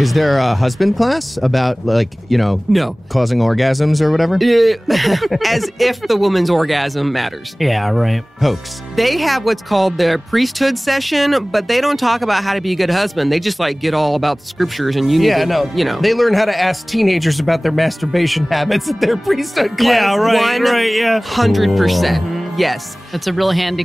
Is there a husband class about like you know No. causing orgasms or whatever? Uh, As if the woman's orgasm matters. Yeah, right. Hoax. They have what's called their priesthood session, but they don't talk about how to be a good husband. They just like get all about the scriptures and you need Yeah, to, no. you know. They learn how to ask teenagers about their masturbation habits at their priesthood class. Yeah, right, One right, yeah. Hundred percent. Yes. That's a real handy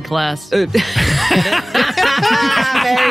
class. Uh, Very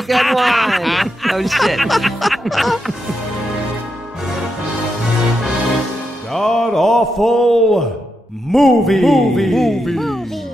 good one. Oh shit. God awful movie. movie.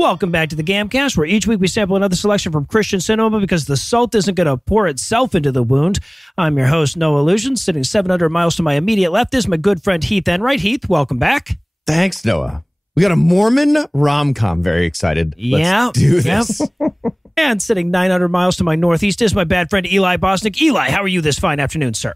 Welcome back to the Gamcast, where each week we sample another selection from Christian cinema because the salt isn't going to pour itself into the wound. I'm your host, Noah Lugeons. Sitting 700 miles to my immediate left is my good friend Heath Enwright. Heath, welcome back. Thanks, Noah. We got a Mormon rom com. Very excited. Let's Yeah, do yep. this. And sitting 900 miles to my northeast is my bad friend Eli Bosnick. Eli, how are you this fine afternoon, sir?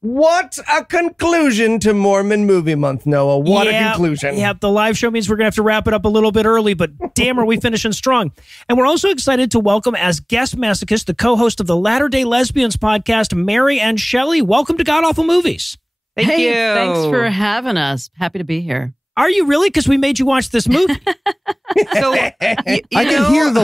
What a conclusion to Mormon Movie Month, Noah. What Yeah, a conclusion. Yep, the live show means we're going to have to wrap it up a little bit early, but damn, are we finishing strong. And we're also excited to welcome as guest masochist the co host of the Latter day Lesbians podcast, Mary and Shelly. Welcome to God Awful Movies. Thank hey, you. thanks for having us. Happy to be here. Are you really? Because we made you watch this movie. So y- you I know, can hear the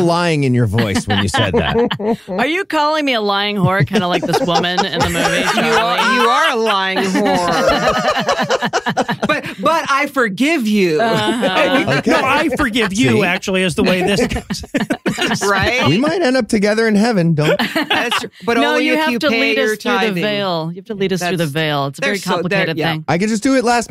lying in your voice when you said that. Are you calling me a lying whore, kind of like this woman in the movie? you are, you are a lying whore. but but I forgive you. Uh-huh. Okay. no, I forgive you, See? actually, is the way this goes. right? we might end up together in heaven. Don't. That's. But no, only you if have you to pay lead us through the veil. You have to lead us through the veil. It's a very they're so- complicated yeah. thing. I could just do it last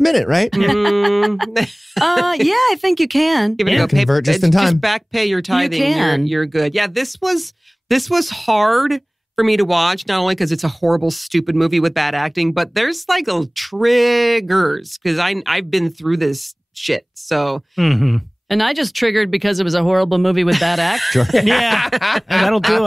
minute, right? Mm, Uh, yeah, I think you can. give it Yeah, a go. Pay, convert just in Just time. back pay your tithing. can. You're, you're good. Yeah, this was this was hard for me to watch. Not only because it's a horrible, stupid movie with bad acting, but there's like a triggers because I I've been through this shit. So hmm And I just triggered because it was a horrible movie with bad act. Sure. Yeah, that'll do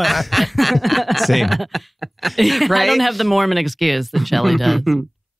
it. Same. I don't have the Mormon excuse that Shelly does.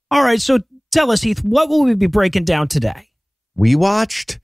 All right, so tell us, Heath, what will we be breaking down today? We watched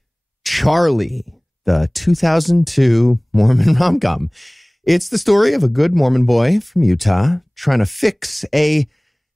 Charly, the 2002 Mormon rom com. It's the story of a good Mormon boy from Utah trying to fix a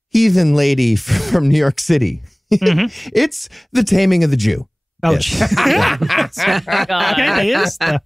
heathen lady from New York City. Mhm. it's the taming of the Jew. Oh, Yes. God. okay, it is. Uh,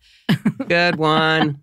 good one.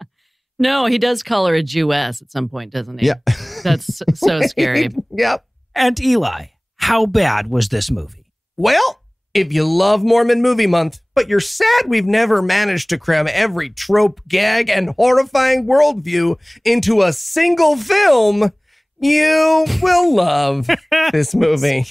No, he does call her a Jewess at some point, doesn't he? Yeah. That's so scary. yep. and Eli, how bad was this movie? Well, if you love Mormon Movie Month, but you're sad we've never managed to cram every trope, gag, and horrifying worldview into a single film, you will love this movie.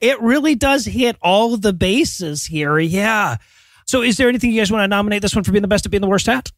It really does hit all the bases here. Yeah. So, is there anything you guys want to nominate this one for being the best at being the worst at?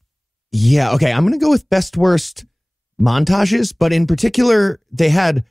Yeah, okay. I'm going to go with best worst montages, but in particular, they had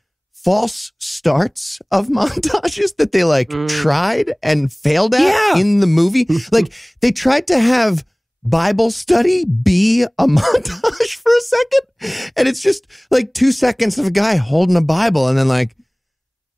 false starts of montages that they like Mm. tried and failed at Yeah. in the movie. like they tried to have Bible study be a montage for a second, and it's just like two seconds of a guy holding a Bible and then like.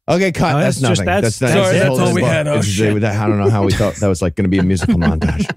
Okay, cut. Oh, that's, that's just- nothing. that's- that's, Sorry, just that's holding all we book. had. Oh, shit. I don't know how we thought that was like going to be a musical montage.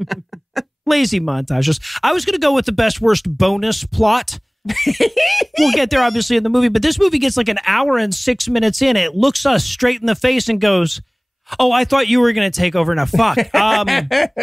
Lazy montages. I was going to go with the best worst bonus plot. We'll get there obviously in the movie, but this movie gets like an hour and six minutes in. It looks us straight in the face and goes, "Oh, I thought you were going to take over." Now, fuck. Um,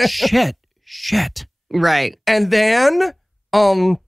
shit, shit. Right. And then, um,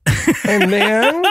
and then,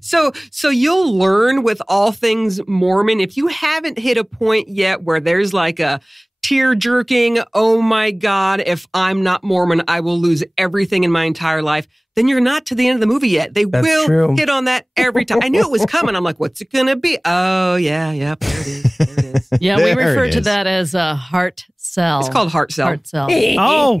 So so you'll learn with all things Mormon if you haven't hit a point yet where there's like a tear jerking, oh my god, if I'm not Mormon, I will lose everything in my entire life. Then you're not to the end of the movie yet. They That's will true. hit on that every time. I knew it was coming. I'm like, what's it gonna be? Oh yeah, yeah, there it is. There it is. Yeah, we refer to that as a heart cell. It's called heart cell. heart cell. Oh,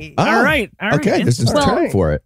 all right. All right. Okay, this is the Well- term for it.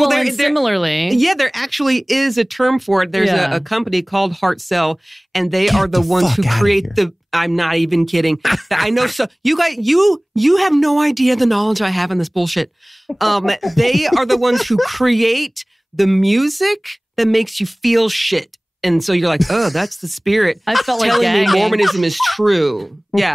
Well, there- and there- similarly, Yeah, there actually is a term for it. There's Yeah. a, a company called Heart Cell, and they Get are the, the ones who create the. I'm not even kidding. I know. So you guys, you you have no idea the knowledge I have in this bullshit. Um, they are the ones who create the music that makes you feel shit, and so you're like, oh, that's the spirit I felt like telling me. Mormonism is true. Yeah,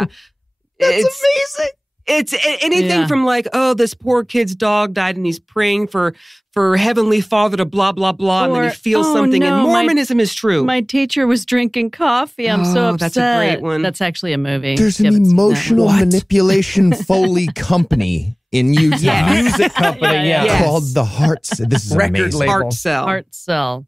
That's it's amazing. It's anything Yeah. from like, oh, this poor kid's dog died and he's praying for for Heavenly Father to blah blah blah, and then he feels oh, something. and no, my- Mormonism is true. My teacher was drinking coffee. I'm so Oh, upset. that's a great one. That's actually a movie. There's an haven't seen that one. emotional manipulation Foley company in Utah Yes. Music company, Yeah, yeah. yeah, Yes. called the Hearts. This is Record amazing. label. Heart cell. Heart cell.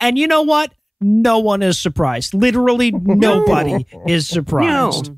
And you know what? No one is surprised. Literally nobody is surprised. No.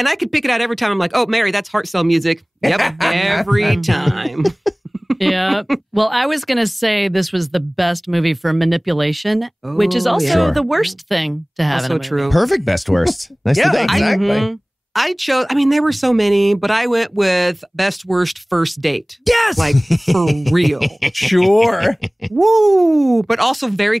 And I could pick it out every time. I'm like, oh, Mary, that's heart cell music. Yep, every time. yeah. Well, I was going to say this was the best movie for manipulation, which is Oh, also yeah. Sure. the worst thing to have. in a Also movie. true. Perfect best worst. Nice Yeah, to think. exactly. Mhm. I chose. I mean, there were so many, but I went with best worst first date. Yes. Like for real. Sure. Woo! But also very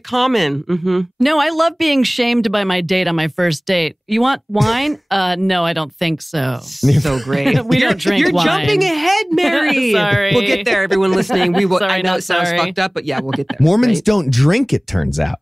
common. hmm No, I love being shamed by my date on my first date. You want wine? uh, no, I don't think so. So great. We don't You're- drink You're wine. jumping ahead, Mary. Sorry. We'll get there. Everyone listening. We will. Sorry, I know it sounds sorry. fucked up, but yeah, we'll get there. Mormons right? don't drink, it turns out.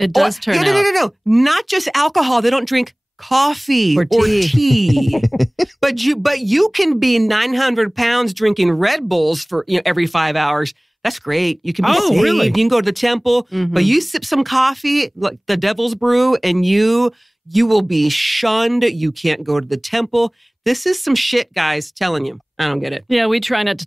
It does Oh, turn no, out. no, no, no, no. Not just alcohol. They don't drink coffee Or tea. tea. but you, but you can be 900 pounds drinking Red Bulls for you know every five hours. That's great. You can be Oh, saved. really? You can go to the temple, Mhm. but you sip some coffee, like the Devil's Brew, and you you will be shunned. You can't go to the temple. This is some shit, guys. Telling you, I don't get it. Yeah, we try not to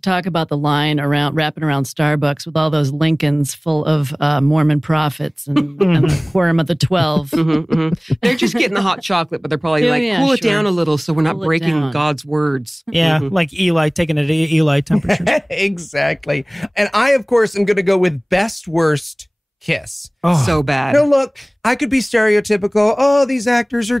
talk about the line around wrapping around Starbucks with all those Lincolns full of uh, Mormon prophets and, and the Quorum of the 12 Mhm, mhm. They're just getting the hot chocolate, but they're probably Yeah, like, yeah, cool it down a little so we're not Cool breaking. God's words. yeah, Mhm. like Eli taking it to Eli temperature. exactly. And I, of course, am going to go with best worst kiss. Oh, So bad. Now, look, I could be stereotypical. Oh, these actors are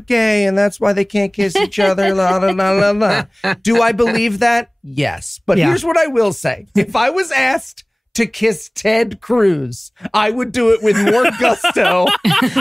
gay and that's why they can't kiss each other. La, la, la, la, la. Do I believe that? Yes. But Yeah. here's what I will say if I was asked to kiss Ted Cruz, I would do it with more gusto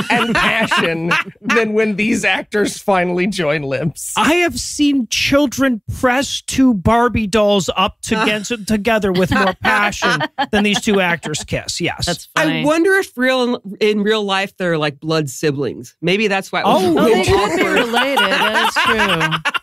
and passion than when these actors finally join lips. I have seen children press two Barbie dolls up together, together with more passion than these two actors kiss. Yes. That's funny. I wonder if real in real life they're like blood siblings. Maybe that's why. It was Oh, oh, they could be related. That is true.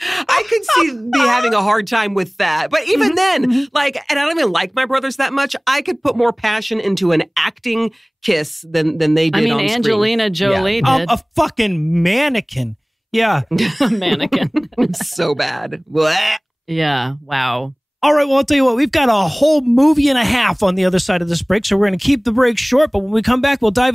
I could see me having a hard time with that. But even Mm-hmm. then, like, and I don't even like my brothers that much. I could put more passion into an acting kiss than than they did. I mean, on screen. Angelina Jolie Um, did. a fucking mannequin. Yeah. mannequin. so bad. Blech. yeah. Wow. All right, well, I'll tell you what, we've got a whole movie and a half on the other side of this break, so we're going to keep the break short. But when we come back, we'll dive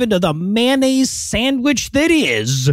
into the mayonnaise sandwich that is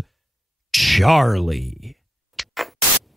Charly.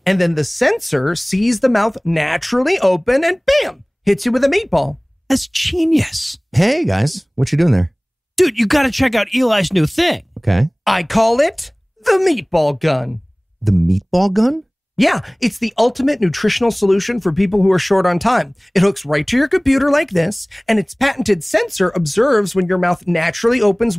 And then the sensor sees the mouth naturally open and bam, hits you with a meatball. That's genius. Hey guys, what you doing there? Dude, you got to check out Eli's new thing. Okay. I call it the meatball gun. The meatball gun? Yeah, it's the ultimate nutritional solution for people who are short on time. It hooks right to your computer like this, and its patented sensor observes when your mouth naturally opens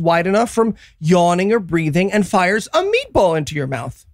wide enough from yawning or breathing and fires a meatball into your mouth.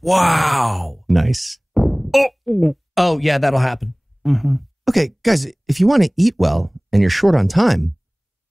Wow. Nice. Oh, oh yeah, that'll happen. Mm-hmm. Okay, guys, if you want to eat well and you're short on time,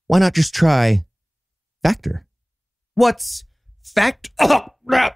why not just try Factor? What's fact? Oh,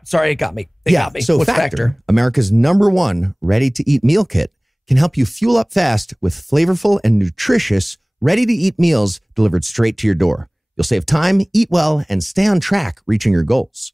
sorry, it got me. It got me. So What's Factor, America's number one ready-to-eat meal kit, can help you fuel up fast with flavorful and nutritious ready-to-eat meals delivered straight to your door. You'll save time, eat well, and stay on track reaching your goals.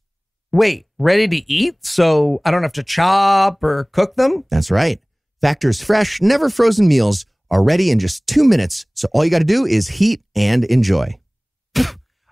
Wait, ready to eat? So I don't have to chop or cook them? That's right. Factor's fresh, never frozen meals are ready in just two minutes. So all you got to do is heat and enjoy. All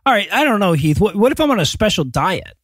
right, I don't know, Heath. What, what if I'm on a special diet?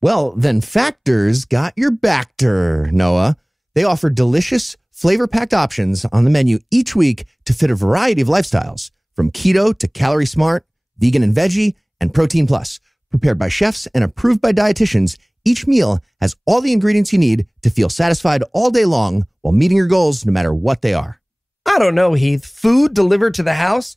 Well, then Factor's got your backer, Noah. They offer delicious, flavor packed options on the menu each week to fit a variety of lifestyles, from keto to calorie smart, vegan and veggie, and protein plus. Prepared by chefs and approved by dietitians, each meal has all the ingredients you need to feel satisfied all day long while meeting your goals, no matter what they are. I don't know, Heath. Food delivered to the house?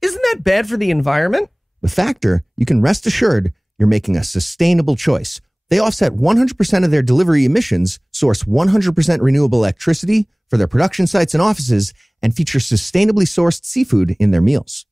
Isn't that bad for the environment? With Factor, you can rest assured you're making a sustainable choice. They offset 100% of their delivery emissions, source 100% renewable electricity for their production sites and offices, and feature sustainably sourced seafood in their meals.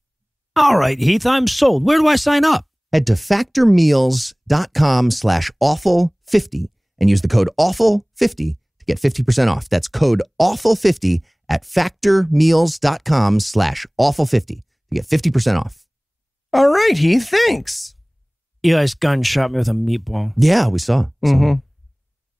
All right, Heath, I'm sold. Where do I sign up? Head to factormeals.com slash awful50 and use the code awful50 to get 50% off. That's code AWFUL50 at factormeals.com slash AWFUL50 to get 50% off. All right, Heath. Thanks. Eli's gun shot me with a meatball. Yeah, we saw. So hmm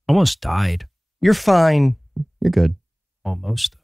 Almost died. You're fine. You're good. Almost.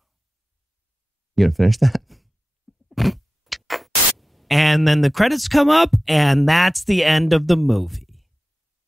You gonna finish that? And then the credits come up, and that's the end of the movie.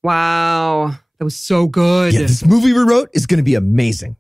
Wow. That was so good. Yeah, this movie we wrote is gonna be amazing.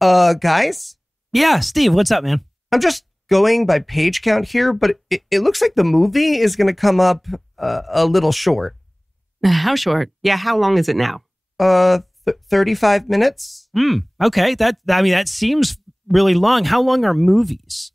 Uh, guys, Yeah, Steve, what's up, man? I'm just going by page count here, but it, it looks like the movie is going to come up uh, a little short. How short? Yeah, how long is it now? Uh, th- 35 minutes, Hmm. Okay. That I mean, that seems really long. How long are movies?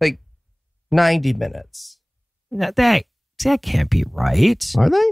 like 90 minutes. That that, that can't be right. Are they?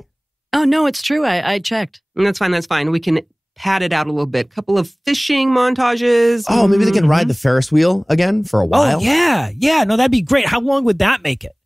Oh no, it's true. I, I checked. And that's fine. That's fine. We can pad it out a little bit. couple of fishing montages. Oh, maybe they can ride the Ferris wheel again for a while. Oh yeah, yeah. No, that'd be great. How long would that make it?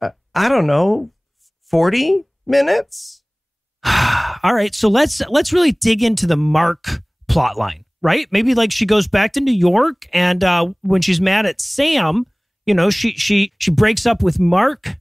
Uh, I don't know, 40 minutes? All right, so let's let's really dig into the Mark plot line, right? Maybe like she goes back to New York, and uh, when she's mad at Sam, you know, she she she breaks up with Mark.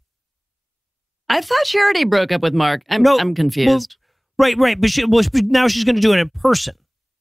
I thought she already broke up with Mark. I'm No, I'm confused. Right, right. But she well, now she's going to do it in person,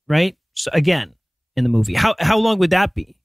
right? So again, in the movie, how how long would that be?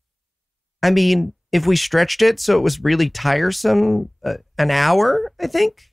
I mean, if we stretched it so it was really tiresome, uh, an hour, I think.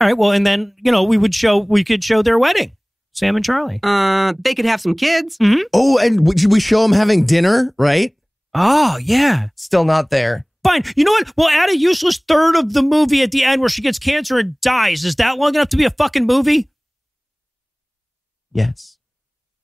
All right, well, and then you know we would show we could show their wedding, Sam and Charly. Uh, they could have some kids. Mm-hmm. Oh, and we- we show them having dinner, right? Oh yeah, Still not there. fine. You know what? We'll add a useless third of the movie at the end where she gets cancer and dies. Is that long enough to be a fucking movie? Yes.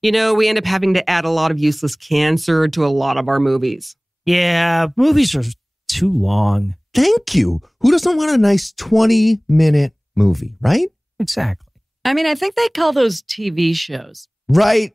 You know, we end up having to add a lot of useless cancer to a lot of our movies. Yeah, movies are too long. Thank you. Who doesn't want a nice 20 minute movie, right? Exactly. I mean, I think they call those TV shows. Right.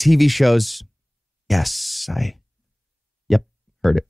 TV shows. Yes, I. Yep, heard it.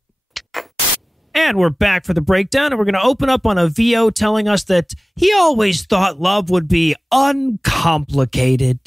And we're back for the breakdown, and we're going to open up on a VO telling us that he always thought love would be uncomplicated.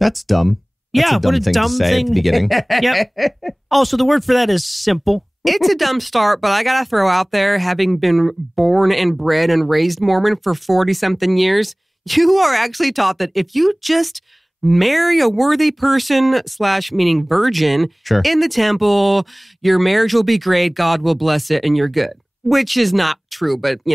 That's dumb. That's yeah, a dumb what a thing dumb to say at the beginning. Yep. Also, the word for that is simple. It's a dumb start, but I got to throw out there, having been born and bred and raised Mormon for 40 something years, you are actually taught that if you just marry a worthy person, slash, meaning virgin, Sure. in the temple, your marriage will be great, God will bless it, and you're good. Which is not true, but you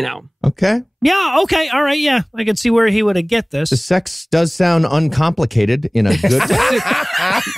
know. Okay. Yeah, okay, all right, yeah. I can see where he would have get The this. sex does sound uncomplicated in a good way.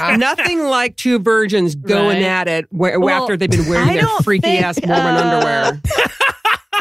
Nothing like two virgins going Right. at it where, Well, after they've been wearing I their freaky think, ass Mormon uh, underwear.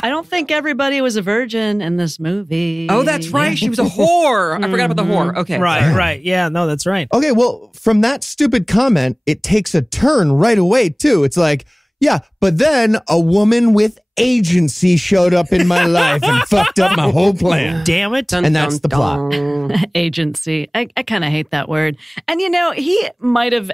I don't think everybody was a virgin in this movie. Oh, that's right. She was a whore. I forgot about the whore. Mm-hmm. Okay. Right, right. Yeah, no, that's right. Okay, well, from that stupid comment, it takes a turn right away, too. It's like, yeah, but then a woman with agency showed up in my life and fucked up my whole plan. Damn it. Dun, And that's dun, the plot. dun. agency. I, I kind of hate that word. And you know, he might have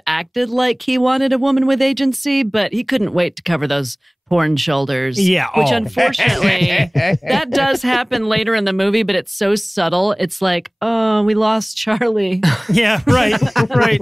acted like he wanted a woman with agency, but he couldn't wait to cover those porn shoulders. Yeah, Which oh. unfortunately, that does happen later in the movie, but it's so subtle. It's like, oh, we lost Charly. Yeah, right, right.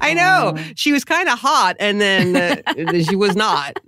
I know. She was kind of hot and then uh, she was not.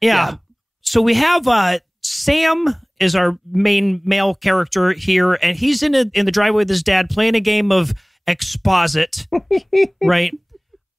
Yeah. So we have uh Sam is our main male character here, and he's in a, in the driveway with his dad playing a game of exposit, right?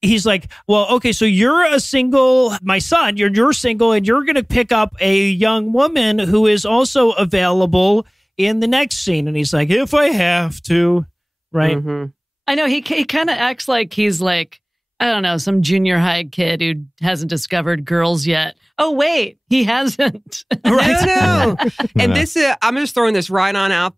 He's like, well, okay, so you're a single, my son, you're you're single, and you're gonna pick up a young woman who is also available in the next scene. And he's like, if I have to, right? Mhm. I know he, he kind of acts like he's like, I don't know, some junior high kid who hasn't discovered girls yet. Oh, wait, he hasn't. Right. No, no. And this, uh, I'm just throwing this right on out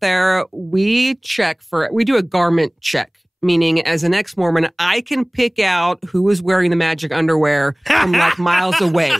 there. We check for, we do a garment check, meaning as an ex Mormon, I can pick out who is wearing the magic underwear from like miles away.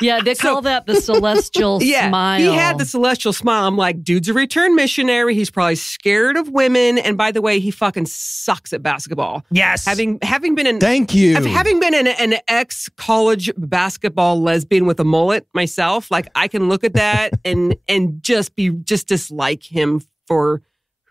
yeah, they So- call that the celestial Yeah, smile. he had the celestial smile. I'm like, dude's a return missionary. He's probably scared of women. And by the way, he fucking sucks at basketball. Yes. Having having been an Thank you. Having been an, an ex college basketball lesbian with a mullet myself, like I can look at that and and just be just dislike him for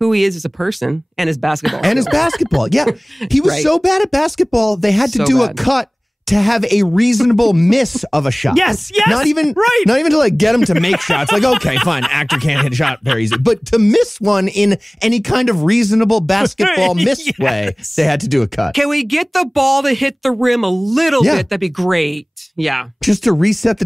who he is as a person and his basketball. and his basketball. Yeah, he was Right. so bad at basketball they had to So do bad. a cut to have a reasonable miss of a shot. Yes, yes, Not even right. Not even to like get him to make shots. Like okay, fine, actor can't hit a shot very easy, but to miss one in any kind of reasonable basketball miss Yes. way, they had to do a cut Can we get the ball to hit the rim a little Yeah. bit? That'd be great. Yeah. just to reset the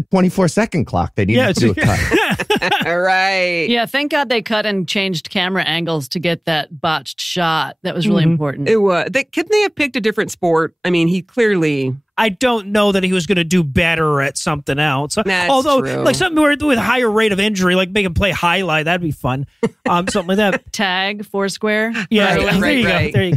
twenty four second clock. They needed Yeah, to do a cut. All right. Yeah, thank God they cut and changed camera angles to get that botched shot. That was really Mhm. important. It was. They, couldn't they have picked a different sport? I mean, he clearly. I don't know that he was going to do better at something else. That's Although, true. like something with, with a higher rate of injury, like make him play jai alai, that'd be fun. Um, something like that. Tag, Foursquare. Yeah, Right, yeah, right, there you right. go. There you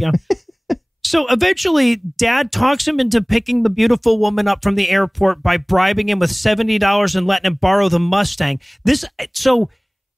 go. so eventually, Dad talks him into picking the beautiful woman up from the airport by bribing him with seventy dollars and letting him borrow the Mustang. This so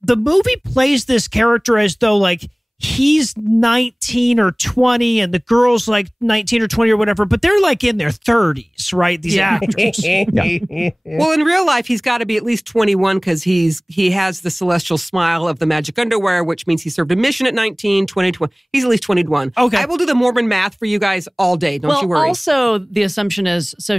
the movie plays this character as though like he's 19 or 20 and the girl's like 19 or 20 or whatever but they're like in their 30s right these Yeah. actors Well, in real life, he's got to be at least 21 because he's he has the celestial smile of the magic underwear, which means he served a mission at 19, 20, 20. He's at least 21. Okay. I will do the Mormon math for you guys all day. Don't well, you worry. also the assumption is so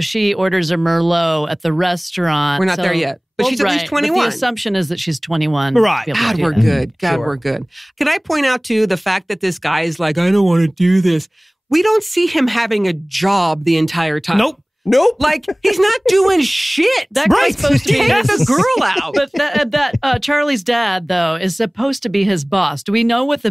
she orders a Merlot at the restaurant. We're not so- there yet. But Well, she's at least right, but 21. The assumption is that she's 21. Right. to be able to God, we're that. good. God, Sure. we're good. Can I point out too the fact that this guy is like, I don't want to do this. We don't see him having a job the entire time. nope Nope. Like he's not doing shit. That Right. guy's supposed to be Take his, the girl out. But that, that uh, Charly's dad, though, is supposed to be his boss. Do we know what the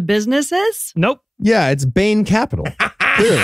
business is? nope yeah, it's Bain Capital. Clearly.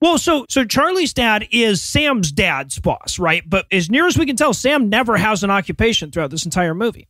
Well, so so Charly's dad is Sam's dad's boss, right? But as near as we can tell, Sam never has an occupation throughout this entire movie.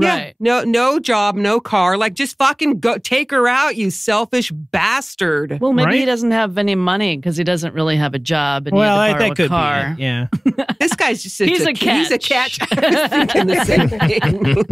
Yeah, no, no job, no car. Like, just fucking go take her out, you selfish bastard. Well, maybe he doesn't have any money because he doesn't really have a job and well, he I, to borrow that could a car. be it. Yeah. This guy's just such He's a He's a catch. catch. I was thinking the same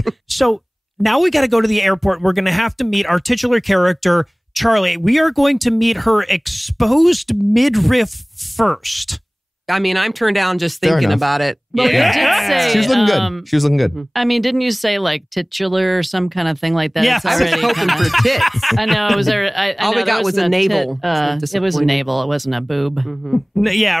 thing. So now we got to go to the airport. We're going to have to meet our titular character, Charly. We are going to meet her exposed midriff first. I mean, I'm turned down just thinking about it. Well, Yeah. you did say. She was looking um, good. She was looking good. I mean, didn't you say like titular or some kind of thing like that? Yeah. It's I was already hoping kinda- for tits. I know it was. there- I, I All we got was a wasn't navel. tit, uh, So it was a navel. It wasn't a boob. Mhm. Yeah,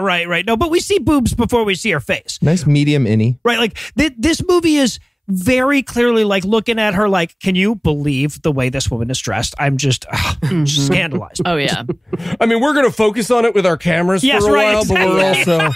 right, right. No, but we see boobs before we see her face, Nice medium innie. right? Like th- this movie is very clearly like looking at her like, can you believe the way this woman is dressed? I'm just ugh, mm-hmm. scandalized. Oh yeah, I mean, we're going to focus on it with our cameras Yes, for a right, while, but we're also.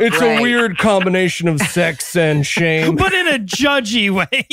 It's Right. a weird combination of sex and shame. but in a judgy way.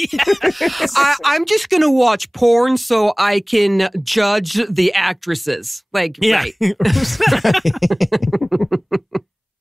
I, I'm just gonna watch porn so I can judge the actresses. Like, yeah. right?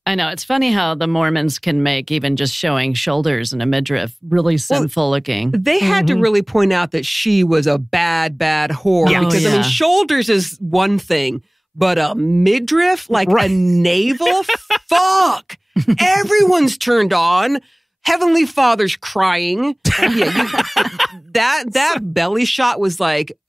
I know. It's funny how the Mormons can make even just showing shoulders and a midriff really sinful looking. They had to mm-hmm. really point out that she was a bad, bad whore Yeah. Oh, because Oh, I mean, shoulders is one thing, but a midriff, like Right. a navel, fuck. Everyone's turned on. Heavenly Father's crying. Yeah, you- that that belly shot was like,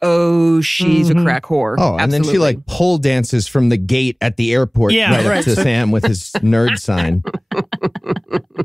oh, she's Mhm. a crack whore. Oh, and then she like pole dances from the gate at the airport Yeah, right, right. up to Sam with his nerd sign.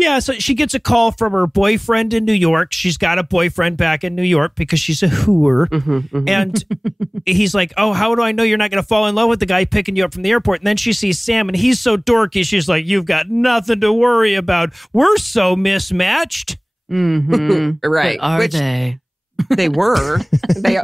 Yeah, so she gets a call from her boyfriend in New York. She's got a boyfriend back in New York because she's a hooer. Mhm, mhm. And he's like, Oh, how do I know you're not going to fall in love with the guy picking you up from the airport? And then she sees Sam and he's so dorky. She's like, You've got nothing to worry about. We're so mismatched. Mm-hmm. right. But are Which they? They were. they,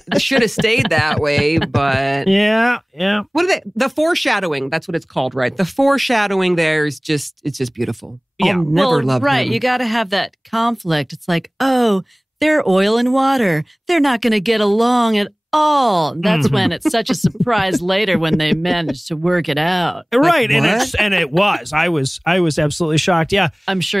they should have stayed that way, but Yeah, yeah. what are they? The foreshadowing. That's what it's called, right? The foreshadowing there is just it's just beautiful. Yeah. I'll never well, love right. him. You got to have that conflict. It's like, oh, they're oil and water. They're not going to get along at all. That's Mhm. when it's such a surprise later when they manage to work it out. right. And it's and it was. I was I was absolutely shocked. Yeah. I'm sure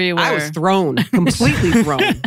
you were. I was thrown, completely thrown.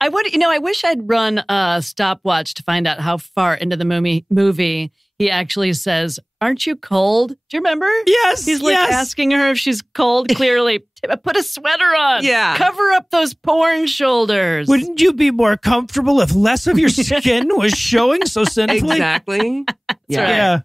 I would, you know, I wish I'd run a stopwatch to find out how far into the movie movie he actually says, "Aren't you cold?" Do you remember? Yes. He's like yes. asking her if she's cold. Clearly, put a sweater on. Yeah. cover up those porn shoulders. Wouldn't you be more comfortable if less of your skin was showing so sinfully? exactly. Yeah. right. Yeah.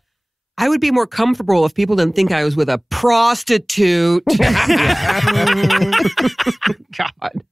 I would be more comfortable if people didn't think I was with a prostitute. God.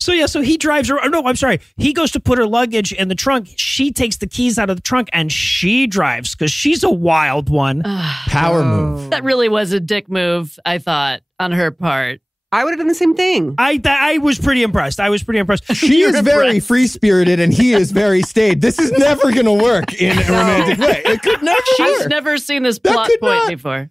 So yeah, so he drives her. oh, No, I'm sorry. He goes to put her luggage in the trunk. She takes the keys out of the trunk and she drives because she's a wild one. Power move. That really was a dick move, I thought, on her part. I would have done the same thing. I th- I was pretty impressed. I was pretty impressed. She You're is very impressed. free spirited and he is very staid. This is never going to work in a romantic way. It could never She's work. never seen this That plot could point not- before.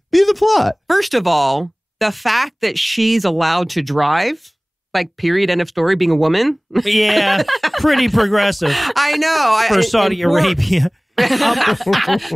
Be the plot. First of all, the fact that she's allowed to drive, like period, end of story, being a woman. Yeah, pretty progressive I know. For and- Saudi Arabia.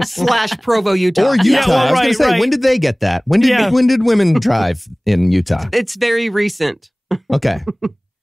slash Provo, Utah. Or Utah. Yeah, well, I was going right, to say, right. when did they get that? When did Yeah. when did women drive in Utah? It's very recent. Okay.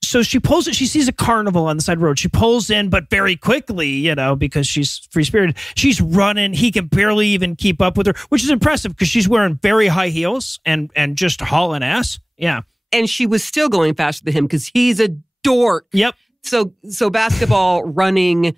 So she pulls it. She sees a carnival on the side road. She pulls in, but very quickly, you know, because she's free spirited. She's running. He can barely even keep up with her, which is impressive because she's wearing very high heels and and just hauling ass. Yeah. And she was still going faster than him because he's a dork. Yep. So so basketball, running,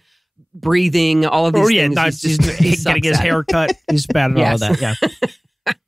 breathing, all of these Oh yeah. things. Not, he's he's, just, he getting his at. hair cut. He's bad at all of that. Yeah.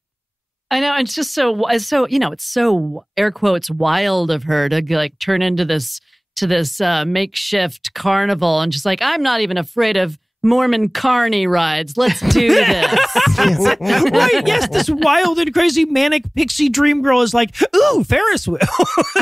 I know. It's just so, so, you know, it's so air quotes wild of her to like turn into this, to this uh, makeshift carnival and just like, I'm not even afraid of Mormon carney rides. Let's do this. right. Yes. This wild and crazy manic pixie dream girl is like, ooh, Ferris wheel.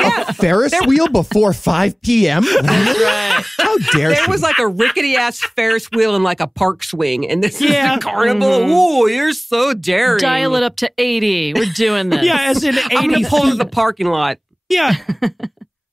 A Ferris wheel before 5 p.m.? right. How dare There she? was like a rickety ass Ferris wheel and like a park swing, and this Yeah. is the carnival. Mhm. Ooh, you're so daring. Dial it up to 80. We're doing this. yeah. As in I'm 80 gonna pull to the parking lot. Yeah.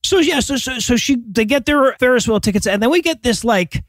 so yeah, so, so so she they get their Ferris wheel tickets, and then we get this like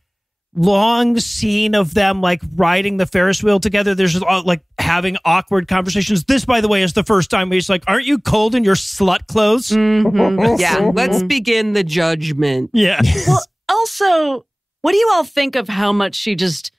long scene of them like riding the Ferris wheel together. There's uh, like having awkward conversations. This, by the way, is the first time he's like, "Aren't you cold in your slut clothes?" Mhm. Yeah, let's begin the judgment. Yeah. Well, also, what do you all think of how much she just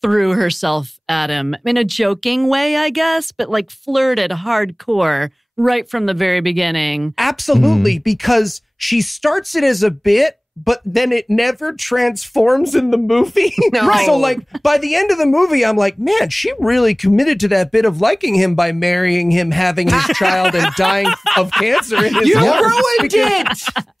threw herself at him in a joking way, I guess, but like flirted hardcore right from the very beginning? Absolutely, because she starts it as a bit, but then it never transforms in the movie. No. Right. So, like, by the end of the movie, I'm like, man, she really committed to that bit of liking him by marrying him, having his child, and dying of cancer in his You arms. ruined Because- it.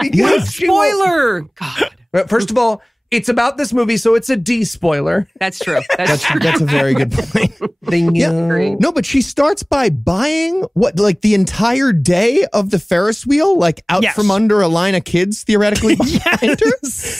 because was- Spoiler. God, First of all, it's about this movie, so it's a D spoiler. that's true. That's, That's, true. that's a very good point. Ding. Yeah. No, but she starts by buying what, like the entire day of the Ferris wheel, like out Yes. from under a line of kids, theoretically behind her.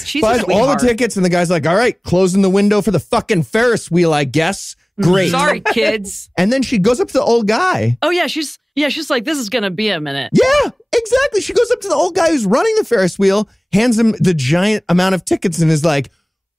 She's Buys a all the tickets, and the guy's like, "All right, closing the window for the fucking Ferris wheel, I guess." Great. Sorry, kids. And then she goes up to the old guy. Oh yeah, she's yeah, she's like, this is gonna be a minute. Yeah, exactly. She goes up to the old guy who's running the Ferris wheel, hands him the giant amount of tickets, and is like,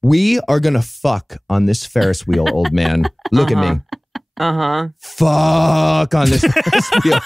"We are gonna fuck on this Ferris wheel, old man. Look at me, Uh huh. fuck on this Ferris wheel."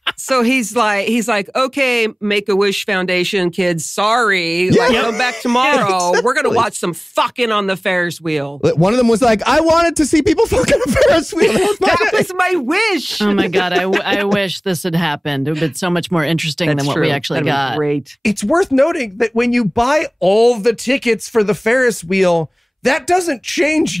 So he's like, he's like, okay, Make a Wish Foundation kids, sorry, like, Yeah. come back tomorrow. We're gonna watch some fucking on the Ferris wheel. One of them was like, "I wanted to see people fucking a Ferris wheel." That was my That was my wish. Oh my god, I, w- I wish this had happened. It would have been so much more interesting That's than what true. we actually That'd got. Great. It's worth noting that when you buy all the tickets for the Ferris wheel, that doesn't change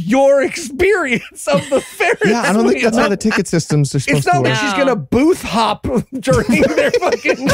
your experience of the Ferris yeah, I don't think wheel. that's how the ticket systems are supposed It's to not work. like she's gonna booth hop during their fucking.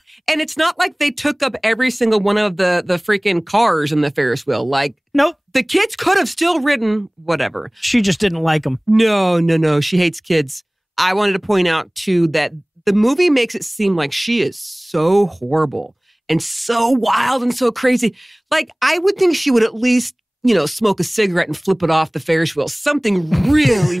And it's not like they took up every single one of the the freaking cars in the Ferris wheel. Like Nope. the kids could have still ridden whatever. She just didn't like him. No, no, no. She hates kids. I wanted to point out too that the movie makes it seem like she is so horrible and so wild and so crazy. Like I would think she would at least, you know, smoke a cigarette and flip it off the Ferris wheel. Something really,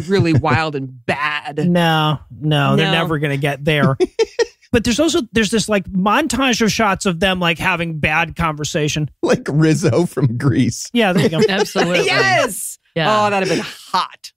really wild and bad. No, no, they're never gonna get there. but there's also there's this like montage of shots of them like having bad conversation. like Rizzo from Grease. Yeah, there you go. Absolutely. Yes. Yeah. Oh, that'd have been hot.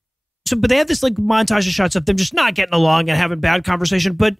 so but they have this like montage of shots of them just not getting along and having bad conversation but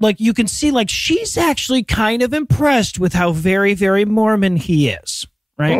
like you can see like she's actually kind of impressed with how very very mormon he is right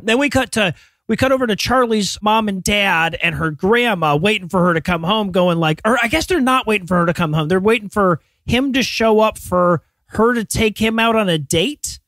then we cut to we cut over to charly's mom and dad and her grandma waiting for her to come home going like or i guess they're not waiting for her to come home they're waiting for him to show up for her to take him out on a date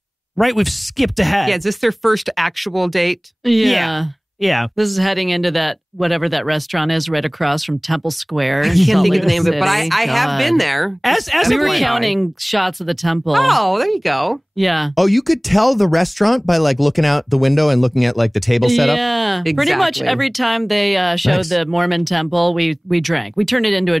right we've skipped ahead Yeah, is this their first actual date? Yeah. Yeah. Yeah. This is heading into that whatever that restaurant is right across from Temple Square. I can't Salt think of the name of it, but I, I have God. been there. As as We a were Definitely. counting shots of the temple. Oh, there you go. Yeah. Oh, you could tell the restaurant by like looking out the window and looking at like the table setup. Yeah, pretty much every time they uh, showed Nice. the Mormon temple, we we drank. We turned it into a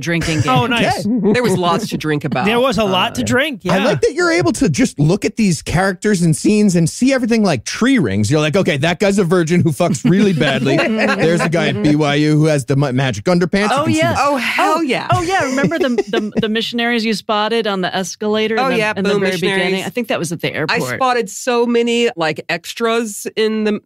drinking game. Oh, nice. There was lots to drink about. There was a lot to drink. Yeah. I like that you're able to just look at these characters and scenes and see everything like tree rings. You're like, okay, that guy's a virgin who fucks really badly. There's a guy at BYU who has the ma- magic underpants. You Oh, can see yeah. the- Oh hell yeah! Oh yeah, remember the, the the missionaries you spotted on the escalator? Oh, in the, yeah, in the boom very missionaries. beginning. I think that was at the airport. I spotted so many like extras in the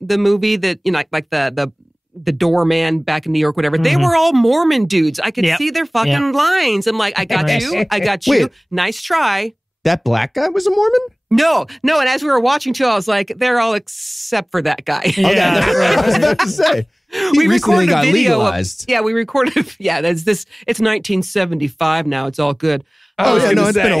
the movie that you know, like, like the the the doorman back in New York, whatever. They Mhm. were all Mormon dudes. I could Yep. see their fucking Yep. lines. I'm like, I got Nice. you. I got you. Wait. Nice try. that black guy was a Mormon? No, no. And as we were watching too, I was like, they're all except for that guy. Oh, yeah. Okay, that's what I was about to say. He recently recorded a got video of- legalized. yeah, we recorded. Yeah, that's this. It's 1975 now. It's all good. Oh, I was yeah, no, it's been a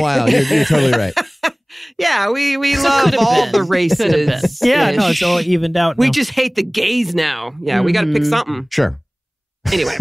while. You're, you're totally right. Yeah, we we So love all been. the Could've races. Yeah, no, it's all evened out. We just hate the gays now. Yeah, we got to pick mm-hmm. something. Sure. Anyway,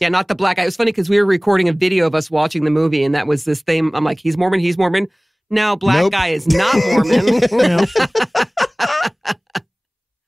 yeah, not the black guy. It was funny because we were recording a video of us watching the movie, and that was this thing. I'm like, he's Mormon, he's Mormon. Now, black Nope. guy is not Mormon. You?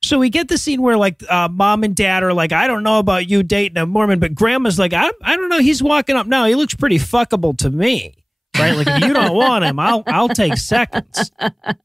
So we get the scene where like uh, mom and dad are like, I don't know about you dating a Mormon, but grandma's like, I, I don't know. He's walking up now. He looks pretty fuckable to me. Right? Like if you don't want him, I'll I'll take seconds.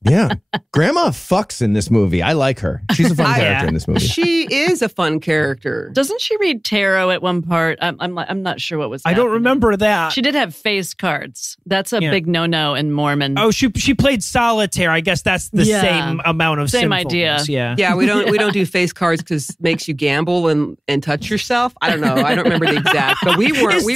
Yeah. Grandma fucks in this movie. I like her. She's a fun I- character in this movie. she is a fun character. Doesn't she read tarot at one part? I'm I'm, like- I'm not sure what was. I don't happening. remember that. She did have face cards. That's a Yeah. big no no in Mormon. oh, she she played solitaire. I guess that's the Yeah. same amount of Same sinfulness. idea. Yeah. Yeah, we don't we don't do face cards because makes you gamble and and touch yourself. I don't know. I don't remember the exact, but we weren't. Is we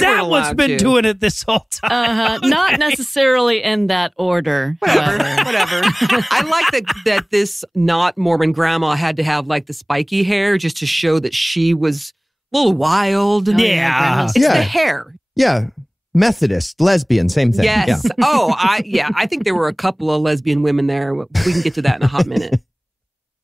that weren't what's allowed been to. doing it this whole time? uh-huh. Not necessarily in that order. Whatever, however. whatever. I like that that this not Mormon grandma had to have like the spiky hair just to show that she was a little wild. Oh, Yeah. grandma's- It's Yeah. the hair. Yeah. Methodist, lesbian, same thing. Yes. oh, I yeah. I think there were a couple of lesbian women there. We can get to that in a hot minute.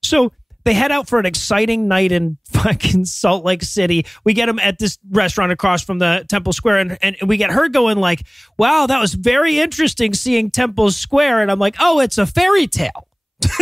So they head out for an exciting night in fucking Salt Lake City. We get them at this restaurant across from the Temple Square, and, and we get her going like, "Wow, that was very interesting seeing Temple Square." And I'm like, "Oh, it's a fairy tale."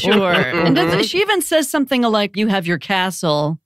sure. And does, she even says something like, "You have your castle."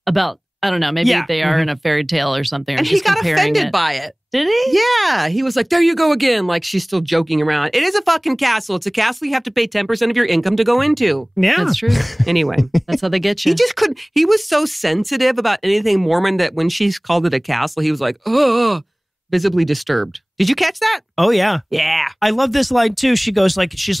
About I don't know. Maybe Yeah. they are mm-hmm. in a fairy tale or something. Or And he got offended it. by it. Did he? Yeah. He was like, there you go again. Like she's still joking around. It is a fucking castle. It's a castle you have to pay 10% of your income to go into. Yeah, That's true. Anyway, That's how they get you. he just couldn't. He was so sensitive about anything Mormon that when she called it a castle, he was like, oh, visibly disturbed. Did you catch that? oh yeah. Yeah. I love this line too. She goes like, "She's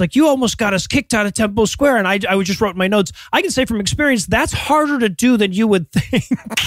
like, you almost got us kicked out of Temple Square," and I, I just wrote in my notes. I can say from experience that's harder to do than you would think.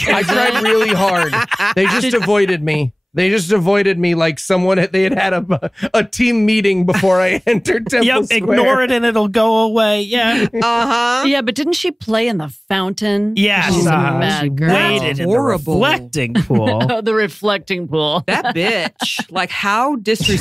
I tried really hard. They just avoided me. They just avoided me like someone they had had a, a team meeting before I entered Temple yep, Square. ignore it and it'll go away. Yeah, Uh huh. yeah, but didn't she play in the fountain? yes. She's a uh, mad she girl. waited in the reflecting pool. The reflecting pool. That bitch. Like, how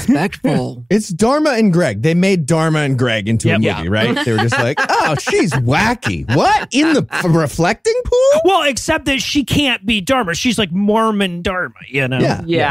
disrespectful. It's Dharma and Greg. They made Dharma and Greg into Yep. a movie, right? They were just like, oh, she's wacky. What? In the reflecting pool? Well, except that she can't be Dharma. She's like Mormon Dharma, you know? Yeah. Yeah.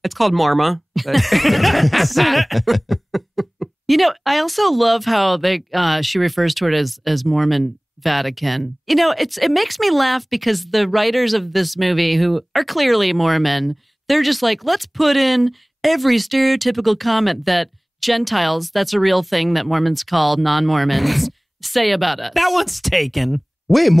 It's called Marma. You know, I also love how they uh, she refers to it as as Mormon Vatican. You know, it's it makes me laugh because the writers of this movie, who are clearly Mormon, they're just like, let's put in every stereotypical comment that Gentiles, that's a real thing that Mormons call non Mormons, say about us. That one's taken. Wait,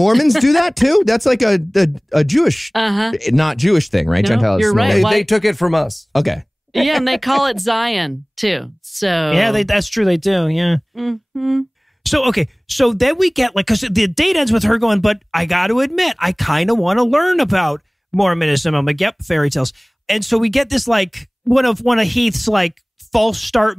Mormons do that too? That's like a a, a Jewish, Uh huh. not Jewish thing, right? No, Gentiles. you're right. They, they took it from us. Okay. Yeah, and they call it Zion too. So Yeah, they, that's true. They do. Yeah. Mhm. So okay, so then we get like because the date ends with her going, but I got to admit, I kind of want to learn about Mormonism. I'm like, yep, fairy tales, and so we get this like one of one of Heath's like false start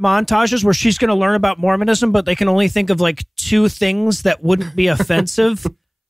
montages where she's going to learn about Mormonism, but they can only think of like two things that wouldn't be offensive,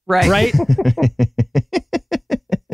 right. right?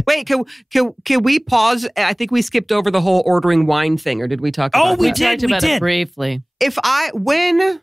Wait, can, can, can we pause? I think we skipped over the whole ordering wine thing, or did we talk Oh, about we that? did. talked about did. it briefly. If I, when,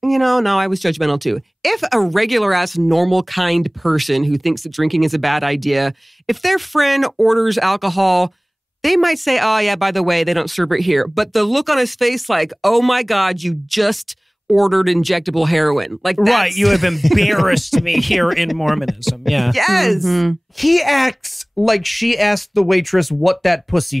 you know, no, I was judgmental too. If a regular ass, normal kind person who thinks that drinking is a bad idea, if their friend orders alcohol, they might say, oh, yeah, by the way, they don't serve it here. But the look on his face, like, oh my God, you just ordered injectable heroin. Like, Right, you have embarrassed me here in Mormonism. Yeah. yes. Mhm. he acts like she asked the waitress what that pussy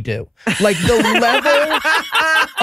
do. Like the level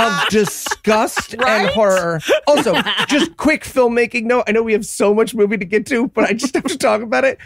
of disgust and horror. Also, just quick filmmaking note. I know we have so much movie to get to, but I just have to talk about it.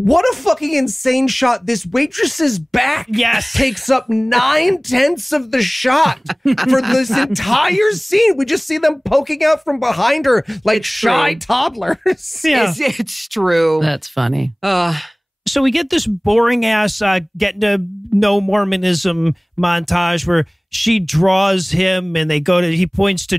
What a fucking insane shot. This waitress's back Yes. takes up nine tenths of the shot for this entire scene. We just see them poking out from behind her like It's shy true. toddlers. Yeah. It's, it's true. That's funny. Uh, so we get this boring ass uh, getting to know Mormonism montage where she draws him and they go to he points to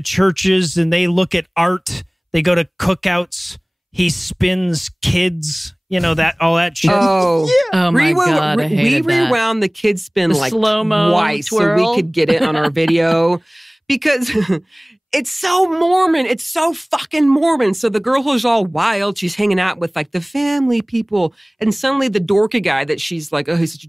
churches and they look at art. They go to cookouts. He spins kids. You know that all that shit. oh. Oh my Rewound- god, I we hated that. rewound the kid spin The like slow-mo twice so we could get it on our video because it's so Mormon. It's so fucking Mormon. So the girl who's all wild, she's hanging out with like the family people, and suddenly the dorky guy that she's like, oh, he's such a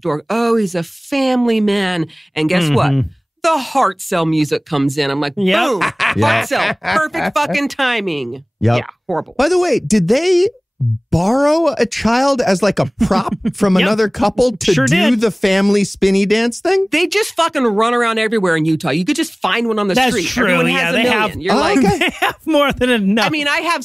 dork. Oh, he's a family man. And guess what? Mhm. The heart cell music comes in. I'm like, Yep. boom, Yeah. heart cell, perfect fucking timing. Yep. Yeah, horrible. By the way, did they borrow a child as like a prop from Yep. another couple to Sure do did. the family spinny dance thing? They just fucking run around everywhere in Utah. You could just find one on the That's street. true. Everyone Yeah, has a they million. have- You're Oh, like, okay. They have more than enough. I mean, I have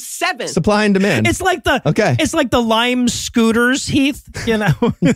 seven. Supply and demand. it's like the okay. it's like the lime scooters, Heath. You know.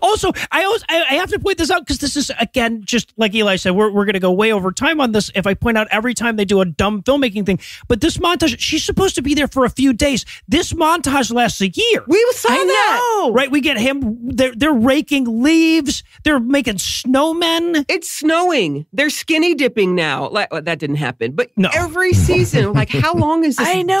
also, I always I, I have to point this out because this is again just like Eli said, we're we're gonna go way over time on this. If I point out every time they do a dumb filmmaking thing, but this montage, she's supposed to be there for a few days. This montage lasts a year. we saw I that. know. Right, we get him. They're they're raking leaves. They're making snowmen. It's snowing. They're skinny dipping now. Like well, that didn't happen, but No. every season, like how long is this? I know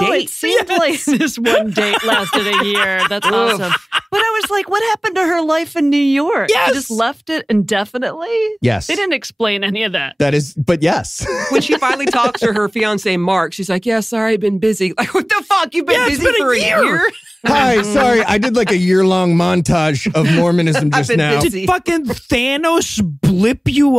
date? it seemed like this one date lasted a year. That's awesome. But I was like, what happened to her life in New York? Yes. She just left it indefinitely. yes. They didn't explain any of that. That is, but yes. when she finally talks to her fiance Mark, she's like, "Yeah, sorry, I've been busy." Like, what the fuck? You've been Yeah, it's busy been for a year. year? Hi, sorry. I did like a year long montage of Mormonism just now. busy. Did fucking Thanos blip you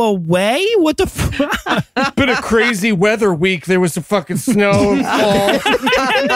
away? What the fuck? It's been a crazy weather week. There was a fucking snow fall.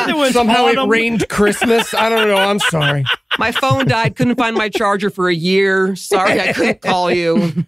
There was Somehow it rained Christmas. I don't know. I'm sorry. My phone died. Couldn't find my charger for a year. Sorry, I couldn't call you.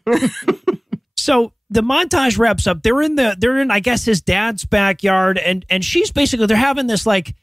So the montage wraps up. They're in the they're in I guess his dad's backyard and and she's basically they're having this like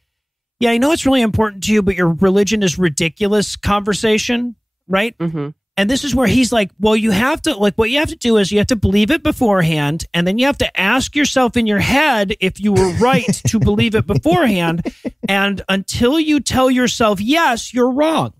yeah, I know it's really important to you but your religion is ridiculous conversation, right? hmm And this is where he's like, well, you have to like what you have to do is you have to believe it beforehand and then you have to ask yourself in your head if you were right to believe it beforehand and until you tell yourself yes, you're wrong.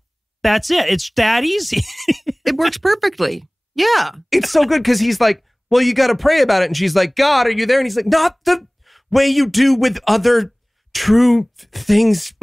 That's it. It's that easy. It works perfectly. Yeah. It's so good because he's like, well, you got to pray about it. And she's like, God, are you there? And he's like, not the way you do with other true things.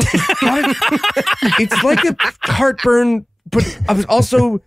It's like a heartburn, but I was also,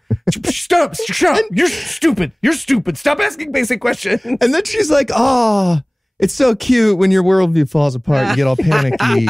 stop, shut up. You're stupid. You're stupid. Stop asking basic questions. And then she's like, oh, it's so cute when your worldview falls apart. And you get all panicky.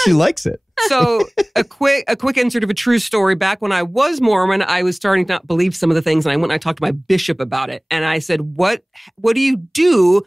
she likes it. So a quick a quick insert of a true story. Back when I was Mormon, I was starting to not believe some of the things, and I went and I talked to my bishop about it. And I said, "What what do you do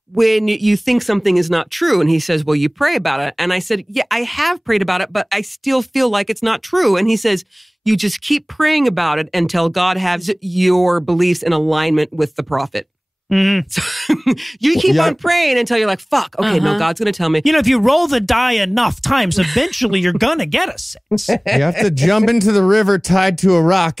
when you think something is not true?" And he says, "Well, you pray about it." And I said, "Yeah, I have prayed about it, but I still feel like it's not true." And he says, "You just keep praying about it until God has your beliefs in alignment with the prophet." Mhm. So you keep Yeah. on praying until you're like, "Fuck, okay, no, Uh-huh. God's going to tell me." You know, if you roll the die enough times, eventually you're gonna get a six. You have to jump into the river tied to a rock,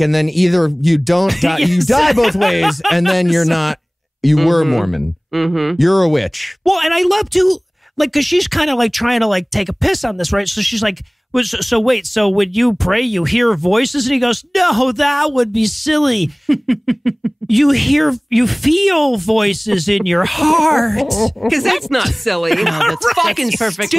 and then either you don't die, you die both ways, and then you're not. You were Mhm. Mormon. Mm-hmm. You're a witch. Well, and I love to like because she's kind of like trying to like take a piss on this, right? So she's like, was so wait, so when you pray, you hear voices, and he goes, no, that would be silly. you hear, you feel voices in your heart. Because that's not silly. No, that's- It's fucking that's perfectly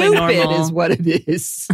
stupid normal. is what it is.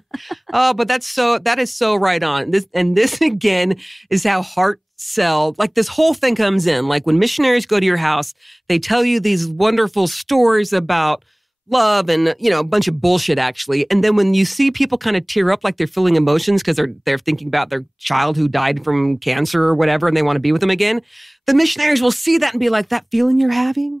oh, but that's so that is so right on. This and this again is how heart cell, like this whole thing comes in. Like when missionaries go to your house, they tell you these wonderful stories about love and you know a bunch of bullshit actually and then when you see people kind of tear up like they're feeling emotions because they're they're thinking about their child who died from cancer or whatever and they want to be with them again the missionaries will see that and be like that feeling you're having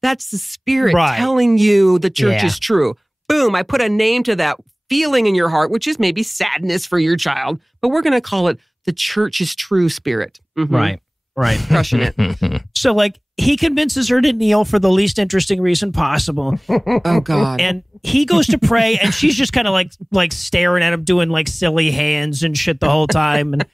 that's the spirit Right. telling you the church Yeah. is true boom i put a name to that feeling in your heart which is maybe sadness for your child but we're going to call it the church is true spirit Mhm. Right. Right. crushing it So like he convinces her to kneel for the least interesting reason possible. oh god and he goes to pray and she's just kind of like like staring at him doing like silly hands and shit the whole time and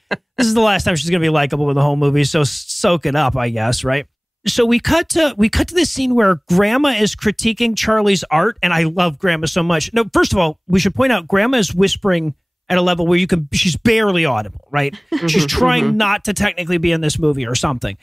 this is the last time she's gonna be likable in the whole movie so soak it up i guess right so we cut to we cut to this scene where grandma is critiquing charly's art and i love grandma so much no first of all we should point out grandma is whispering at a level where you can she's barely audible right mm-hmm, she's trying mm-hmm. not to technically be in this movie or something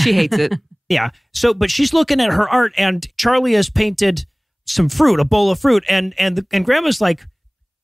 she hates it yeah. So, but she's looking at her art, and Charly has painted some fruit, a bowl of fruit, and and the, and Grandma's like,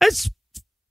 "That's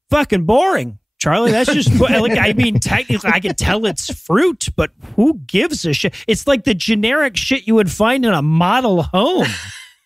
fucking boring, Charly. That's just like I mean, technically, I can tell it's fruit, but who gives a shit? It's like the generic shit you would find in a model home.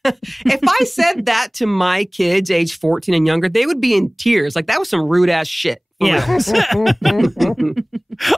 if I said that to my kids, age 14 and younger, they would be in tears. Like that was some rude ass shit. Yeah.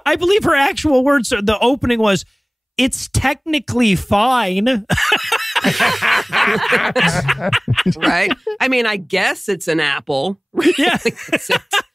I believe her actual words. The opening was, "It's technically fine." right? I mean, I guess it's an apple. yeah.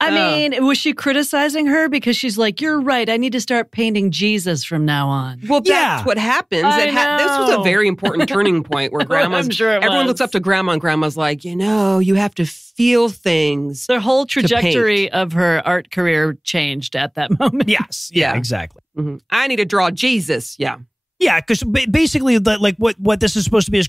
That's it. I Oh. mean, was she criticizing her because she's like, "You're right. I need to start painting Jesus from now on." Well, that's Yeah. what happens. I It ha- this was a very important turning point where grandma's I'm sure it everyone was. looks up to grandma and grandma's like, you know, you have to feel things. The whole trajectory of her art career changed at that moment. Yes. Yeah. Yeah. Exactly. Mhm. I need to draw Jesus. Yeah. Yeah, because basically, the, like what what this is supposed to be is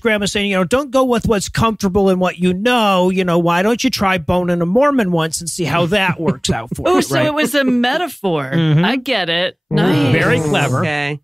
Grandma saying, you know, don't go with what's comfortable and what you know. You know, why don't you try boning a Mormon once and see how that works out for you? Oh, so right? it was a metaphor. Mhm. I get it. Nice. Very clever. Okay.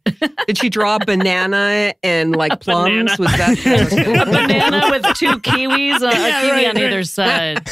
Did she draw a banana and like plums? banana. Was that a banana with two kiwis, uh, Yeah, a kiwi right, on right. either side.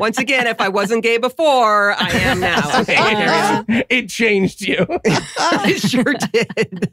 Once again, if I wasn't gay before, I am now. Okay, carry on. it changed you. It sure did.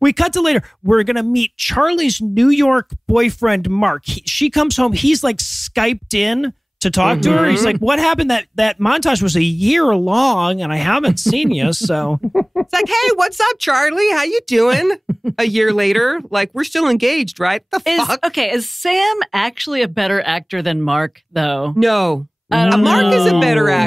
we cut to later. We're gonna meet Charly's New York boyfriend Mark. He, she comes home. He's like skyped in to talk to her. He's like, "What happened? That that montage was a year long, and I haven't seen you." So It's like, hey, what's up, Charly? How you doing? A year later, like we're still engaged, right? The Is fuck? okay? Is Sam actually a better actor than Mark, though? No. I Uh, don't Mark is a better actor.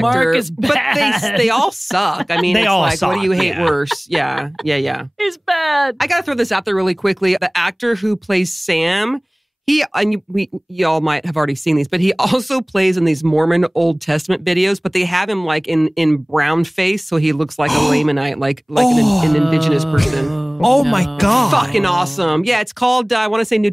Mark is but they bad. they all suck. I mean, They it's all like, what do you hate yeah. worse? Yeah, yeah, yeah. He's bad. I got to throw this out there really quickly. The actor who plays Sam, he and you, we y'all might have already seen these, but he also plays in these Mormon Old Testament videos. But they have him like in in brown face, so he looks like a Lamanite, like like an, an indigenous person. Oh, my God. Fucking awesome! Yeah, it's called. Uh, I want to say New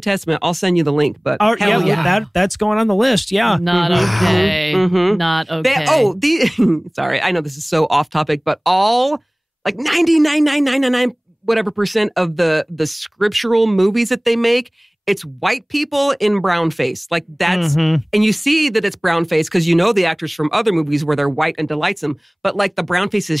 Testament. I'll send you the link. But Oh, hell yeah, yeah, that that's going on the list. Yeah. Not Mhm. okay. Mhm. Not okay. They, oh, the sorry, I know this is so off topic, but all like ninety nine nine nine nine nine whatever percent of the the scriptural movies that they make, it's white people in brown face. Like that's Mhm. and you see that it's brown face because you know the actors from other movies where they're white and delights them, but like the brown face is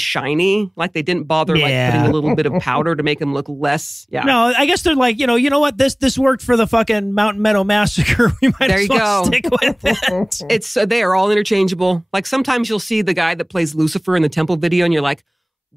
shiny, like they didn't bother like putting a little bit of powder to make them look less. Yeah. No, I guess they're like, you know, you know what? This this worked for the fucking Mountain Meadow Massacre. We might There as you well go. stick with it. It's uh, they are all interchangeable. Like sometimes you'll see the guy that plays Lucifer in the temple video, and you're like,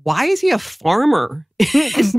why is he a farmer in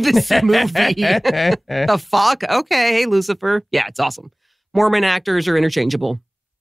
this movie? the fuck? Okay, hey Lucifer. Yeah, it's awesome. Mormon actors are interchangeable.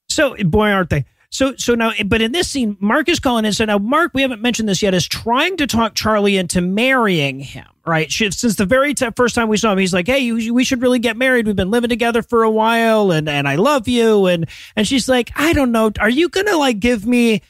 So boy, aren't they? So so now, but in this scene, Mark is calling in. So now, Mark, we haven't mentioned this yet, is trying to talk Charly into marrying him. Right? She- Since the very first time we saw him, he's like, "Hey, you, we should really get married. We've been living together for a while, and and I love you." And and she's like, "I don't know. Are you gonna like give me?"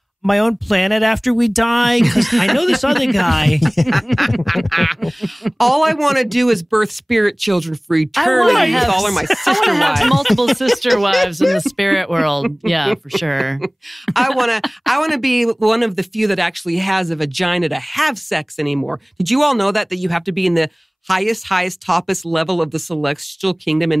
My own planet after we die, because I know this other guy. All I want to do is birth spirit children for eternity. wanna all are my sister want have wives. multiple sister wives in the spirit world. Yeah, for sure. I want to. I want to be one of the few that actually has a vagina to have sex anymore. Did you all know that that you have to be in the highest, highest, toppest level of the celestial kingdom in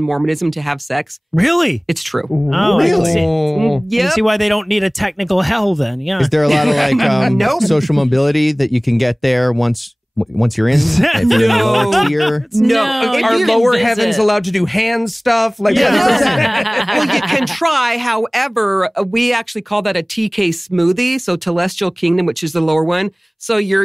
Mormonism to have sex. Really? It's true. Oh, I see. Oh. I can see why they don't need a technical hell then. Yeah. Is there a lot of like um, Nope. social mobility that you can get there once once you're in? If you're in the No. lower tier? No, If Are lower visit. heavens allowed to do hand stuff? Like, Yeah. what is No. that? well, you can try. However, uh, we actually call that a TK smoothie. So Telestial Kingdom, which is the lower one. So your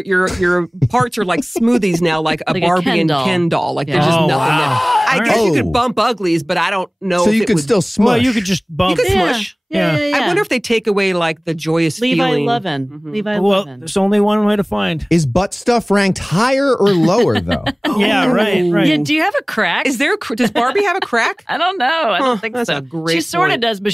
your your parts are like smoothies now, like a Like a Barbie Ken and doll. Ken doll. Like Yeah. there's just Oh, nothing wow. There. I All guess you could bump uglies, but I don't know. So if you it can would, still smush. well, you could just bump. You could Yeah. smush. Yeah, yeah, yeah. I wonder if they take away like the joyous Levi feeling. Levin. Mhm. Levi well, Levin. there's only one way to find. Is butt stuff ranked higher or lower though? Yeah, right, right. Yeah, do you have a crack? Is there? a cr- Does Barbie have a crack? I don't know. I don't Huh, think that's so. a great she sort of point. does, but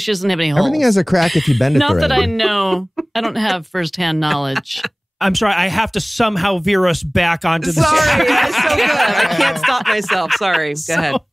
she doesn't have any holes. Everything has a crack if you bend it Not the that I way. know. I don't have firsthand knowledge. I'm sorry. I have to somehow veer us back onto the. Sorry, that's so good. I can't stop myself. Sorry. Go ahead.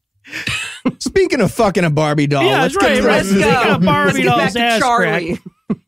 Speaking of fucking a Barbie doll, Yeah, let's that's right, to the right. rest of Let's this. Speaking of Barbie Let's get back dolls to ass Charly.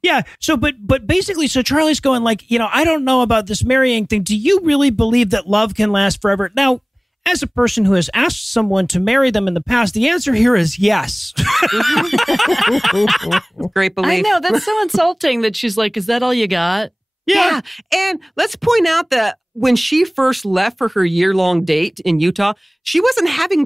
Yeah. So, but but basically, so Charly's going like, you know, I don't know about this marrying thing. Do you really believe that love can last forever? Now, as a person who has asked someone to marry them in the past, the answer here is yes. Mm-hmm. Great belief. I know that's so insulting that she's like, "Is that all you got?" Yeah. And let's point out that when she first left for her year long date in Utah, she wasn't having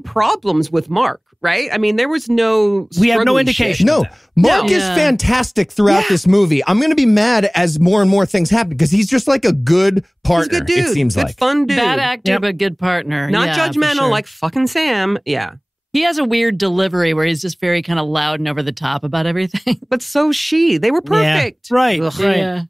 problems with Mark, right? I mean, there was no. We have no indication. No, Mark No. is Yeah. fantastic throughout Yeah. this movie. I'm going to be mad as more and more things happen because he's just like a good He's a partner. good dude. It seems good like. fun dude. Bad actor, Yep. but good partner. Not Yeah, judgmental sure. like fucking Sam. Yeah. he has a weird delivery where he's just very kind of loud and over the top about everything. But so she. They were perfect. Yeah, right. Ugh. Right.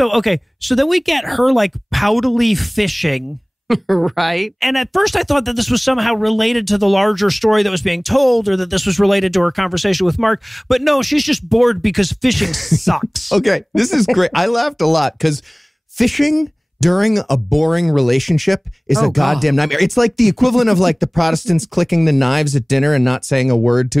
So okay. So then we get her like powdily fishing. right. And at first, I thought that this was somehow related to the larger story that was being told, or that this was related to her conversation with Mark. But no, she's just bored because fishing sucks. Okay, this is great. I laughed a lot because fishing during a boring relationship is Oh, a goddamn nightmare. It's like the equivalent of like the Protestants clicking the knives at dinner and not saying a word to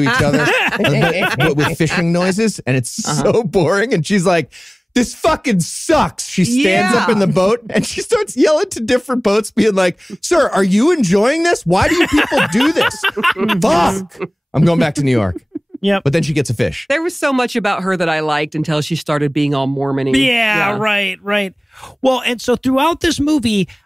each other but, but with fishing noises, and it's uh-huh. so boring. And she's like. This fucking sucks. She stands up in the boat and she starts yelling to different boats, being like, Sir, are you enjoying this? Why do you people do this? Fuck. I'm going back to New York. Yep. But then she gets a fish. There was so much about her that I liked until she started being all Mormon Yeah, right, right. Well, and so throughout this movie,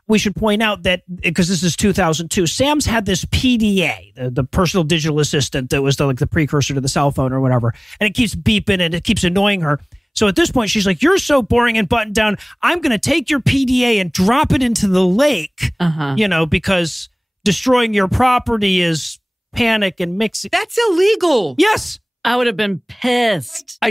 we should point out that because this is 2002, Sam's had this PDA, the, the personal digital assistant that was the, like the precursor to the cell phone or whatever, and it keeps beeping and it keeps annoying her. So at this point, she's like, "You're so boring and buttoned down. I'm going to take your PDA and drop it into the lake, Uh huh. you know, because destroying your property is panic and mixing." That's illegal. Yes, I would have been pissed. I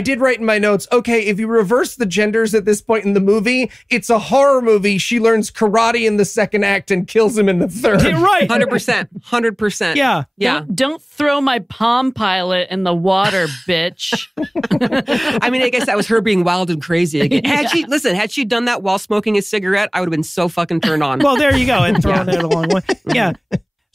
did write in my notes, okay, if you reverse the genders at this point in the movie, it's a horror movie. She learns karate in the second act and kills him in the third. You're right. 100%. 100%. Yeah. Yeah. Don't, don't throw my Palm Pilot in the water, bitch. I mean, I guess that was her being wild and crazy again. Had she, listen, had she done that while smoking a cigarette, I would have been so fucking turned on. Well, there you go, and throwing it along way. Yeah.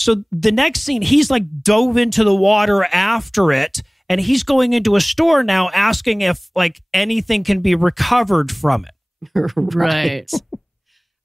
So the next scene, he's like dove into the water after it, and he's going into a store now, asking if like anything can be recovered from it. right.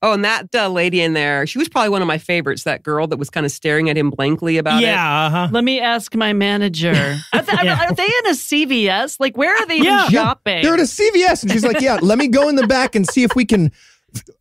Oh, and that uh, lady in there, she was probably one of my favorites, that girl that was kind of staring at him blankly about it. yeah, uh-huh. Let me ask my manager. Are, th- Yeah. are they in a CVS? Like, where are they even Yeah. shopping? They're at a CVS, and she's like, "Yeah, let me go in the back and see if we can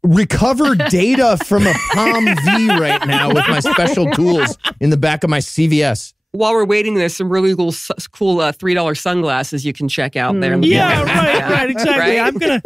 recover data from a Palm V right now with my special tools in the back of my CVS." While we're waiting, there's some really cool, cool uh, $3 sunglasses you can check out there. in the Yeah, back. right, right, exactly. Right? I'm gonna,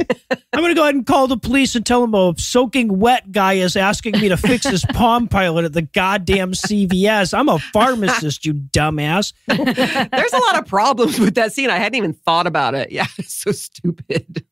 I'm gonna go ahead and call the police and tell them a soaking wet guy is asking me to fix his Palm Pilot at the goddamn CVS. I'm a pharmacist, you dumbass. There's a lot of problems with that scene. I hadn't even thought about it. Yeah, it's so stupid.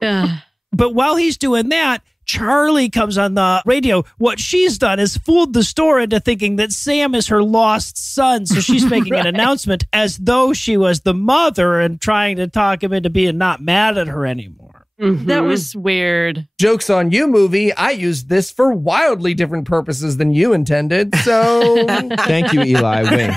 Ugh. But while he's doing that, Charlie comes on the radio. What she's done is fooled the store into thinking that Sam is her lost son. So she's making an announcement as though she was the mother and trying to talk him into being not mad at her anymore. That Mhm. was weird. Joke's on you, movie. I used this for wildly different purposes than you intended. So Thank you, Eli. Wink.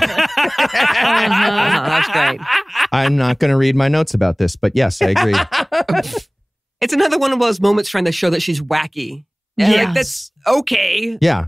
Uh-huh, that's great. I'm not going to read my notes about this, but yes, I agree. It's another one of those moments trying to show that she's wacky. And, like, that's okay. Yeah.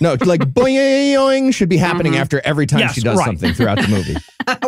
No, like boing should be happening Mhm. after every time Yes, she does right. something throughout the movie.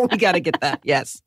we got to get that. Yes.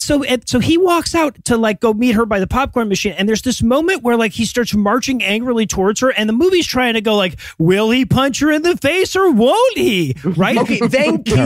so so he walks out to like go meet her by the popcorn machine and there's this moment where like he starts marching angrily towards her and the movie's trying to go like will he punch her in the face or won't he right Okay, thank you.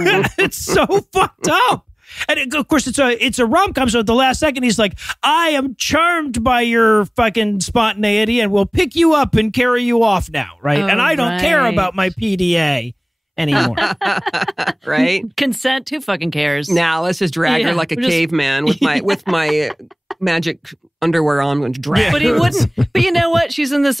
it's so fucked up and it- of course it's a it's a rom-com so at the last second he's like i am charmed by your fucking spontaneity and will pick you up and carry you off now right Oh, and i don't care about my pda anymore right. Consent. Who fucking cares? Now let's just drag Yeah, her like a just- caveman with my with my uh, magic underwear on. I'm going to drag. But he wouldn't. But you know what? She's in this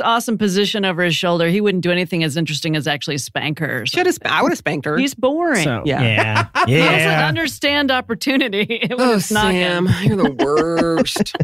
awesome position over his shoulder. He wouldn't do anything as interesting as actually spank her. or Should have. I would have spanked her. He's boring. so Yeah. yeah yeah, He doesn't understand opportunity. when oh, it's knocking. Sam, you're the worst.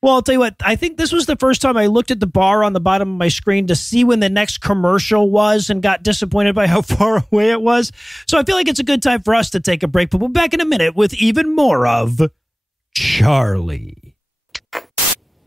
Well, I'll tell you what, I think this was the first time I looked at the bar on the bottom of my screen to see when the next commercial was and got disappointed by how far away it was. So I feel like it's a good time for us to take a break, but we'll be back in a minute with even more of Charly.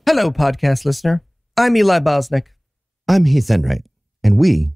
Hello, podcast listener. I'm Eli Bosnick. I'm Heath Enwright, and we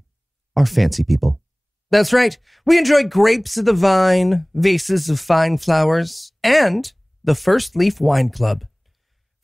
are fancy people. That's right. We enjoy grapes of the vine, vases of fine flowers, and the First Leaf Wine Club.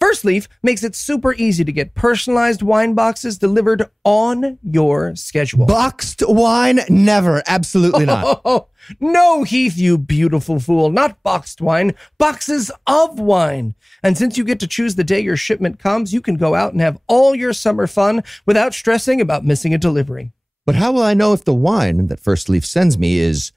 First Leaf makes it super easy to get personalized wine boxes delivered on your schedule. Boxed wine? Never. Absolutely not. Oh, no, Heath, you beautiful fool. Not boxed wine, boxes of wine. And since you get to choose the day your shipment comes, you can go out and have all your summer fun without stressing about missing a delivery. But how will I know if the wine that First Leaf sends me is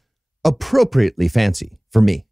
appropriately fancy for me?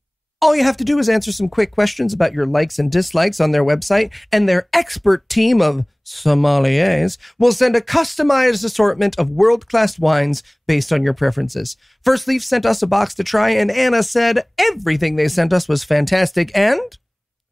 All you have to do is answer some quick questions about your likes and dislikes on their website, and their expert team of sommeliers will send a customized assortment of world class wines based on your preferences. First Leaf sent us a box to try, and Anna said everything they sent us was fantastic and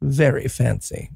very fancy.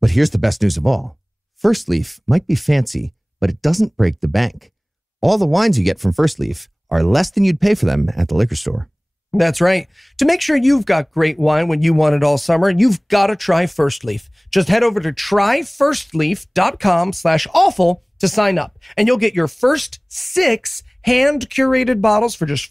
But here's the best news of all First Leaf might be fancy, but it doesn't break the bank. All the wines you get from First Leaf are less than you'd pay for them at the liquor store. That's right. To make sure you've got great wine when you want it all summer, you've got to try First Leaf. Just head over to tryfirstleaf.com slash awful to sign up, and you'll get your first six hand curated bottles for just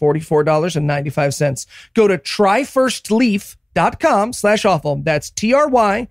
$44.95. Go to tryfirstleaf.com slash awful. That's T-R-Y-F-I-R-S-T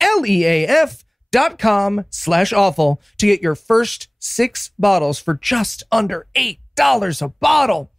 L-E-A-F dot com slash awful to get your first six bottles for just under $8 a bottle.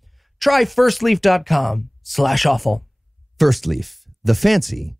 Try firstleaf.com slash awful. First Leaf, the fancy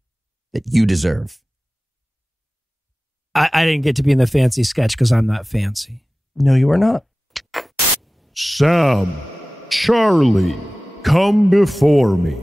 that you deserve. I, I didn't get to be in the fancy sketch because I'm not fancy. No, you are not. Sam, Charly, come before me.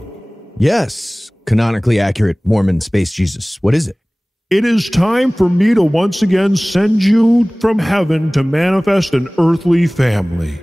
Yes, canonically accurate Mormon space Jesus. What is it? It is time for me to once again send you from heaven to manifest an earthly family.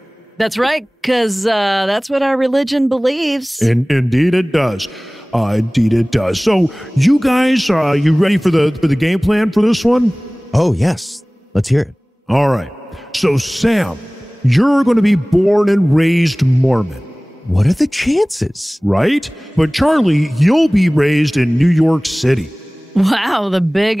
That's right, because uh, that's what our religion believes. In, indeed, it does. Uh, indeed, it does. So, you guys, uh, you ready for the for the game plan for this one? Oh, yes. Let's hear it. All right. So, Sam, you're going to be born and raised Mormon, What are the chances? right? But Charly, you'll be raised in New York City. Wow, the Big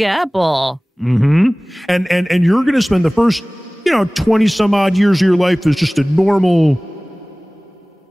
Apple. Mm-hmm. And and and you're going to spend the first, you know, 20 some odd years of your life is just a normal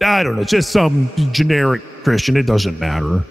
I don't know, just some generic Christian. It doesn't matter.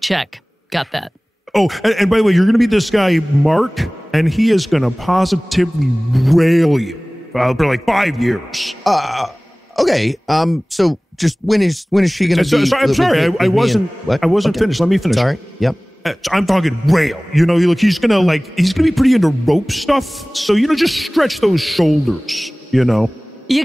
Check. Got that. Oh, and, and by the way, you're going to be this guy, Mark, and he is going to positively rail you uh, for like five years. Uh, Okay. Um. So, just when is when is she going to So- be? so- I'm sorry, me- I- with I wasn't- and- I wasn't Okay. finished. Let me finish. Sorry. Yep. Uh, I'm talking rail. You know, like he's gonna like he's gonna be pretty into rope stuff. So you know, just stretch those shoulders. You know, You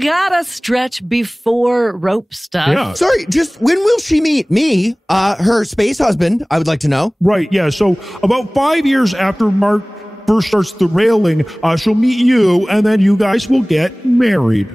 gotta stretch before rope stuff. yeah, Sorry. Just when will she meet me? Uh, her space husband. I would like to know. right, yeah. So about five years after Mark first starts the railing, uh, she'll meet you, and then you guys will get married.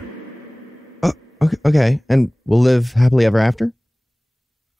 Okay. Okay. And we'll live happily ever after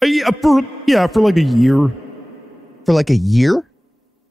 Uh, yeah, for yeah, for like a year. For like a year.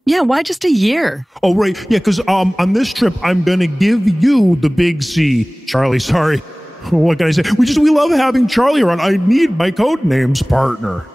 Yeah, why just a year? Oh right, yeah, because um on this trip I'm gonna give you the big C, Charly. Sorry, what can I say? We just we love having Charly around. I need my code names partner.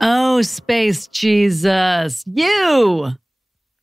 Oh, space Jesus. You.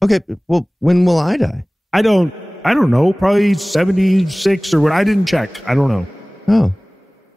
Okay. Well, when will I die? I don't. I don't know. Probably seventy six or what. I didn't check. I don't know. Oh,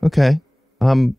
okay. Um,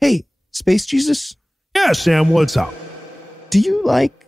hey, Space Jesus, Yeah, Sam. What's up? Do you like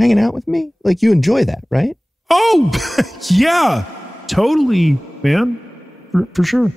hanging out with me? Like you enjoy that, right? Oh, yeah, totally, man. For, for sure.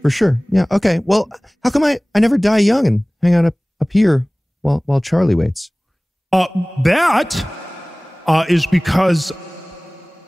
For sure. Yeah. Okay. Well, how come I, I never die young and hang out up, up here while while Charly waits? Uh, that uh, is because.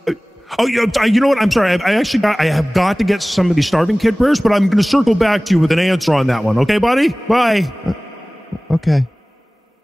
uh, Oh, uh, you know what? I'm sorry. I, I actually got. I have got to get some of these starving kid prayers, but I'm going to circle back to you with an answer on that one. Okay, buddy? Bye. Okay.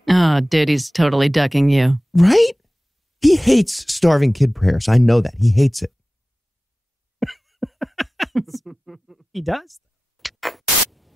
Oh, dude, he's totally ducking you. Right? He hates starving kid prayers. I know that. He hates it. He does.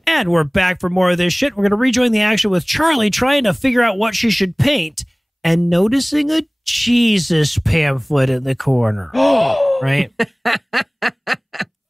And we're back for more of this shit. We're going to rejoin the action with Charly trying to figure out what she should paint and noticing a Jesus pamphlet in the corner. right?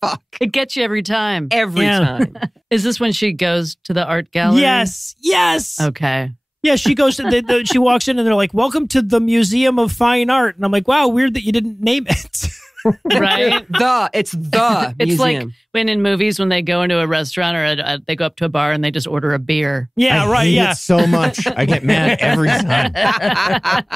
Fuck. It gets you every time. Every Yeah. time. Is this when she goes to the art gallery? Yes. Yes. Okay. Yeah, she goes to the, the, she walks in and they're like, "Welcome to the Museum of Fine Art." And I'm like, "Wow, weird that you didn't name it." Right? the it's the It's like when in movies when they go into a restaurant or a, a, they go up to a bar and they just order a beer. yeah, I right. hate Yeah. it so much. I get mad every time.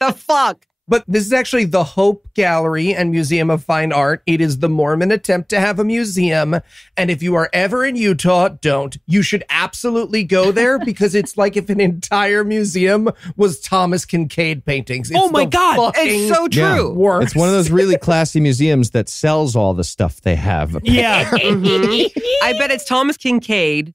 the fuck. But this is actually the Hope Gallery and Museum of Fine Art. It is the Mormon attempt to have a museum. And if you are ever in Utah, don't. You should absolutely go there because it's like if an entire museum was Thomas Kinkade paintings. It's Oh my God. It's so true. worst. It's one of those really classy museums that sells all the stuff they have. Yeah. Mhm. I bet it's Thomas Kinkade.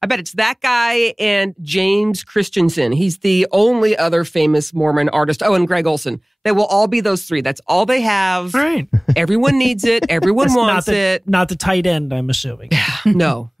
I bet it's that guy and James Christensen. He's the only other famous Mormon artist. Oh, and Greg Olson. They will all be those three. That's all they have. All right. Everyone needs it. Everyone That's not wants the, it. Not the tight end, I'm assuming. No.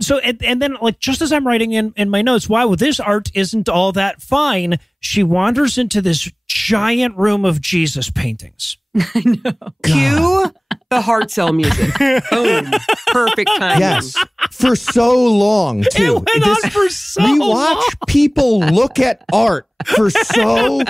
So and, and then like just as I'm writing in in my notes, wow, this art isn't all that fine. She wanders into this giant room of Jesus paintings. Cue the heart cell music. Boom. Perfect timing. Yes. For so long, too. It went This- on for so we long. watch people look at art for so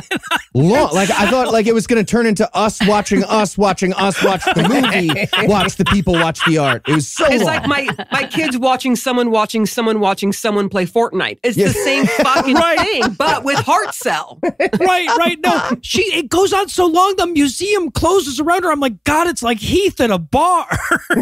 long. Like I thought, like it was going to turn into us watching us watching us watch the movie, watch the people watch the art. It was so It's long. like my my kids watching someone watching someone watching someone play Fortnite. It's Yeah. the same fucking Right. thing, but with heart cell. right, right. No, she it goes on so long. The museum closes around her. I'm like, God, it's like Heath at a bar.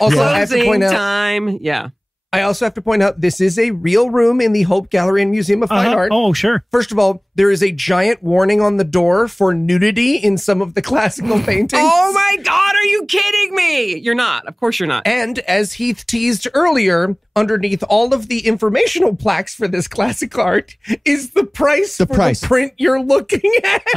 Also, I have to Closing point out. time. Yeah. I also have to point out this is a real room in the Hope Gallery and Museum of Fine Uh-huh. Art. Oh, sure. First of all, there is a giant warning on the door for nudity in some of the classical paintings. Oh my God, are you kidding me? You're not. Of course you're not. And as Heath teased earlier, underneath all of the informational plaques for this classic art is the price The for price. the print you're looking at.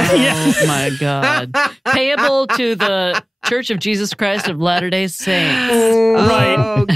Oh my God. Payable to the Church of Jesus Christ of Latter day Saints. Oh,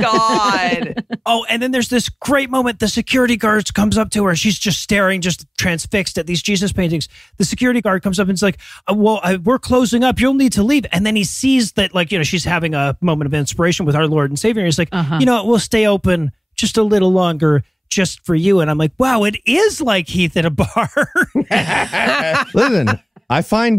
God. Oh, and then there's this great moment. The security guard comes up to her. She's just staring, just transfixed at these Jesus paintings. The security guard comes up and is like, uh, "Well, uh, we're closing up. You'll need to leave." And then he sees that, like, you know, she's having a moment of inspiration with our Lord and Savior. He's like, Uh-huh. "You know, what? we'll stay open just a little longer." Just for you. And I'm like, wow, it is like Heath at a bar. Listen, I find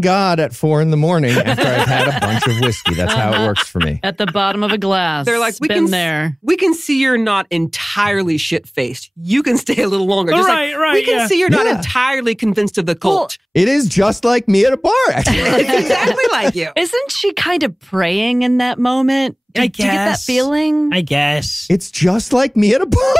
God at four in the morning after I've had a bunch of whiskey. That's how it uh-huh. works for me. At the bottom of a glass. They're like, we Been can there. We can see you're not entirely shit faced. You can stay a little longer. Just Right, like, right, We can yeah. see you're not Yeah. entirely convinced of the cult. It is just like me at a bar, actually. it's exactly like you. Isn't she kind of praying in that moment? I Did you get that feeling? I guess. It's just like me at a bar.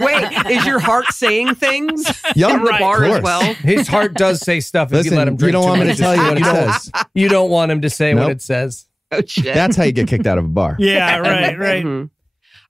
Wait, is your heart saying things Yup, in the of bar as well? His heart does say stuff if you let him drink You don't want me to tell you what it says. You don't want him to say what it says. Oh shit. That's how you get kicked out of a bar. Yeah, right, right. Mhm.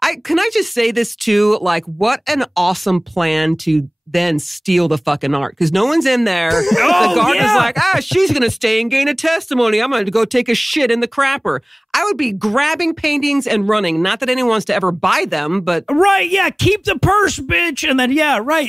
I can I just say this too? Like, what an awesome plan to then steal the fucking art because no one's in there. Oh, the guard yeah. is like, ah, she's gonna stay and gain a testimony. I'm gonna go take a shit in the crapper. I would be grabbing paintings and running. Not that anyone wants to ever buy them, but Right, yeah, keep the purse, bitch. And then, yeah, right.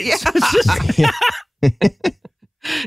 Yeah.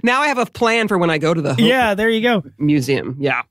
Now I have a plan for when I go to the Hope yeah, there you go. museum. Yeah.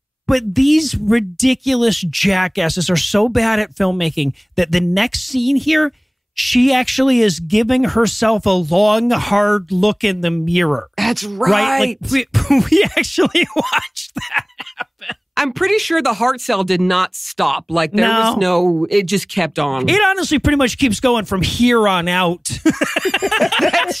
But these ridiculous jackasses are so bad at filmmaking that the next scene here, she actually is giving herself a long, hard look in the mirror. That's Right? right. Like we, we actually watched that. I'm pretty sure the heart cell did not stop. Like there No. was no, it just kept on. It honestly pretty much keeps going from here on out. That's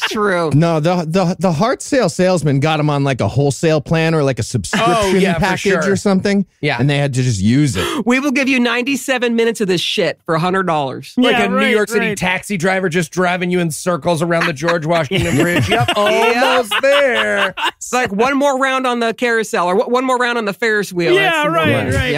true. No, the the the heart sale salesman got him on like a wholesale plan or like a subscription Oh, yeah, package sure. or something. Yeah. and they had to just use it. We will give you 97 minutes of this shit for $100. Yeah, Like Yeah, a New York City right. taxi driver just driving you in circles around the George Washington Bridge. Yep, almost there. It's like one more round on the carousel or one more round on the Ferris wheel. Yeah, That's the right, right.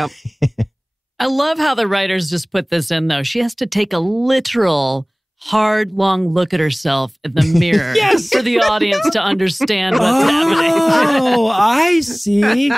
Yep. I love how the writers just put this in though. She has to take a literal hard long look at herself in the mirror Yes. for the audience to understand what's oh, happening. Oh, I see.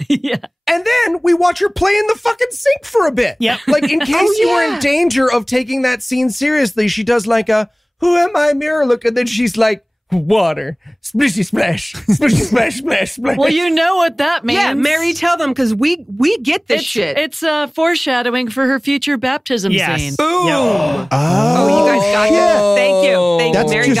yeah. And then we watch her play in the fucking sink for a bit. Yep. Like in oh, case Oh, you were in danger of taking that scene seriously, she does like a "Who am I?" mirror look, and then she's like, "Water, splishy splash, splishy splash, splash, splash." Well, you know what that means. Yeah, Mary, tell them because we we get this it's, shit. It's uh, foreshadowing for her future baptism Yes. scene. Boom. Yeah. Oh, you guys got yeah. it. Thank you. Thank That's you. Mary just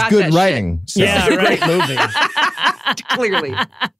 got good that writing. So- Yeah, right. great movie. Clearly.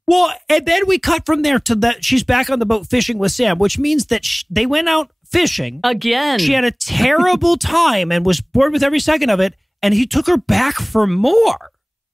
Well, and then we cut from there to that she's back on the boat fishing with Sam, which means that sh- they went out fishing. Again. She had a terrible time and was bored with every second of it, and he took her back for more.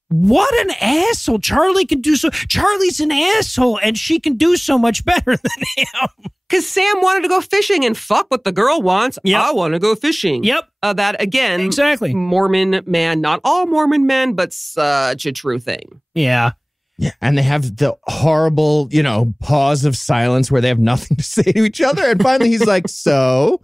What an asshole. Charly can do so. Charly's an asshole, and she can do so much better than him. Because Sam wanted to go fishing and fuck what the girl wants. Yep. I want to go fishing. Yep, Uh, that again, exactly. Mormon man, not all Mormon men, but such a true thing. Yeah. Yeah, and they have the horrible, you know, pause of silence where they have nothing to say to each other. And finally, he's like, "So,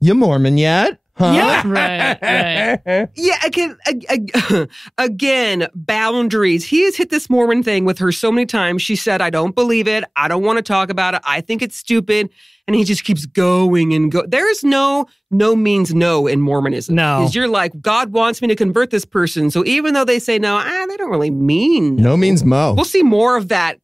you Mormon yet? Huh? Yeah. right, right. Yeah, again, ag- ag- again, boundaries. He has hit this Mormon thing with her so many times. She said, "I don't believe it. I don't want to talk about it. I think it's stupid." And he just keeps going and go. There is no no means no in Mormonism. No. because you're like God wants me to convert this person. So even though they say no, ah, they don't really mean No means mo. We'll see more of that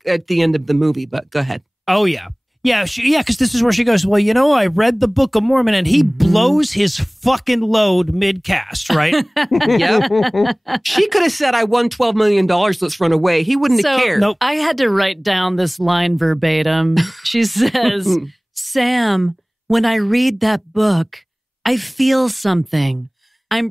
at the end of the movie. But go ahead. Oh yeah. Yeah, she, yeah, because this is where she goes. Well, you know, I read the Book of Mormon, and he mm-hmm. blows his fucking load mid cast, right? Yep. she could have said, "I won twelve million dollars. Let's run away." He wouldn't So have cared. Nope. I had to write down this line verbatim. She says, Sam, when I read that book, I feel something. I'm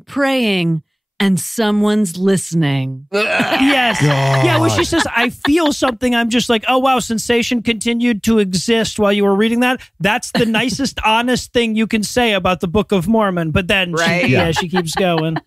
praying and someone's listening. yes. Yeah, when she says, I feel something, I'm just like, oh, wow, sensation continued to exist while you were reading that. That's the nicest, honest thing you can say about the Book of Mormon. But then, she- Right. yeah, she keeps going.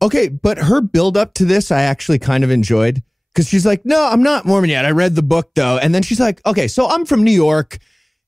Okay, but her build up to this, I actually kind of enjoyed because she's like, "No, I'm not Mormon yet. I read the book though," and then she's like, "Okay, so I'm from New York.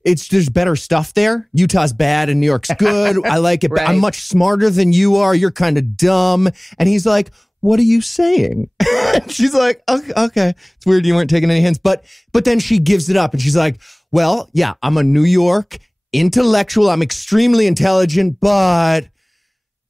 It's there's better stuff there. Utah's bad and New York's good. I like it. but I'm much smarter than you are. You're kind of dumb." And he's like, "What are you saying?" she's like, okay, "Okay, it's weird you weren't taking any hints, but but then she gives it up and she's like, "Well, yeah, I'm a New York intellectual. I'm extremely intelligent, but."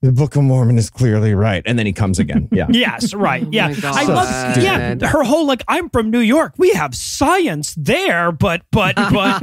The Book of Mormon is clearly right. And then he comes again. Yeah. Yes, right. Oh yeah. my I love yeah, her whole like I'm from New York. We have science there, but but but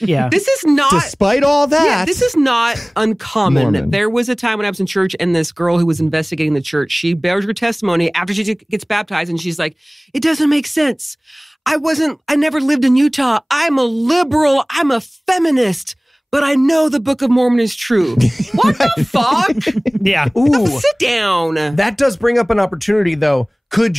yeah. This is not. Despite all that, Yeah, this is not uncommon. Mormon. There was a time when I was in church, and this girl who was investigating the church, she bears her testimony after she gets baptized, and she's like, "It doesn't make sense. I wasn't. I never lived in Utah. I'm a liberal. I'm a feminist." But I know the Book of Mormon is true. What the fuck? Yeah. Ooh. Sit down. That does bring up an opportunity, though. Could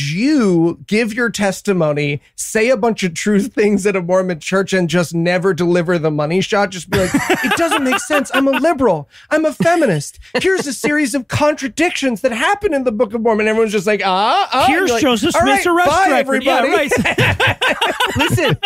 you give your testimony, say a bunch of true things at a Mormon church, and just never deliver the money shot? Just be like, it doesn't make sense. I'm a liberal. I'm a feminist. Here's a series of contradictions that happen in the Book of Mormon. Everyone's just like, ah, ah. Here's like, Joseph "All Smith's right, arrest bye, record. Yeah, everybody. right. Listen,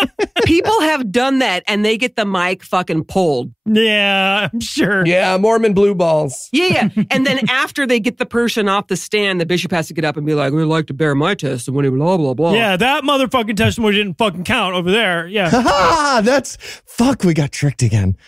people have done that, and they get the mic fucking pulled. Yeah, I'm sure. yeah, Mormon blue balls. Yeah, yeah. And then after they get the person off the stand, the bishop has to get up and be like, "We'd like to bear my testimony." Blah blah blah. Yeah, that motherfucking testimony didn't fucking count over there. Yeah. ah, that's fuck. We got tricked again.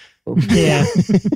Yeah.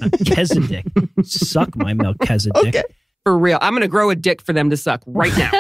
Melchizedek. Suck my Melchizedek. Okay. for real. I'm gonna grow a dick for them to suck right now.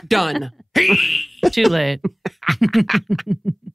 Done. Too late.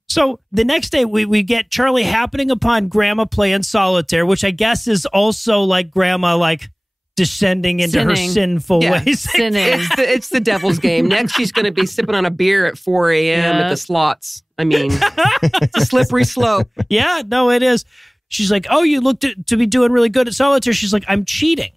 So the next day, we, we get Charly happening upon Grandma playing solitaire, which I guess is also like Grandma, like, descending into her sinful Yeah. ways. Sinning. It's the, it's the devil's game. Next, she's going to be sipping on a beer at 4 a.m. Yeah. at the slots. I mean, it's a slippery slope. yeah, no, it is. She's like, "Oh, you looked to, to be doing really good at solitaire." She's like, "I'm cheating,"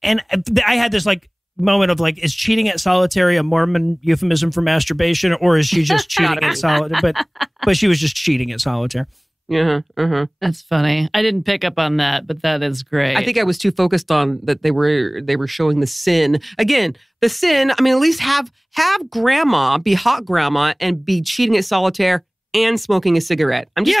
and I had this like moment of like, is cheating at solitaire a Mormon euphemism for masturbation, or is she just cheating at solitaire? But but she was just cheating at solitaire. Uh-huh, uh-huh. That's funny. I didn't pick up on that, but that is great. I think I was too focused on that they were they were showing the sin again. The sin. I mean, at least have have grandma be hot grandma and be cheating at solitaire and smoking a cigarette. I'm just Yes.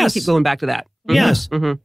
gonna keep going back to that. Mhm, Yes. mhm.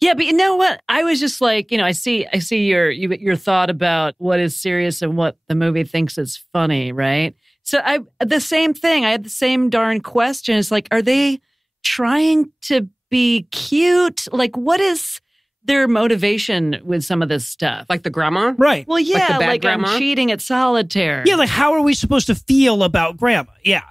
Yeah, but you know what? I was just like, you know, I see, I see your you, your thought about what is serious and what the movie thinks is funny, right? So I the same thing. I had the same darn question. It's like, are they trying to be cute? Like, what is their motivation with some of this stuff? Like the grandma. Right. well, yeah, bad like, grandma? I'm cheating at solitaire. Yeah, like how are we supposed to feel about grandma? Yeah.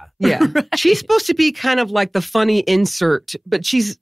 Yeah, she's supposed to be kind of like the funny insert, but she's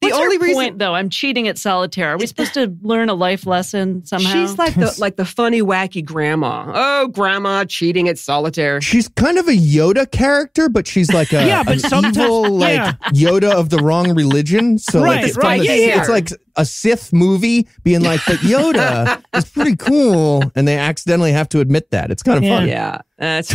the What's only her reason point, though, I'm cheating at solitaire. Are we supposed to learn a life lesson somehow? She's like the like the funny wacky grandma. Oh, grandma cheating at solitaire. She's kind of a Yoda character, but she's like a Yeah, but an sometimes- evil like yeah. Yoda of the wrong religion. So Right, like it's right, from the- yeah, yeah. it's like a Sith movie being like, but Yoda is pretty cool, and they accidentally have to admit that. It's kind of Yeah. funny. Yeah, that's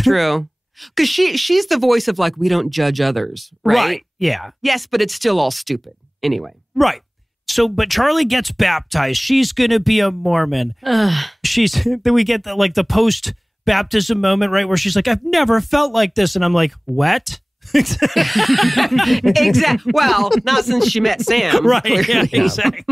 true. Because she she's the voice of like we don't judge others, right? Yeah. Yes, but it's still all stupid anyway. Right. So, but Charly gets baptized. She's going to be a Mormon. Ugh. She's then we get the like the post baptism moment, right, where she's like, "I've never felt like this," and I'm like, "What?" exactly. Well, not since she met Sam. right? Yeah, exactly.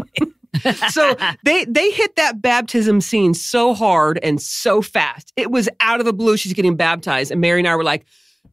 So they they hit that baptism scene so hard and so fast. It was out of the blue. She's getting baptized, and Mary and I were like,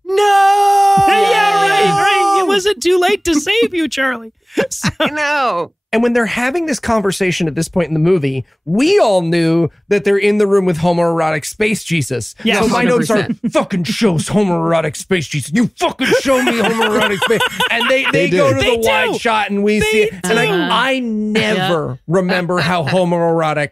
"No, yeah, right, right. It wasn't too late to save you, Charly. I know. And when they're having this conversation at this point in the movie, we all knew that they're in the room with homoerotic space Jesus. Yeah, so my notes are fucking shows homoerotic space Jesus. You fucking show me homoerotic space. And they, they, They go to They the do. wide shot and we They see it. And do. I, I never remember how homoerotic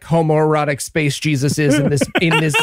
homoerotic space Jesus is in this in this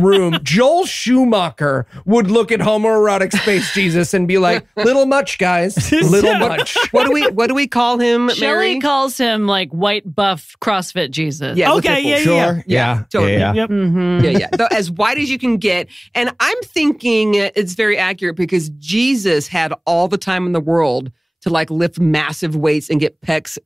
room. Joel Schumacher would look at homoerotic space Jesus and be like, little much, guys. Little much. What do we what do we call him, Shelly Mary? Calls him like white buff CrossFit Jesus. Yeah, with Okay, nipples. yeah, yeah. Sure. Yeah. totally. Yeah. Yep. Mm-hmm. yeah, yeah. Though, as wide as you can get. And I'm thinking it's very accurate because Jesus had all the time in the world to like lift massive weights and get pecs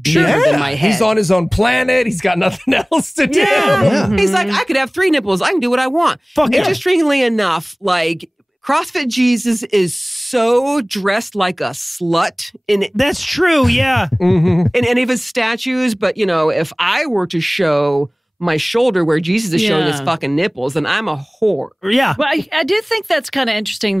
bigger than my head. He's on his own planet. He's got nothing else to do. Yeah. He's like, I could have three nipples. I can do what I want. Fuck yeah. Interestingly enough, like CrossFit Jesus is so dressed like a slut in That's true. Yeah. In any of his statues. But you know, if I were to show my shoulder where Jesus is showing his fucking nipples, then I'm a whore. Yeah. Well, I, I do think that's kind of interesting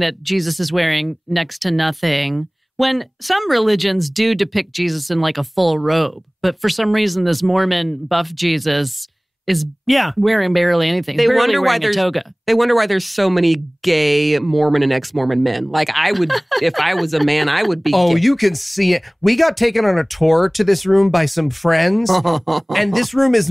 that Jesus is wearing next to nothing. When some religions do depict Jesus in like a full robe, but for some reason, this Mormon buff Jesus is Yeah. wearing barely anything. They barely wonder why there's- toga. They wonder why there's so many gay Mormon and ex-Mormon men. Like I would, if I was a man, I would be. Oh, gay. you can see it. We got taken on a tour to this room by some friends, and this room is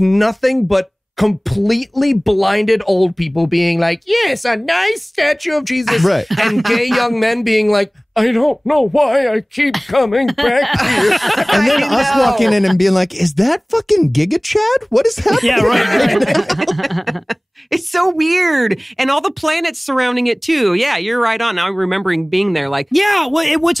nothing but completely blinded old people being like, Yes, a nice statue of Jesus. Right. And gay young men being like, I don't know why I keep coming back here. And then us walking in and being like, "Is that fucking Giga Chad? What is happening?" Yeah. Right. right. It's so weird, and all the planets surrounding it too. Yeah, you're right on. Now I'm remembering being there. Like, Yeah, what it, what's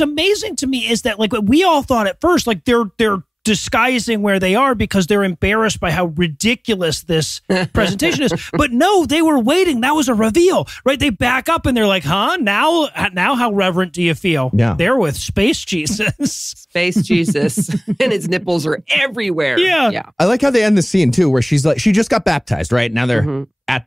amazing to me is that like we all thought at first like they're they're disguising where they are because they're embarrassed by how ridiculous this presentation is. But no, they were waiting. That was a reveal, right? They back up and they're like, "Huh? Now now how reverent do you feel?" Yeah. They're with Space Jesus. space Jesus, and his nipples are everywhere. Yeah. yeah. I like how they end the scene too, where she's like, she just got baptized, right? Now they're Mhm. at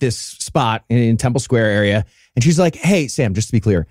this spot in, in Temple Square area, and she's like, "Hey, Sam, just to be clear,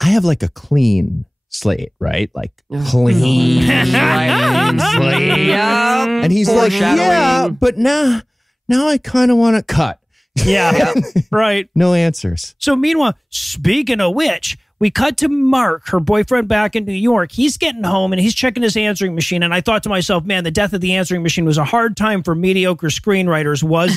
I have like a clean slate, right? Like clean slate." Yeah. And he's like, "Yeah, but now, now I kind of want to cut." yeah. right. No answers. So meanwhile, speaking of which, We cut to Mark, her boyfriend back in New York. He's getting home and he's checking his answering machine. And I thought to myself, man, the death of the answering machine was a hard time for mediocre screenwriters, was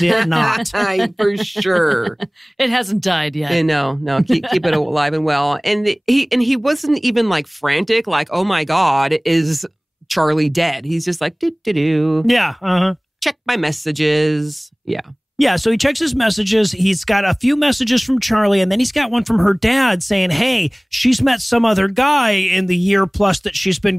it not? for sure. It hasn't died yet. And no, no, keep keep it alive and well. And he and he wasn't even like frantic, like, oh my God, is Charly dead? He's just like, do do do. yeah. Uh huh. Check my messages. Yeah. Yeah, so he checks his messages. He's got a few messages from Charly, and then he's got one from her dad saying, Hey, she's met some other guy in the year plus that she's been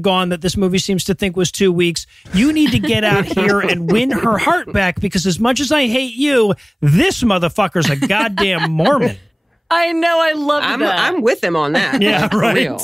gone that this movie seems to think was two weeks. You need to get out here and win her heart back because, as much as I hate you, this motherfucker's a goddamn Mormon. I know. I love I'm that. I'm with him on that. Yeah, right.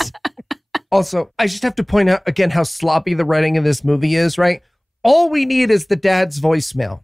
Also, I just have to point out again how sloppy the writing in this movie is, right? All we need is the dad's voicemail.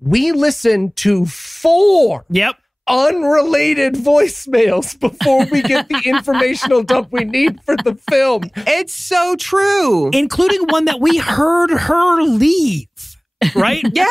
We listen to four Yep. unrelated voicemails before we get the informational dump we need for the film. It's so true. Including one that we heard her leave, right? yeah.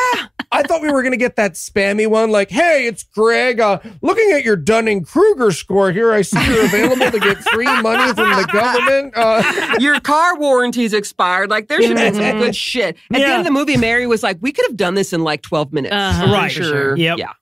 I thought we were going to get that spammy one like, hey, it's Greg. Uh, looking at your Dunning Kruger score here, I see you're available to get free money from the government. Uh, Your car warranty's expired. Like there should be some good shit. At the end of the movie, Mary was like, "We could have done this in like twelve minutes." Uh-huh. For Right. Sure. Yep. Yeah.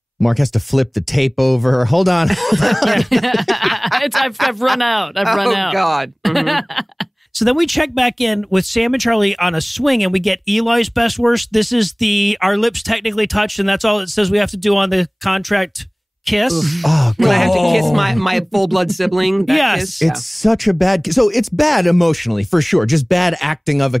Mark has to flip the tape over. Hold on. it's, I've, I've run out. I've run oh out. God. Mhm. So then we check back in with Sam and Charly on a swing and we get Eli's best worst. This is the our lips technically touched, and that's all it says we have to do on the contract kiss. Oh, when I have to kiss my my full blood sibling. That Yes. kiss, It's such a bad kiss. So it's bad emotionally for sure, just bad acting of a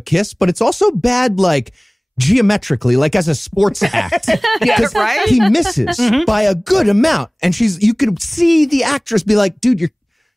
kiss, but it's also bad like geometrically, like as a sports act. yeah. right. he misses Mm-hmm. by a good amount, and she's you could see the actress be like, "Dude, you're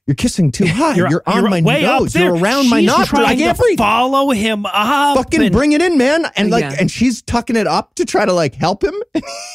you're kissing too high. You're, on my way up nose. there. You're around my She's nostril. I trying can't to breathe. follow him up. Fucking and- bring it in, man!" And like, Yeah. and she's tucking it up to try to like help him.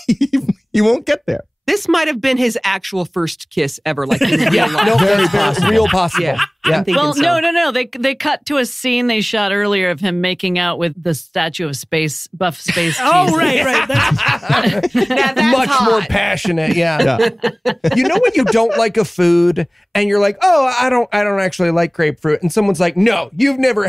he, he won't get there. This might have been his actual first kiss ever. Like in real life. no, Very very possible. real possible. Yeah. Yeah. Well, so. no, no, no. They they cut to a scene they shot earlier of him making out with the statue of space buff space. Oh, Jesus. right, right. That's, that's Much more passionate, yeah. Yeah. you know when you don't like a food and you're like, "Oh, I don't I don't actually like grapefruit." And someone's like, "No, you've never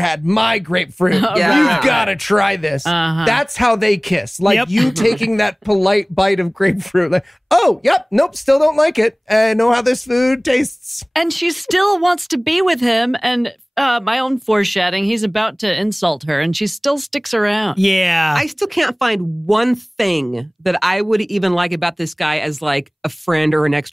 had my grapefruit. Yeah. You've got to try this." Uh-huh. That's how they kiss. Like Yep. you taking that polite bite of grapefruit like, "Oh, yep, nope, still don't like it. I know how this food tastes." And she still wants to be with him. And uh, my own foreshadowing, he's about to insult her, and she still sticks around. yeah. I still can't find one thing that I would even like about this guy as like a friend or a next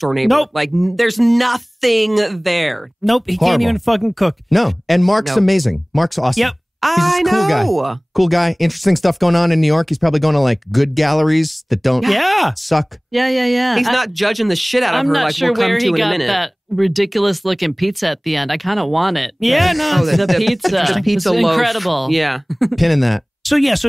door neighbor. Nope. Like n- there's nothing there. nope, he can't even fucking cook. No, and Mark's Nope. amazing. Mark's awesome. Yep. I a cool guy. Cool guy. Interesting stuff going on in New York. He's probably going to like good galleries that don't Yeah. suck. Yeah, yeah, yeah. He's I- not judging the shit out of her. I'm not like sure we'll come where to he got that ridiculous looking pizza at the end. I kind of want it. Yeah, no. Oh, the- the, the- pizza, the pizza was loaf. incredible. Yeah. Pinning that. So yeah, so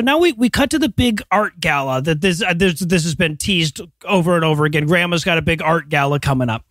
now we, we cut to the big art gala that this, uh, this this has been teased over and over again. Grandma's got a big art gala coming up.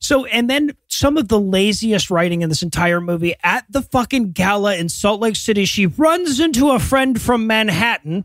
So and then some of the laziest writing in this entire movie at the fucking gala in Salt Lake City, she runs into a friend from Manhattan.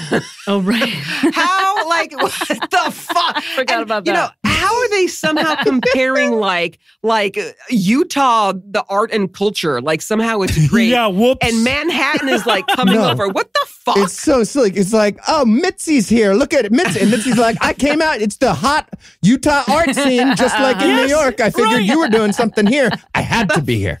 Oh right. How like what the fuck? Forgot And, about You know, how are they somehow comparing like like Utah the art and culture? Like somehow it's great. Yeah, whoops. And Manhattan is like coming No. over. What the fuck? It's so silly. It's like, oh, Mitzi's here. Look at it. Mitzi. And Mitzi's like, I came out. It's the hot Utah art scene, just like in Yes, New York. I figured right. you were doing something here. I had to be here.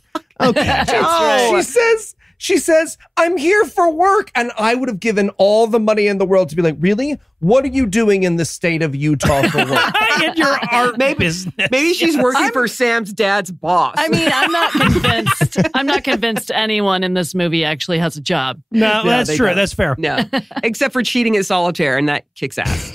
Okay. Oh. She says, she says, I'm here for work. And I would have given all the money in the world to be like, really? What are you doing in the state of Utah for work? in your art Maybe- business. Maybe she's working for Sam's dad's boss. I mean, I'm not convinced. I'm not convinced anyone in this movie actually has a job. No, that's true. don't. That's fair. no, except for cheating at solitaire, and that kicks ass.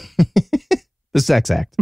The sex act.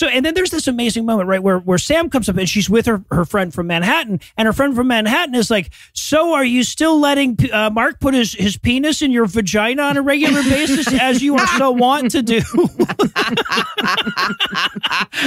So, and then there's this amazing moment, right, where where Sam comes up and she's with her her friend from Manhattan, and her friend from Manhattan is like, "So, are you still letting uh, Mark put his his penis in your vagina on a regular basis, as you are so wont to do?"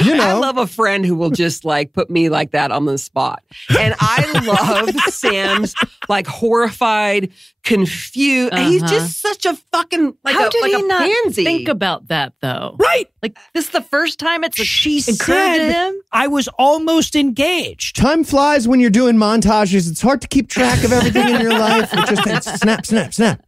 You know. I love a friend who will just like put me like that on the spot. And I love Sam's like horrified, confused. He's Uh-huh. just such a fucking like How a did like he a not pansy. think about that though? right? Like this is the first time it's she encouraged said him. I was almost engaged. Time flies when you're doing montages. It's hard to keep track of everything in your life. It just it's snap, snap, snap.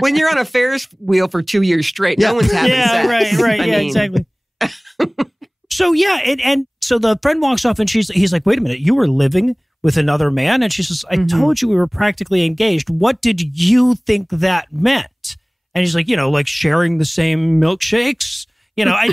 when you're on a Ferris wheel for two years straight, Yeah. no one's having yeah, sex. right, right, I yeah, mean, exactly. so yeah, and, and so the friend walks off, and she's he's like, "Wait a minute, you were living with another man?" And she says, "I Mhm. told you we were practically engaged. What did you think that meant?" And he's like, "You know, like sharing the same milkshakes." You know, I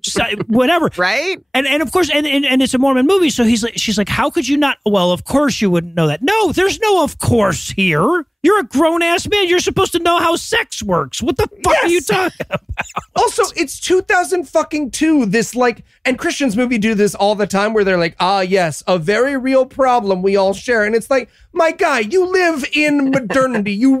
just, I- whatever. Right? And and of course, and, and and it's a Mormon movie, so he's like, she's like, how could you not? Well, of course you wouldn't know that. No, there's no of course here. You're a grown ass man. You're supposed to know how sex works. What the fuck are you talking? about? Also, it's 2000 fucking two. This like, and Christians movie do this all the time, where they're like, "Ah, yes, a very real problem we all share," and it's like, my guy, you live in modernity. you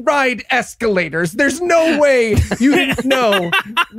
ride escalators. There's no way you didn't know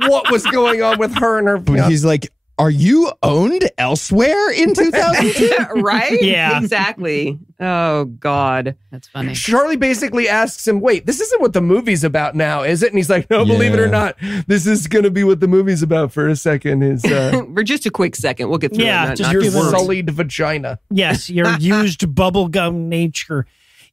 what was going on with her and her. But fiance. he's like, Are you owned elsewhere in 2002? right? Yeah. Exactly. Oh God. That's funny. Charly basically asks him, "Wait, this isn't what the movie's about now, is it?" And he's like, "No, believe it or not, this is gonna be what the movie's about for a second. Is uh, For just a quick second, we'll get through Yeah, it. Not, just your few too words. long. sullied vagina?" Yes, your used bubblegum nature.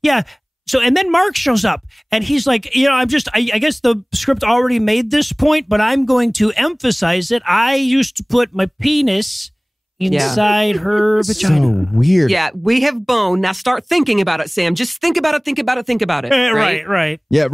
Yeah. So and then Mark shows up and he's like, you know, I'm just I, I guess the script already made this point, but I'm going to emphasize it. I used to put my penis inside her vagina. so weird. Yeah, we have bone. Now start thinking about it, Sam. Just think about it, think about it, think about it. Eh, right, right. Yeah.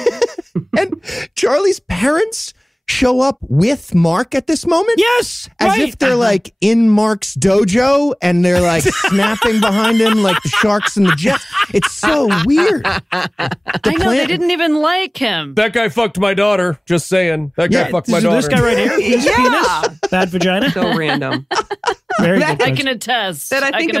and Charly's parents show up with Mark at this moment. Yes. As right. if they're uh-huh. like in Mark's dojo and they're like snapping behind him like the sharks and the jets. It's so weird. I know they didn't even like him. That guy fucked my daughter. Just saying. That guy Yeah, fucked my daughter. this guy right here, his Yeah. penis, bad vagina. So random. Very That- good. I can attest. that I think can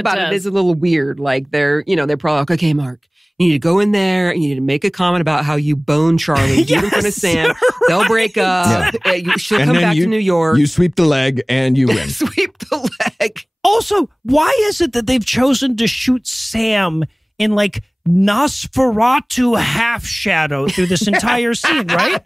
about attest. it is a little weird. Like they're, you know, they're probably like, okay, Mark, you need to go in there and you need to make a comment about how you bone Charly. Do it in front of Yes, Sam. They'll break up. Uh, you- She'll And come back you- to New York. You sweep the leg and you win. sweep the leg. Also, why is it that they've chosen to shoot Sam in like Nosferatu half shadow through this entire scene, right?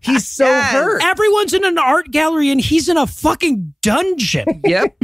He's so Yes. hurt. Everyone's in an art gallery and he's in a fucking dungeon. Yep.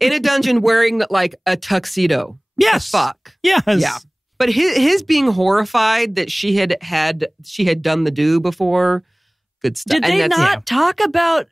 in a dungeon wearing like a tuxedo. Yes. Fuck. Yes. Yeah. But his, his being horrified that she had had she had done the do before, good stuff. Did they And that's- not talk about?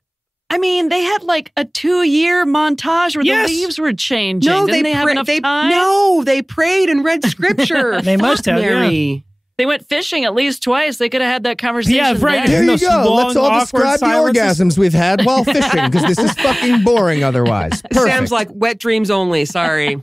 I mean, they had like a two-year montage where Yes. the leaves were changing. No, Didn't they, they, have pra- enough they time? no, they prayed and read scripture. They must Fuck have, yeah. Mary. They went fishing at least twice. They could have had that conversation. Yeah, right. then. There you go. long, Let's all awkward describe the orgasms we've had while fishing because this is fucking boring otherwise. Perfect. Sam's like wet dreams only. Sorry,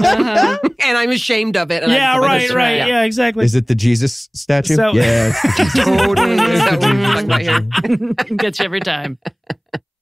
Uh-huh. and I'm ashamed of it. and I Yeah, right, right. Yeah. Yeah, exactly. Is it the Jesus statue? So- yeah. it's the Jesus. Totally. Is that what we're talking about here? Gets you every time.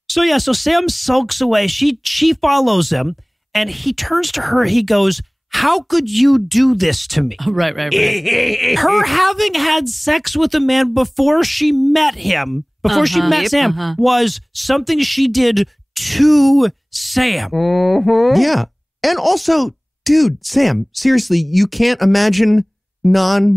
So yeah, so Sam sulks away. She she follows him and he turns to her. He goes, How could you do this to me? Right, right, right. her having had sex with a man before she met him, before she Uh-huh. met Yep, Sam, uh-huh. was something she did to Sam. Mhm. Yeah. And also, dude, Sam, seriously, you can't imagine non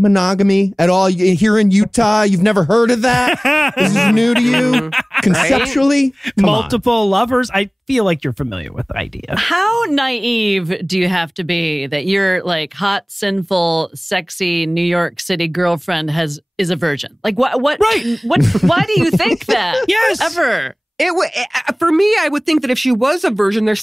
monogamy at all. Here in Utah, you've never heard of that? This is new to you Mhm. conceptually? Come on. Multiple lovers. I feel like you're familiar with the idea. How naive do you have to be that your like hot, sinful, sexy New York City girlfriend has is a virgin? Like what? What? Right. What? Why do you think that? Yes. Ever? It w- uh, for me, I would think that if she was a virgin, there's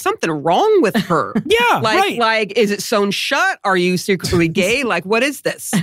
something wrong with her. Yeah, like, right. like, is it sewn shut? Are you secretly gay? like, what is this?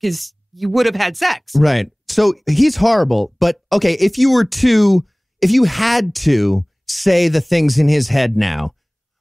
Because you would have had sex. Right. So he's horrible. But okay, if you were to, if you had to say the things in his head now,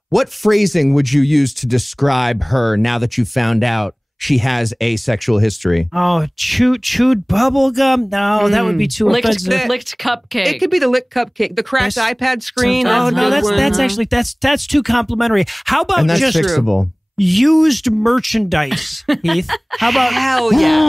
what phrasing would you use to describe her now that you found out she has a sexual history? Oh, chewed chewed bubble gum? No, that would be mm. too Licked, offensive. licked cupcake. It could be the licked cupcake, the cracked That's- iPad screen. Oh no, that's one. that's actually that's that's too complimentary. How about and that's just fixable. used merchandise, Heath? How about hell yeah,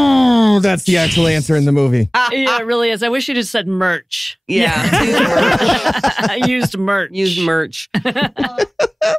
Oh, that's the actual answer in the movie. yeah, it really is. I wish you just said merch. yeah. Used merch. Used merch.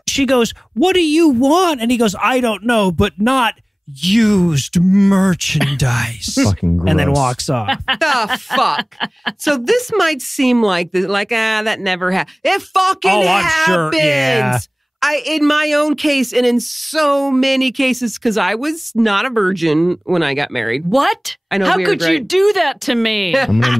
she goes, "What do you want?" And he goes, "I don't know, but not used merchandise. Fucking gross. and then walks off. the fuck? So this might seem like the, like ah that never happened. It fucking Oh, I'm sure, happens. yeah. I in my own case and in so many cases because I was not a virgin when I got married. What? I know, How weird, could you do that to me? I'm gonna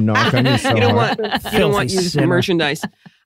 knock on you so you don't want you don't want used sinner. merchandise.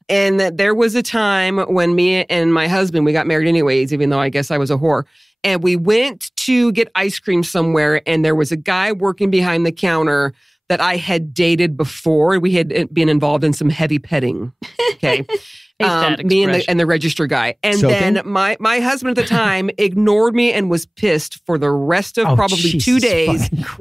And that there was a time when me and my husband we got married anyways, even though I guess I was a whore. And we went to get ice cream somewhere, and there was a guy working behind the counter that I had dated before. We had uh, been involved in some heavy petting. Okay. Um, me and the, and the register guy. And Choking? then my, my husband at the time ignored me and was pissed for the rest of Oh, probably two days fucking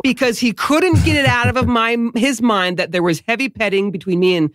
because he couldn't get it out of my his mind that there was heavy petting between me and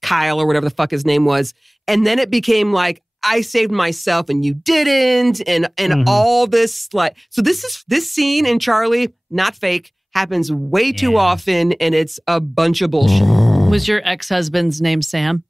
Kyle or whatever the fuck his name was. And then it became like I saved myself and you didn't and and Mhm. all this like so this is this scene in Charly not fake happens way too Yeah. often and it's a bunch of bullshit. Was your ex husband's name Sam?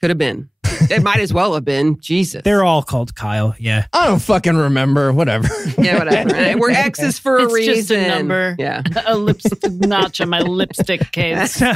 Could have been. It might as well have been. Jesus. They're all called Kyle. Yeah. I don't fucking remember. Whatever. yeah, whatever. We're exes for a It's reason. just a number. Yeah. a lipstick notch on my lipstick case.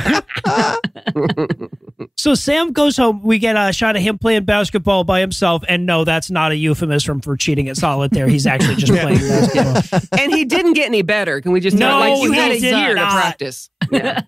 So Sam goes home. We get a shot of him playing basketball by himself. And no, that's not a euphemism for cheating at solitaire. He's actually just playing basketball. and he didn't get any better. Can we just No, not like you he had a did year to practice? Yeah.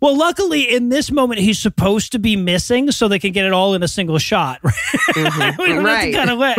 Well, luckily, in this moment, he's supposed to be missing so they can get it all in a single shot. Mm-hmm. We don't have to right. cut away.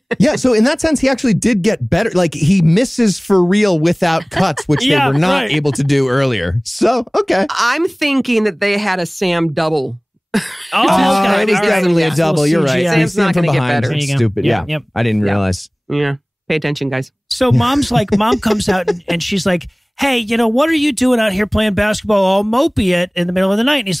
yeah. So in that sense, he actually did get better. Like he misses for real without cuts, which Yeah, they were not right. able to do earlier. So okay. I'm thinking that they had a Sam double. Oh, okay. Oh, it was All right. definitely Yeah. a double. Little You're right. CGI. He Sam's seen not from gonna get behind. better. There you go. Stupid. Yeah. Yep. I didn't Yeah. realize. Yeah. Pay attention, guys. So mom's like, mom comes out and, and she's like, hey, you know, what are you doing out here playing basketball all mopey at in the middle of the night? And he's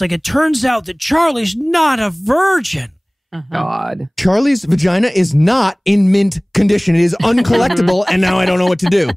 like, it turns out that Charly's not a virgin. Uh-huh. God. Charly's vagina is not in mint condition. It is uncollectible, and now I don't know what to do.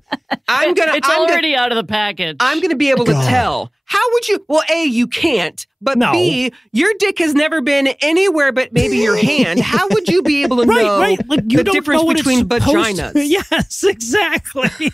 I'm gonna. It's I'm gonna, already out of the package. I'm gonna be able to tell. How would you? Well, a you can't, but No. b your dick has never been anywhere but maybe your hand. How would you be able to Right, know right. Like you the don't difference know what between vaginas? To, yes, exactly.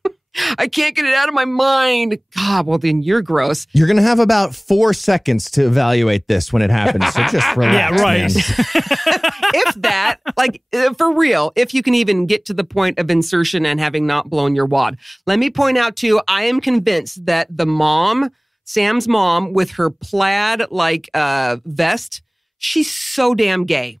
I can't get it out of my mind. God, well then you're gross. You're gonna have about four seconds to evaluate this when it happens. So just relax. yeah, right. if that, like uh, for real, if you can even get to the point of insertion and having not blown your wad. Let me point out too, I am convinced that the mom, Sam's mom, with her plaid like uh, vest, she's so damn gay.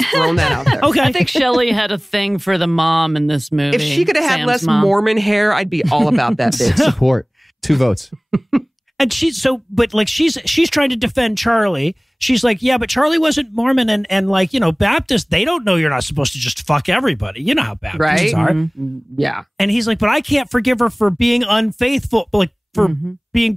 Just throwing that out there. Okay. I think Shelly had a thing for the mom in this movie. If she could have had Sam's less mom. Mormon hair, I'd be all about that bitch. Support. Two votes. And she's so, but like she's she's trying to defend Charly. She's like, yeah, but Charly wasn't Mormon, and and like you know Baptist, they don't know you're not supposed to just fuck everybody. You know how Baptists Right? are. Mhm. Yeah. And he's like, but I can't forgive her for being unfaithful, like for Mhm. Being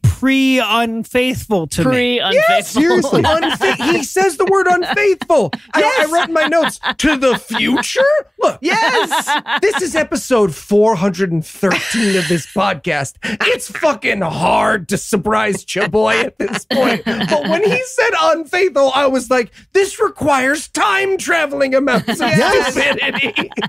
pre unfaithful to me. Pre unfaithful. seriously. Unfa- he says the word unfaithful. I, I wrote in my notes to the future. Look, Yes. this is episode 413 of this podcast. It's fucking hard to surprise Chaboy at this point. But when he said unfaithful, I was like, this requires time traveling amounts of Yes. stupidity.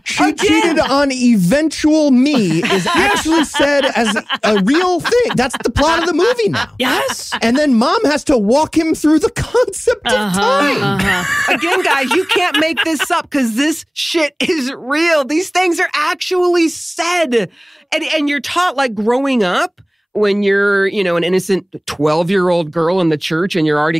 She cheated on eventual me is actually said as a real thing. That's the plot of the movie now. Yes. And then mom has to walk him through the concept of Uh-huh, time. uh-huh. Again, guys, you can't make this up because this shit is real. These things are actually said. And, and you're taught like growing up when you're, you know, an innocent 12 year old girl in the church and you're already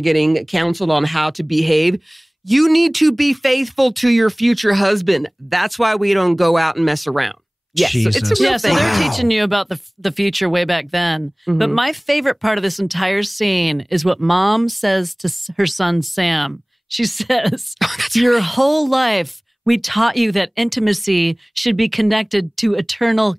getting counseled on how to behave. You need to be faithful to your future husband. That's why we don't go out and mess around. Yes, so it's a real Yeah, so they're Wow. teaching you about the the future way back then. But Mhm. my favorite part of this entire scene is what mom says to her son Sam. She says, "Your whole life we taught you that intimacy should be connected to eternal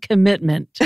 commitment."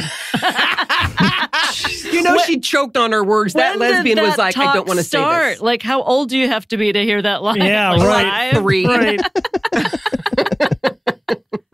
you know, she choked on her words. That When did lesbian was like, I don't want to say start. this. Like, how old do you have to be to hear that line? Yeah, Like, right. five? Three. Right.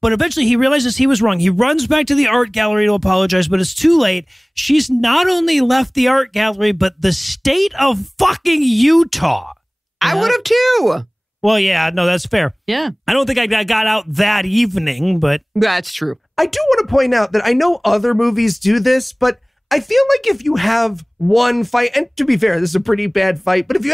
But eventually he realizes he was wrong. He runs back to the art gallery to apologize, but it's too late. She's not only left the art gallery, but the state of fucking Utah. I would have too. Well, yeah, no, that's fair. Yeah. I don't think I got- got out that evening, but That's true. I do want to point out that I know other movies do this, but I feel like if you have one fight, and to be fair, this is a pretty bad fight, but if you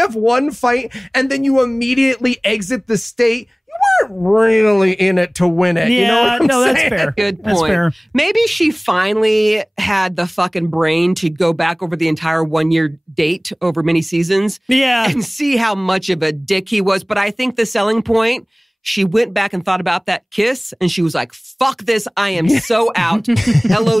have one fight and then you immediately exit the state, you weren't really in it to win it. yeah, you know what I'm no, that's fair. Good That's point. fair. Maybe she finally had the fucking brain to go back over the entire one year date over many seasons Yeah. and see how much of a dick he was. But I think the selling point, she went back and thought about that kiss and she was like, fuck this. I am so out. Hello,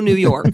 New York.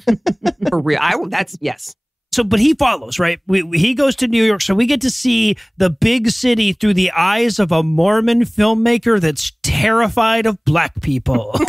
For real. I, that's, yes. So but he follows right we, we- he goes to new york so we get to see the big city through the eyes of a mormon filmmaker that's terrified of black people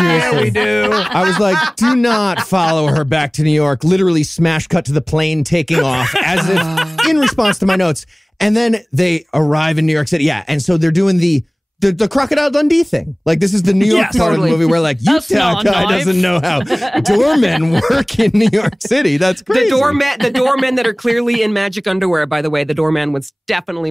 Yeah, we do. I was like, do not follow her back to New York. Literally smash cut to the plane taking off as if in response to my notes. And then they arrive in New York City. Yeah. And so they're doing the the, the Crocodile Dundee thing. Like this is the New York Yes, part totally. of the movie where like That's Utah not guy doesn't know how doormen work in New York City. That's crazy. The crazy. doorman, the doormen that are clearly in magic underwear, by the way, the doorman was definitely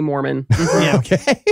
Mormon, Mhm. yeah Okay.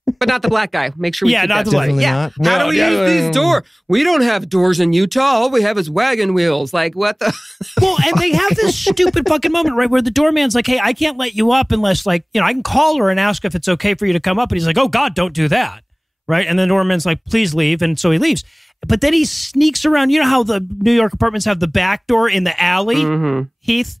But not the black guy. Make sure we Yeah, keep not that the black- Definitely Yeah. not. How No, do we yeah, use these door? We don't have doors in Utah. All we have is wagon wheels. Like what the? well and they have this stupid fucking moment right where the doorman's like hey i can't let you up unless like you know i can call her and ask if it's okay for you to come up and he's like oh god don't do that right and the doorman's like please leave and so he leaves but then he sneaks around you know how the new york apartments have the back door in the alley Mm-hmm. Heath,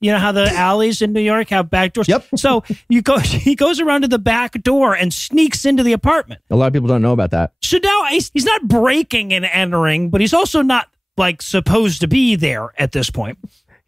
you know how the alleys in New York have back doors. Yep. So you go, he goes around to the back door and sneaks into the apartment. A lot of people don't know about that. So now he's, he's not breaking and entering, but he's also not like supposed to be there at this point.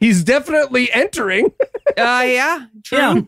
He's definitely entering. Uh, yeah, true. Yeah.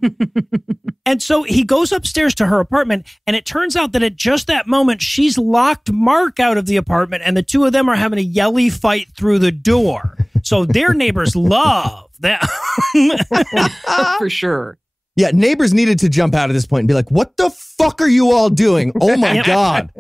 and so he goes upstairs to her apartment, and it turns out that at just that moment, she's locked Mark out of the apartment, and the two of them are having a yelly fight through the door. So their neighbors love that. for sure. Yeah, neighbors needed to jump out at this point and be like, "What the fuck are you all doing? Oh my god!"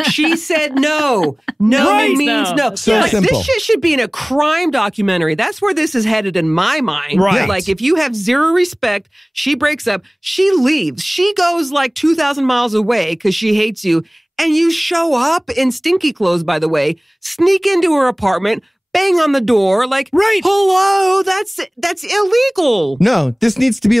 She said no. No Right. means No. no. So like, simple. This shit should be in a crime documentary. That's where this is headed in my mind. Right. Like if you have zero respect, she breaks up, she leaves. She goes like 2,000 miles away because she hates you. And you show up in stinky clothes, by the way, sneak into her apartment, bang on the door, like, Right. hello, that's that's illegal. No, this needs to be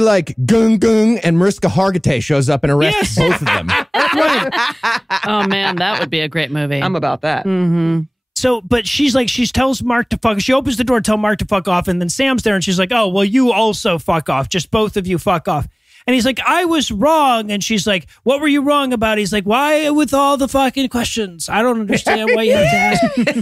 like Gung Gung and Mariska Hargitay shows up and arrests Yes. both of them. Oh man, that would be a great movie. I'm about that. hmm So, but she's like, she tells Mark to fuck. She opens the door, to tell Mark to fuck off, and then Sam's there, and she's like, "Oh, well, you also fuck off. Just both of you fuck off." And he's like, "I was wrong," and she's like, "What were you wrong about?" He's like, "Why with all the fucking questions? I don't understand why you have to ask."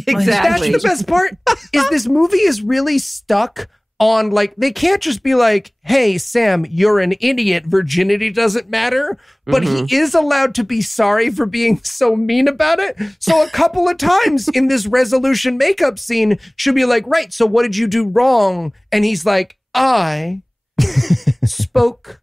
Exactly. That's the best part. Is this movie is really stuck on like they can't just be like, "Hey Sam, you're an idiot. Virginity doesn't matter." But he mm-hmm. is allowed to be sorry for being so mean about it. So a couple of times in this resolution makeup scene, she'll be like, "Right, so what did you do wrong?" And he's like, "I spoke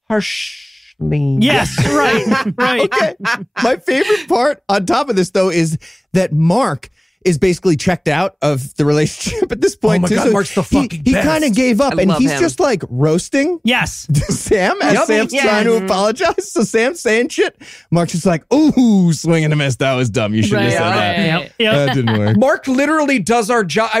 harshly." yes, right, right. okay. My favorite part on top of this though is that Mark is basically checked out of the relationship at this oh point. Oh my too. God, Mark's the he, fucking He best. kind of gave up, I and love he's him. just like roasting Yes, Sam as Yep. Sam's Yeah. trying to mm-hmm. apologize. So Sam's saying shit. Mark's just like, "Ooh, swing and a miss. That was dumb. You should have Right, said that. right. yeah. That didn't work." Mark literally does our job. I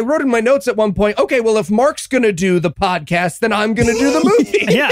wrote in my notes at one point, okay, well, if Mark's going to do the podcast, then I'm going to do the movie. yeah,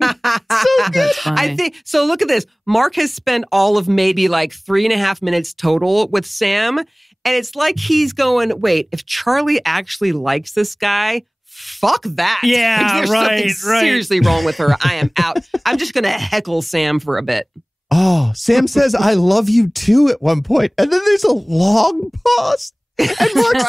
right. That's funny. I think so. Look at this. Mark has spent all of maybe like three and a half minutes total with Sam. And it's like he's going, wait, if Charly actually likes this guy, fuck that. Yeah, Like, there's right, something right. seriously wrong with her. I am out. I'm just going to heckle Sam for a bit. Oh, Sam says, "I love you too" at one point, and then there's a long pause, and Mark's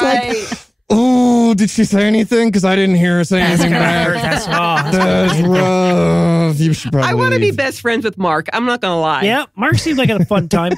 like, "Oh, did she say anything? Because I didn't hear her say anything back." That's, oh, that's That's rough. You should probably. I want to be best friends with Mark. I'm not going to lie. Yeah, Mark seems like a fun time.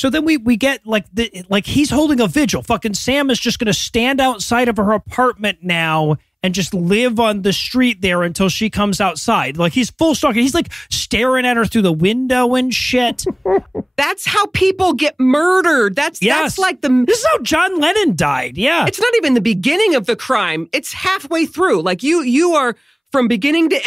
So then we we get like the like he's holding a vigil. Fucking Sam is just going to stand outside of her apartment now and just live on the street there until she comes outside. Like he's full stalker. He's like staring at her through the window and shit. That's how people get murdered. That's Yes. that's like the This is how John Lennon died. Yeah. it's not even the beginning of the crime. It's halfway through. Like you you are from beginning to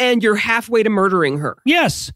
end, you're halfway to murdering her. Yes.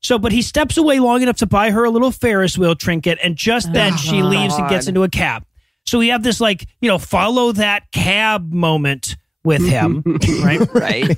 So, but he steps away long enough to buy her a little Ferris wheel trinket, and just oh, then Oh, she leaves and gets into a cab. So we have this like you know follow that cab moment with him, right? Right.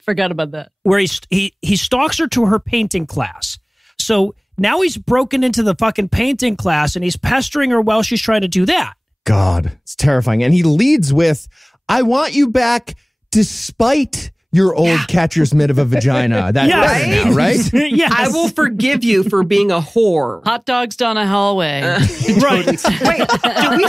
Forgot about that. Where he he he stalks her to her painting class. So now he's broken into the fucking painting class and he's pestering her while she's trying to do that. God, it's terrifying. And he leads with, I want you back despite your old catcher's mitt of a vagina. That Yeah. better now, right? yes. I will forgive you for being a whore. Hot dogs down a hallway. right. Wait, did we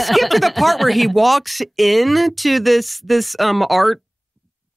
skip to the part where he walks into this this um art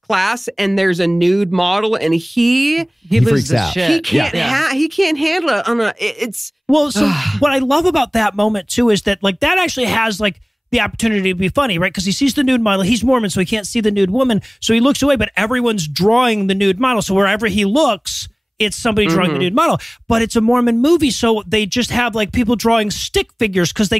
class and there's a nude model and he He, He loses freaks his out. shit. he can't Yeah. ha- he can't handle it on a it- it's Well, so what I love about that moment too is that like that actually has like the opportunity to be funny, right? Because he sees the nude model. He's Mormon, so he can't see the nude woman. So he looks away, but everyone's drawing the nude model. So wherever he looks, it's somebody drawing Mm-hmm. the nude model. But it's a Mormon movie, so they just have like people drawing stick figures because they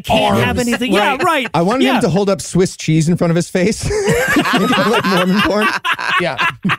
can't have Arms. anything. Yeah, right. I wanted yeah. him to hold up Swiss cheese in front of his face. like Mormon porn. Yeah.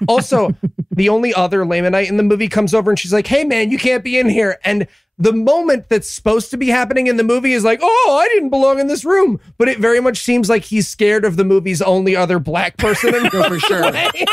Also, the only other Lamanite in the movie comes over and she's like, "Hey, man, you can't be in here." And the moment that's supposed to be happening in the movie is like, "Oh, I didn't belong in this room," but it very much seems like he's scared of the movie's only other black person. In for sure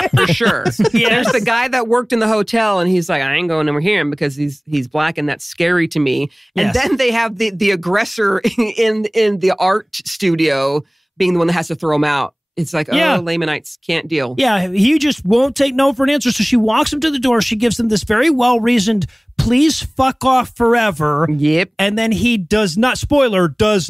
for sure Yes. there's the guy that worked in the hotel and he's like i ain't going over here because he's he's black and that's scary to me and Yes. then they have the the aggressor in in the art studio being the one that has to throw him out it's like oh, Yeah. oh lamanites can't deal Yeah, he just won't take no for an answer. So she walks him to the door. She gives him this very well reasoned, please fuck off forever. yep And then he does not, spoiler, does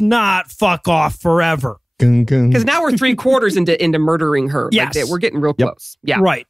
not fuck off forever. Gung, gung. because now we're three quarters into into murdering her Like, Yes. they- we're getting real Yep. close yeah Right.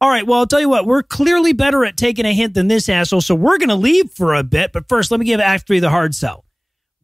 All right. Well, I'll tell you what, we're clearly better at taking a hint than this asshole. So we're going to leave for a bit. But first, let me give Act Three the hard sell.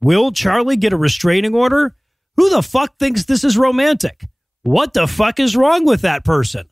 Will Charly get a restraining order? Who the fuck thinks this is romantic? What the fuck is wrong with that person?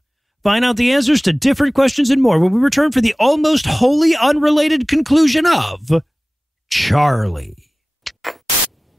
Find out the answers to different questions and more when we return for the almost wholly unrelated conclusion of Charly.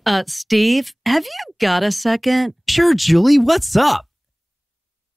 Uh, Steve, have you got a second? Sure, Julie, what's up?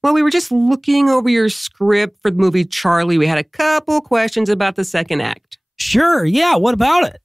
Well, we were just looking over your script for the movie Charly. We had a couple questions about the second act. Sure, yeah, what about it?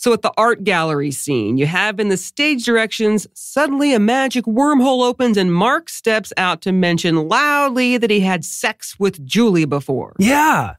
So, at the art gallery scene, you have in the stage directions, suddenly a magic wormhole opens and Mark steps out to mention loudly that he had sex with Julie before. Yeah.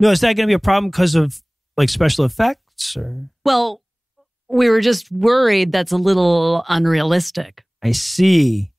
No, is that going to be a problem because of like special effects or? Well, we were just worried that's a little unrealistic. I see.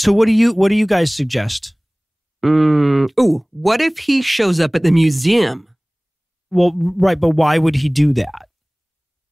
So what do you what do you guys suggest? Mm, ooh, what if he shows up at the museum? Well, right, but why would he do that?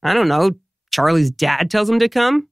I don't know. Charly's dad tells him to come?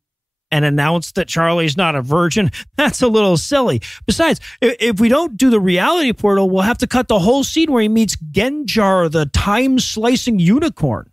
And announce that Charly's not a virgin? That's a little silly. Besides, if, if we don't do the reality portal, we'll have to cut the whole scene where he meets Genjar, the time slicing unicorn.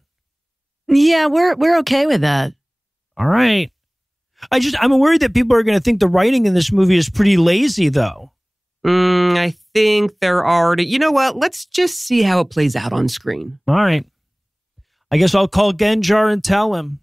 Yeah, we're we're okay with that. All right. I just I'm worried that people are going to think the writing in this movie is pretty lazy, though. Mm, I think they're already. You know what? Let's just see how it plays out on screen. All right. I guess I'll call Genjar and tell him.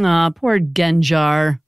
Ah, poor Genjar.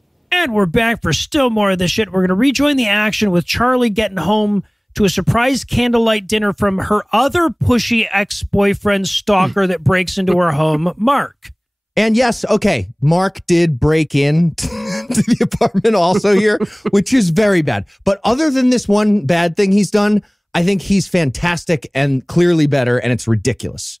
And we're back for still more of this shit. We're going to rejoin the action with Charly getting home to a surprise candlelight dinner from her other pushy ex boyfriend stalker that breaks into her home, Mark. And yes, okay, Mark did break in to the apartment also here, which is very bad. But other than this one bad thing he's done, I think he's fantastic and clearly better, and it's ridiculous.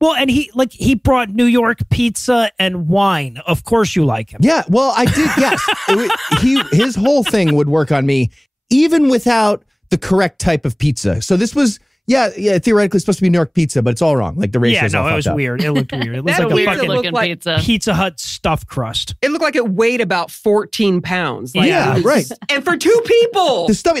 Well, and he like he brought New York pizza and wine. Of course, you like him. Yeah, well, I did. Yes, It he his whole thing would work on me, even without the correct type of pizza. So this was, yeah, yeah, theoretically supposed to be New York pizza, but it's all wrong. Like the Yeah, ratios all no, it was up. weird. It looked weird. It looked That like a weird fucking looking like pizza. Pizza Hut stuffed crust. It looked like it weighed about 14 pounds. Like, Yeah, was- right. And for two people. The stuff.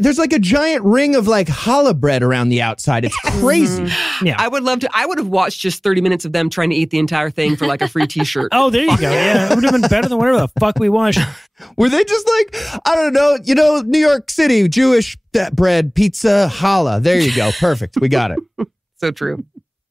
There's like a giant ring of like challah bread around the outside. It's crazy. Mm-hmm. Yeah. I would love to. I would have watched just 30 minutes of them trying to eat the entire thing for like a free t shirt. Oh, there you go. Yeah, it would have been better than whatever the fuck we watched. Were they just like, I don't know, you know, New York City, Jewish that bread, pizza, challah. There you go. Perfect. We got it. So true.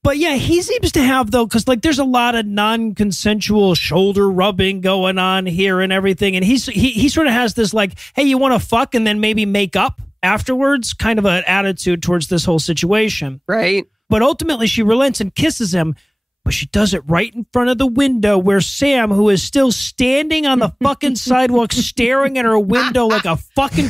But yeah, he seems to have though, because like there's a lot of non-consensual shoulder rubbing going on here and everything, and he's he he sort of has this like, hey, you want to fuck and then maybe make up afterwards, kind of an attitude towards this whole situation. Right? But ultimately, she relents and kisses him, but she does it right in front of the window where Sam, who is still standing on the fucking sidewalk staring at her window like a fucking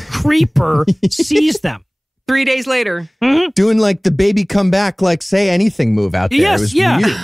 creeper, sees them. Three days later. Mm-hmm. Doing like the baby come back, like say anything move out there. Yes, it was yeah. weird.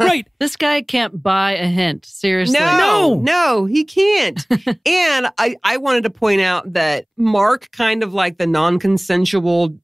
Right. This guy can't buy a hint. Seriously. No, No. no, he can't. and I, I wanted to point out that Mark kind of like the non-consensual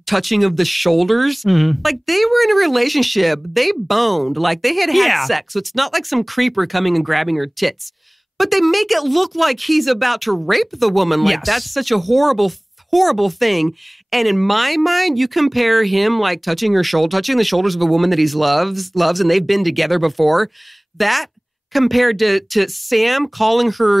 touching of the shoulders. Mhm. Like they were in a relationship. They boned. Like they had had Yeah. sex. So it's not like some creeper coming and grabbing her tits. But they make it look like he's about to rape the woman. Like Yes. that's such a horrible, horrible thing. And in my mind, you compare him like touching her shoulder, touching the shoulders of a woman that he loves, loves, and they've been together before. That compared to to Sam calling her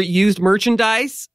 used merchandise,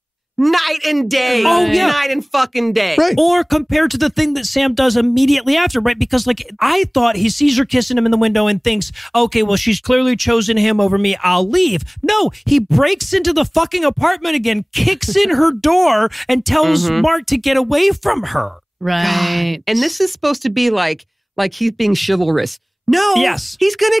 night and day. Oh, yeah. night and fucking day. Right. Or compared to the thing that Sam does immediately after, right? Because, like, I thought he sees her kissing him in the window and thinks, okay, well, she's clearly chosen him over me. I'll leave. No, he breaks into the fucking apartment again, kicks in her door, and tells Mhm. Mark to get away from her. Right. And this is supposed to be like like he's being chivalrous. No, Yes. he's gonna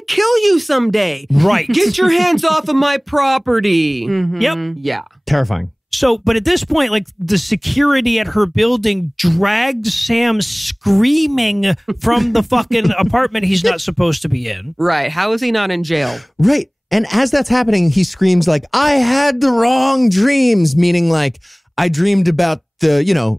kill you someday. Right. Get your hands off of my property. Mhm. Yep. Yeah. Terrifying. So, but at this point, like the security at her building drags Sam screaming from the fucking apartment he's not supposed to be in. Right. How is he not in jail? Right. And as that's happening, he screams like, I had the wrong dreams, meaning like I dreamed about the, you know,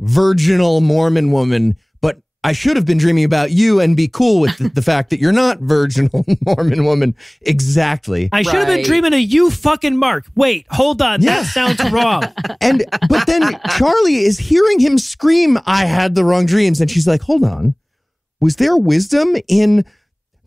virginal Mormon woman, but I should have been dreaming about you and be cool with the, the fact that you're not virginal Mormon woman. Exactly. I should have been Right. dreaming of you fucking Mark. Wait, hold on. That Yes. sounds wrong. And but then Charly is hearing him scream, I had the wrong dreams. And she's like, hold on. Was there wisdom in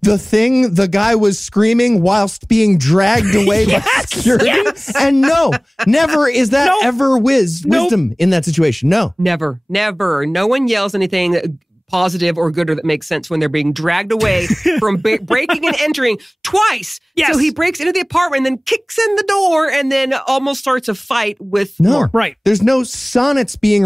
the thing the guy was screaming whilst being dragged away by security? yes. And no, never is that Nope. ever whiz Nope. wisdom in that situation. No. Never. Never. No one yells anything positive or good or that makes sense when they're being dragged away from ba- breaking and entering twice. Yes. So he breaks into the apartment and then kicks in the door and then almost starts a fight with No. Mark. Right. There's no sonnets being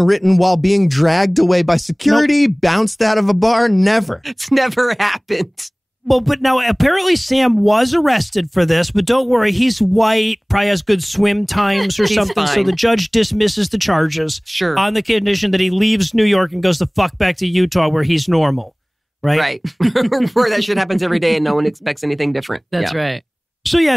written while being dragged away by security, bounced out of a bar. Never. It's never happened. Well, but now apparently Sam was arrested for this, but don't worry, he's white, probably has good swim times or He's something. So the judge dismisses the charges Sure. on the condition that he leaves New York and goes the fuck back to Utah where he's normal. Right. right. Where that shit happens every day and no one expects anything different. That's Yeah. right. So yeah,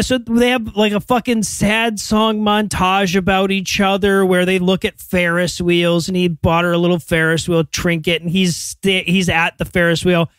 so they have like a fucking sad song montage about each other where they look at Ferris wheels and he bought her a little Ferris wheel trinket and he's sta he's at the Ferris wheel.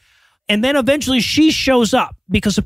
And then eventually she shows up because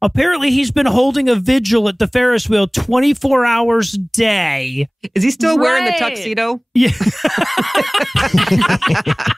apparently he's been holding a vigil at the Ferris wheel 24 hours a day. Is he still wearing the tuxedo? Yeah.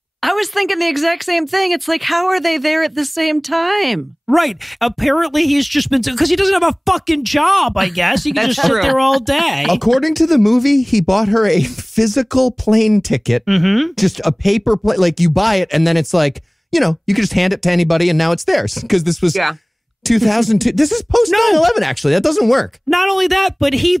I was thinking the exact same thing. It's like, how are they there at the same time? Right. Apparently he's just been because he doesn't have a fucking job, I guess. He can That's just sit there all day. According to the movie, he bought her a physical plane ticket, Mm-hmm. just a paper plane. Like you buy it, and then it's like, you know, you can just hand it to anybody, and now it's theirs. Because this was Yeah. 2002. this is post 9 11, actually. That doesn't work. Not only that, but he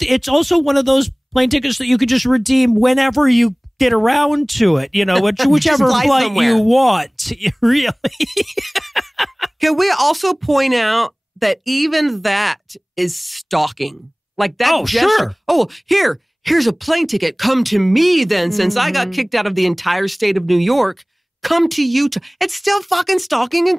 it's also one of those plane tickets that you could just redeem whenever you get around to it, you know, which, whichever flight somewhere. you want. Really. Can we also point out that even that is stalking? Like that Oh, gesture. sure. Oh, here, here's a plane ticket. Come to me then, since I got Mhm. kicked out of the entire state of New York. Come to Utah. It's still fucking stalking and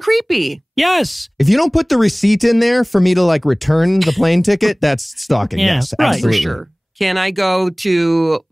creepy. Yes. If you don't put the receipt in there for me to like return the plane ticket, that's stalking. Yeah, yes, right. absolutely. For sure. Can I go to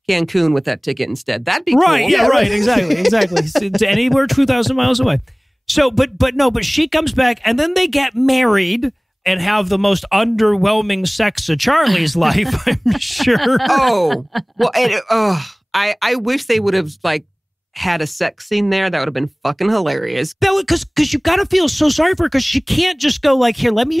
Cancun with that ticket instead? That'd be Right. cool. Yeah, right. Exactly. Exactly. So, to anywhere 2,000 miles away. So, but, but no, but she comes back and then they get married and have the most underwhelming sex of Charly's life, I'm sure. Oh, well, and, uh, I, I wish they would have like had a sex scene there. That would have been fucking hilarious. because because you got to feel so sorry for her because she can't just go like here let me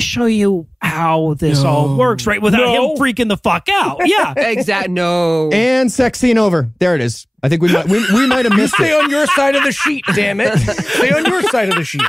show you how this all works right without No. him freaking the fuck out yeah exactly. No. And sex scene over. There it is. I think we might we, we might have missed Stay it. on your side of the sheet, damn it. Stay on your side of the sheet.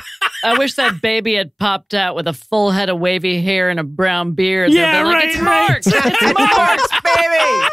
I wish that baby had popped out with a full head of wavy hair and a brown beard. Yeah, be like, right, It's right. Mark. It's Marks, baby.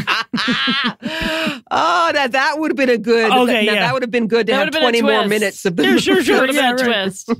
Oh, that that would have been a good. Okay, that, yeah. that would have been good to That have would've been twenty more minutes of the Yeah, sure, sure. Would have been Yeah, right. twist.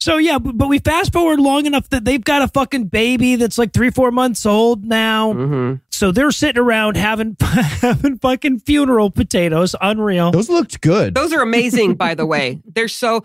So yeah, but, but we fast forward long enough that they've got a fucking baby that's like three, four months old now. hmm So they're sitting around having having fucking funeral potatoes. Unreal. Those looked good. Those are amazing, by the way. They're so.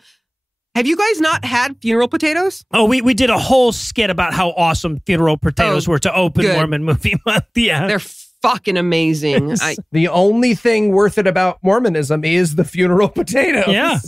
Have you guys not had funeral potatoes? Oh, we, we did a whole skit about how awesome funeral potatoes Oh, were to open good. Mormon movie month. Yeah. They're fucking amazing. I, The only thing worth it about Mormonism is the funeral potatoes. Yeah.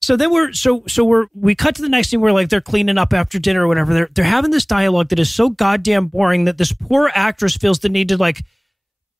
So then we're so so we're we cut to the next scene where like they're cleaning up after dinner or whatever. They're they're having this dialogue that is so goddamn boring that this poor actress feels the need to like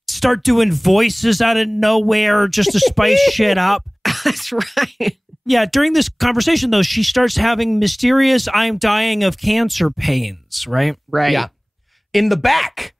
start doing voices out of nowhere just to spice shit up. that's right. Yeah, during this conversation though, she starts having mysterious I'm dying of cancer pains, right? Right. Yeah. In the back.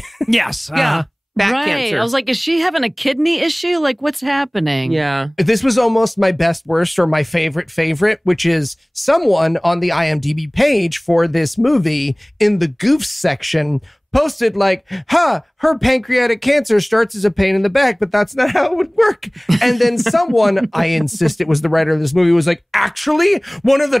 Yes. Yeah. Uh-huh. Back right. cancer. I was like, is she having a kidney issue? Like, what's happening? yeah. This was almost my best worst or my favorite favorite, which is someone on the IMDb page for this movie in the goofs section posted like, huh, her pancreatic cancer starts as a pain in the back, but that's not how it would work. And then someone, I insist it was the writer of this movie, was like, actually, one of the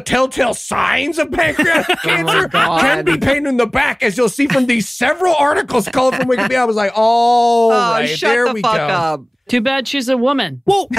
telltale signs of pancreatic oh cancer God. can be pain in the back, as you'll see from these several articles called from Wikipedia. I was like, oh, Oh, right, there the we go. up. Too bad she's a woman. Well, but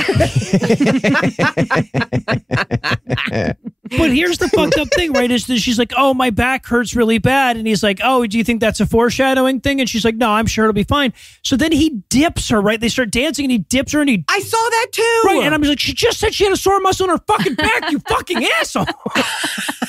here's the fucked up thing, right? Is that she's like, "Oh, my back hurts really bad," and he's like, "Oh, do you think that's a foreshadowing thing?" And she's like, "No, I'm sure it'll be fine." So then he dips her, right? They start dancing, and he dips her, and he I saw that too. right, and I'm just like, "She just said she had a sore muscle in her fucking back, you fucking asshole!"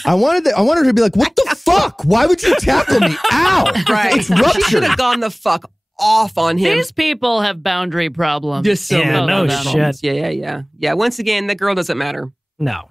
I wanted the, I wanted her to be like, "What the fuck? Why would you tackle me? Ow! right. It's She should have gone the fuck off on him. These people have boundary problems. Just so Yeah, many no problems. shit. Yeah, yeah, yeah. Yeah. Once again, the girl doesn't matter. No.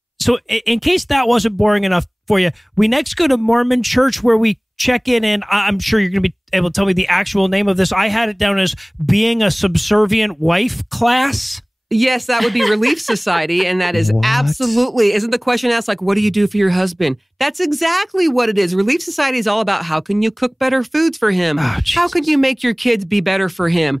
So, in case that wasn't boring enough for you, we next go to Mormon Church where we check in, and I'm sure you're going to be able to tell me the actual name of this. I had it down as being a subservient wife class. Yes, that would be Relief Society. And that is What? absolutely, isn't the question asked like, what do you do for your husband? That's exactly what it is. Relief Society is all about how can you cook better foods for him? Oh, how can you make your kids be better for him?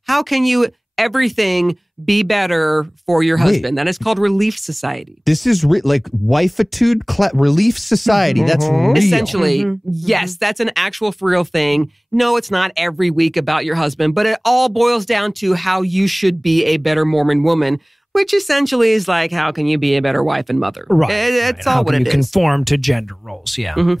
How can you everything be better for your Wait. husband? That is called Relief Society. This is re- like wifitude cla- relief society. That's Mhm. real. Essentially, Mhm. yes, that's an actual for real thing. No, it's not every week about your husband, but it all boils down to how you should be a better Mormon woman, which essentially is like, how can you be a better wife and mother? Right. It- right. it's How all what can it you is. conform to gender roles. Yeah. Mhm.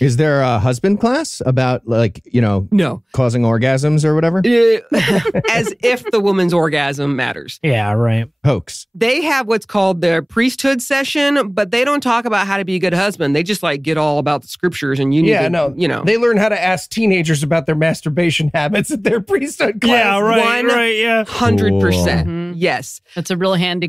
Is there a husband class about like you know No. causing orgasms or whatever? As if the woman's orgasm matters. Yeah, right. Hoax. They have what's called their priesthood session, but they don't talk about how to be a good husband. They just like get all about the scriptures and you need Yeah, to, no, you know. they learn how to ask teenagers about their masturbation habits at their priesthood class. Yeah, right, One- right, yeah. 100%. Mhm. Yes. That's a real handy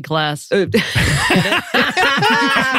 class. Uh,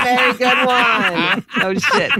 Very good one. Oh shit.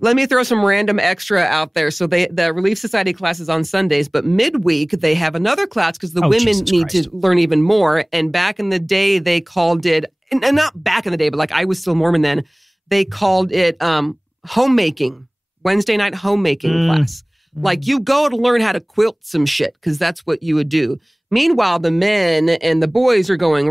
Let me throw some random extra out there. So they the Relief Society class is on Sundays, but midweek they have another class because the Oh, women Jesus need Christ. to learn even more. And back in the day, they called it and and not back in the day, but like I was still Mormon then. They called it um, homemaking Wednesday night homemaking Mm. class. Like you go to learn how to quilt some shit because that's what you would do. Meanwhile, the men and the boys are going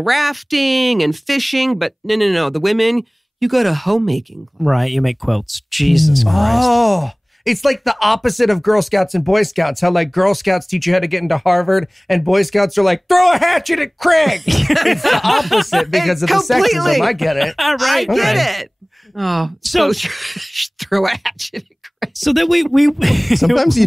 rafting and fishing, but no, no, no. The women, you go to homemaking class. Right. You make quilts. Jesus Mm. Christ. Oh, it's like the opposite of Girl Scouts and Boy Scouts. How like Girl Scouts teach you how to get into Harvard, and Boy Scouts are like throw a hatchet at Craig. it's the opposite because of the sexism. I get it. All right. I get right. it. Oh, So- so, throw a hatchet. So then we we Sometimes you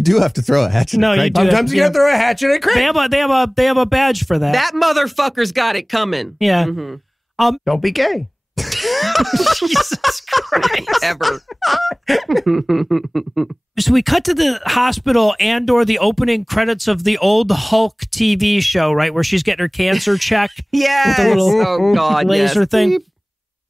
do have to throw a hatchet. No, at you Craig. do. Sometimes you Yeah. gotta throw a hatchet at Craig. they have a they have a they have a badge for that. That motherfucker's got it coming. yeah. Mhm. Don't be gay. Jesus Christ. Ever. So we cut to the hospital and or the opening credits of the old Hulk TV show, right, where she's getting her cancer check, yes. little oh God. laser yes. thing. Beep,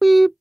beep.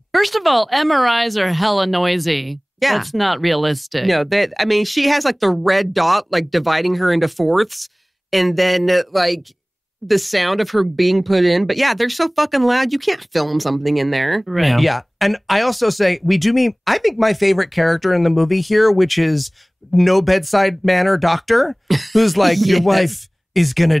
First of all, MRIs are hella noisy. Yeah. That's not realistic. No, that I mean, she has like the red dot, like dividing her into fourths, and then uh, like the sound of her being put in. But yeah, they're so fucking loud. You can't film something in there. Right. Yeah. Yeah. And I also say we do mean I think my favorite character in the movie here, which is no bedside manner doctor, who's like, Your wife is gonna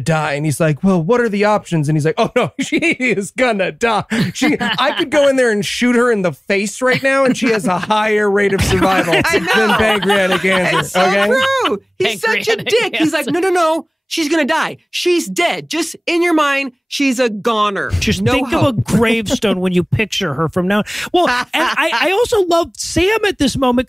die. And he's like, Well, what are the options? And he's like, Oh no, she is gonna die. She I could go in there and shoot her in the face right now, and she has a higher rate of survival than pancreatic cancer. It's so okay. true. He's such a Pancreatic dick. He's like, no, no, no. She's gonna die. She's dead. Just in your mind, she's a goner. Just no think hope. of a gravestone when you picture her from now. Well, and I, I also love Sam at this moment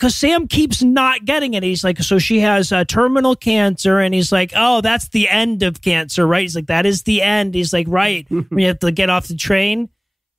because Sam keeps not getting it. He's like, so she has uh, terminal cancer, and he's like, oh, that's the end of cancer, right? He's like, that is the end. He's like, right. we have to get off the train.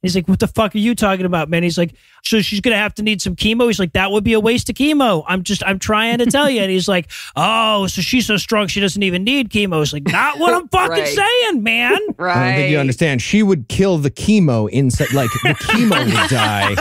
He's like, what the fuck are you talking about, man? He's like, so she's gonna have to need some chemo. He's like, that would be a waste of chemo. I'm just, I'm trying to tell you. And he's like, oh, so she's so strong she doesn't even need chemo. He's like, not what I'm fucking Right. saying, man. right. I don't think you understand. She would kill the chemo inside, like the chemo would die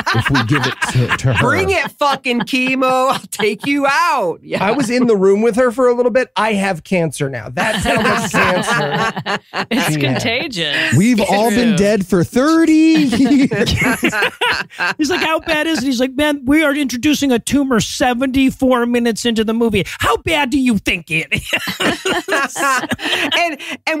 if we give it to, to her. Bring it, fucking chemo. I'll take you out. Yeah. I was in the room with her for a little bit. I have cancer now. That's how much cancer. It's Yeah. contagious. We've all been dead for 30 years. He's like, how bad is it? He's like, man, we are introducing a tumor 74 minutes into the movie. How bad do you think it is? and and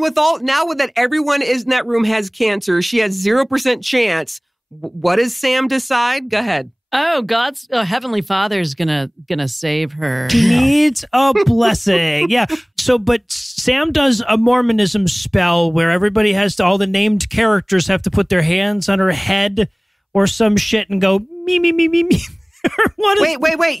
with all now with that everyone is in that room has cancer, she has zero percent chance. What does Sam decide? Go ahead. Oh, God's oh, heavenly Father's gonna gonna save her. She needs a blessing. Yeah. So, but Sam does a Mormonism spell where everybody has to, all the named characters have to put their hands on her head or some shit and go, me, me, me, me, me. what is Wait, wait, wait!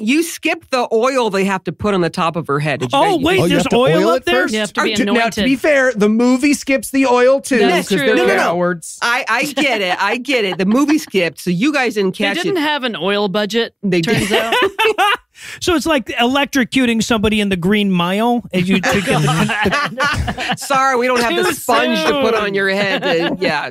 You skipped the oil they have to put on the top of her head. Did you Oh, guys- wait, Oh, you there's have to oil, oil up there? You have to oh, be to- now, to be fair, the movie skips the oil too That's because true. they're No, no, no. cowards. I, I get it. I get it. The movie skipped, so you guys didn't they catch didn't it. have an oil budget. They turns did. out. So it's like electrocuting somebody in the Green Mile. As you the- Sorry, we don't have the Too sponge to put on your head. to- yeah,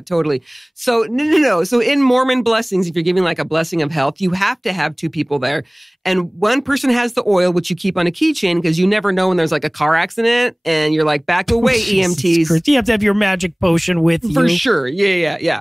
totally. So no, no, no. So in Mormon blessings, if you're giving like a blessing of health, you have to have two people there, and one person has the oil, which you keep on a keychain because you never know when there's like a car accident, and you're like, back away, Jesus EMTs. Christ. You have to have your magic potion with you. For sure. Yeah, yeah, yeah.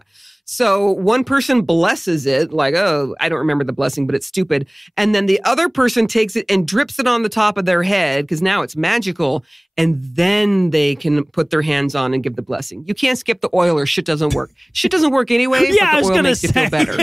So one person blesses it, like, oh, I don't remember the blessing, but it's stupid. And then the other person takes it and drips it on the top of their head because now it's magical. And then they can put their hands on and give the blessing. You can't skip the oil or shit doesn't work. Shit doesn't work anyway. Yeah, I but was the oil gonna makes you feel say. better.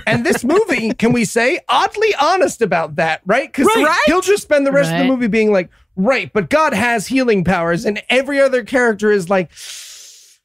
And this movie, can we say, oddly honest about that, right? Because Right. he'll just spend the rest of the movie being like, right, but God has healing powers, and every other character is like,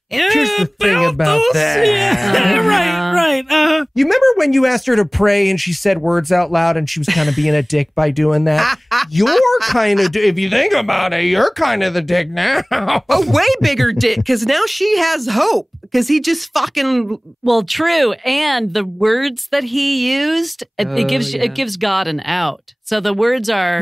Here's the thing about those- that. Yeah, right, right. Uh, you remember when you asked her to pray and she said words out loud and she was kind of being a dick by doing that? you're kind of, if you think about it, you're kind of the dick now. a way bigger dick because now she has hope because he just fucking. Well, true, and the words that he used it, it Oh, gives yeah. it gives God an out. So the words are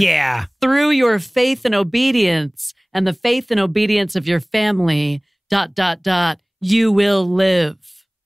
yeah. through your faith and obedience, and the faith and obedience of your family. Dot dot dot. You will live.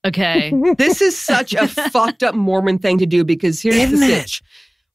Okay. This is such a fucked up Mormon thing to do because here's the Isn't it? sitch.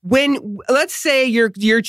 When let's say you're you're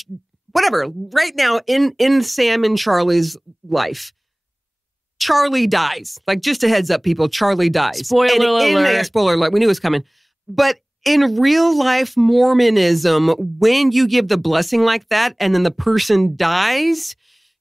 whatever right now in in Sam and Charly's life, Charly dies. Like just a heads up, people. Charly dies. Spoiler And in- alert. spoiler alert. We knew it was coming. But in real life Mormonism, when you give the blessing like that and then the person dies,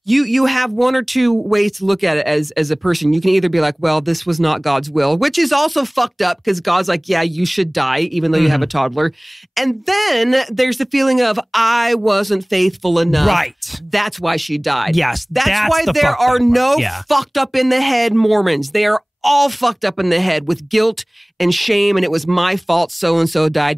you you have one or two ways to look at it as as a person. You can either be like, well, this was not God's will, which is also fucked up because God's like, yeah, you should die, even though you have a toddler. And then there's the feeling of I wasn't faithful enough. Right. That's why she died. Yes. That's, why the there are no. Yeah. fucked up in the head Mormons. They are all fucked up in the head with guilt and shame, and it was my fault. So and so died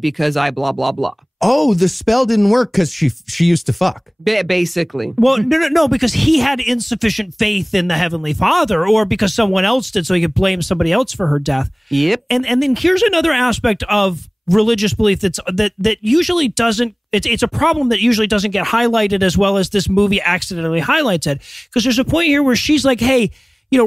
because I blah blah blah. oh, the spell didn't work because she she used to fuck. Ba- basically, Well, no, no, no, because he had insufficient faith in the Heavenly Father, or because someone else did, so he could blame somebody else for her death. yep. And and then here's another aspect of religious belief that's that that usually doesn't. It's it's a problem that usually doesn't get highlighted as well as this movie accidentally highlights it. Because there's a point here where she's like, hey, you know,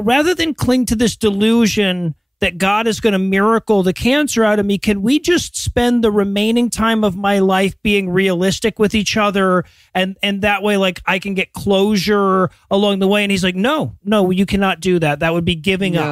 rather than cling to this delusion that God is going to miracle the cancer out of me, can we just spend the remaining time of my life being realistic with each other and and that way like I can get closure along the way and he's like, "No, no, you cannot do that. That would be giving up."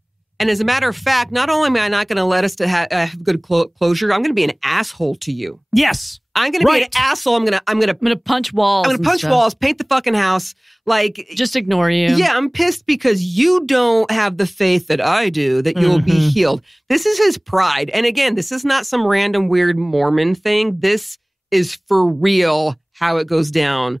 No. And as a matter of fact, not only am I not going to let us to ha- uh, have good clo- closure, I'm going to be an asshole to you. Yes. I'm going to be an asshole. I'm going to I'm going to I'm gonna punch walls. I'm going to punch stuff. walls, paint the fucking house. Like Just ignore you. Yeah, I'm pissed because you don't have the faith that I do that you'll be Mhm. healed. This is his pride. And again, this is not some random weird Mormon thing. This is for real how it goes down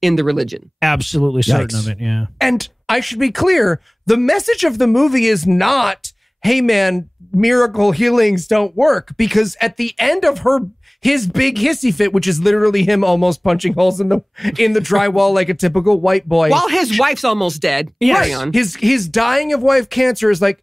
in the religion. Absolutely certain Yikes. of it. Yeah. And I should be clear the message of the movie is not, hey man, miracle healings don't work. Because at the end of her, his big hissy fit, which is literally him almost punching holes in the in the drywall like a typical white boy. While his wife's almost dead. Yes. On. his his dying of wife cancer is like,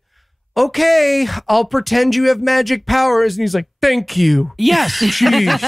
okay, I'll pretend you have magic powers. And he's like, thank you. Yes. Jeez.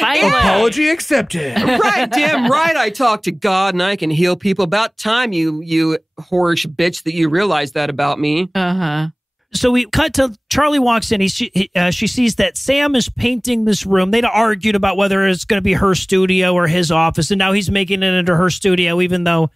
Finally. Apology accepted. right, damn right. I talk to God and I can heal people. About time you you whorish bitch that you realize that about me. Uh huh. so we cut to Charly walks in. He, she, uh, she sees that Sam is painting this room. They'd argued about whether it's going to be her studio or his office, and now he's making it into her studio, even though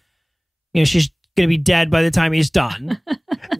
you know she's going to be dead by the time he's done.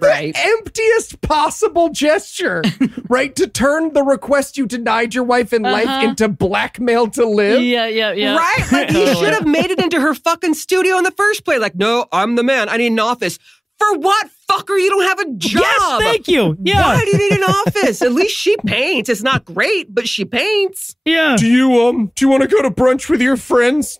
Right. emptiest possible gesture, right? To turn the request you denied your wife in life Uh-huh. into blackmail to live. Yeah, yeah, yeah. Right? Like he should have made it into her fucking studio in the first place. Like, no, I'm the man. I need an office. For what, fucker? You don't have a job. yes, thank you. Yeah, Why do you need an office? At least she paints. It's not great, but she paints. yeah. Do you um do you want to go to brunch with your friends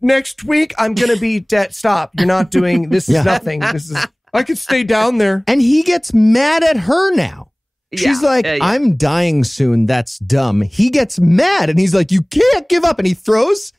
next week? I'm gonna be dead. Stop. You're not doing this is nothing. This is I could stay down there. And he gets mad at her now. She's Yeah, like, yeah, yeah. I'm dying soon. That's dumb. He gets mad and he's like, You can't give up. And he throws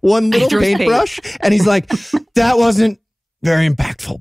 one little throws paint. paintbrush and he's like, That wasn't very impactful.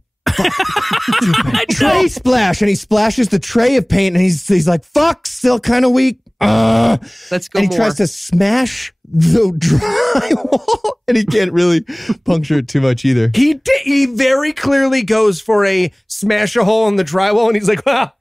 Tray splash. And he splashes the tray of paint and he's, he's like, Fuck, still kind of weak. Uh, Let's go and he more. tries to smash the drywall and he can't really puncture it too much either. He di- he very clearly goes for a smash a hole in the drywall, and he's like, "Wow,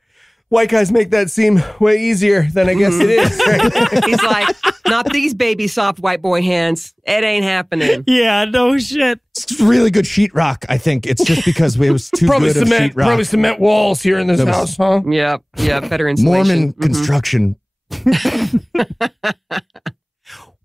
white guys make that seem way easier than I guess it is." Right? He's like, not these baby soft white boy hands. It ain't happening. Yeah, no shit. It's really good sheetrock, I think. It's just because it was too probably good of sheetrock. probably cement walls here in this was- house, huh? Yeah, yeah, better insulation. Mormon Mhm. construction.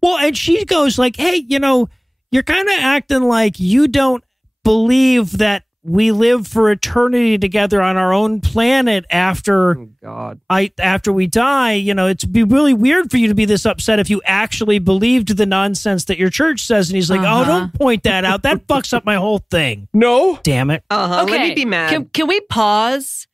Well, and she goes like, "Hey, you know, you're kind of acting like you don't believe that we live for eternity together on our own planet after Oh, God. I after we die. You know, it'd be really weird for you to be this upset if you actually believed the nonsense that your church says." And he's like, "Oh, Uh-huh. don't point that out. That fucks up my whole thing. No, Damn it." Uh-huh. Okay. Let me be mad. Can, can we pause?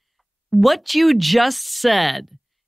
What you just said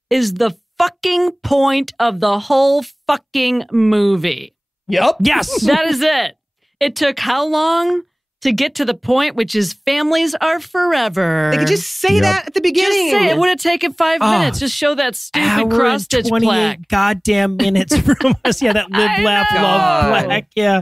is the fucking point of the whole fucking movie. yep. Yes. That is it. It took how long to get to the point, which is families are forever. they could just say Yep. that at the Just beginning. say it would have taken five Ah. minutes. Just show that stupid Hour cross and stitch 28 plaque. goddamn minutes from us. Yeah, that live, laugh, know. love plaque. Yeah.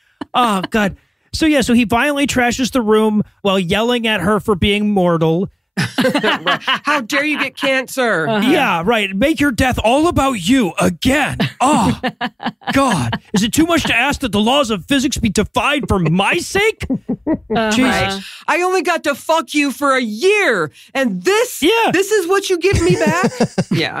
Oh, God. So, yeah, so he violently trashes the room while yelling at her for being mortal. How dare you get cancer? Uh-huh. Yeah, right. Make your death all about you again. Oh, God. Is it too much to ask that the laws of physics be defied for my sake? Uh-huh. Jesus. I only got to fuck you for a year, and this, Yeah. this is what you give me back. yeah,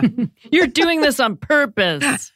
You're doing this on purpose.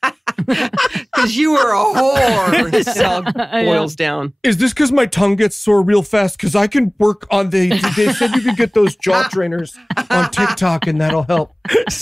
because you were a whore. It all boils down. Is this because my tongue gets sore real fast? Because I can work on the. They said you could get those jaw trainers on TikTok, and that'll help.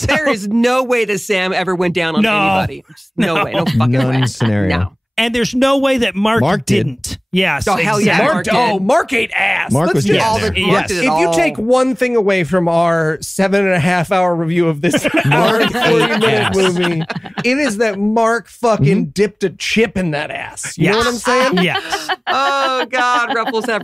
There is no way that Sam ever went down on No. anybody. No, No. way, no fucking None way. scenario. No. And there's no way that Mark, Mark did. didn't. Yes. Oh, hell yeah. Mark, Mark did. oh, Mark ate ass. Mark Let's was just- getting all there. the Yes. Did If you all. take one thing away from our seven and a half hour review of this hour and 40 minute ass. movie, it is that Mark fucking mm-hmm. dipped a chip in that ass. You know what I'm saying? Yes. oh God, ruffles have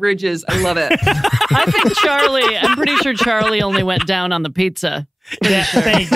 ridges. I love it. I think Charly, I'm pretty sure Charly only went down on the pizza. Yeah, thank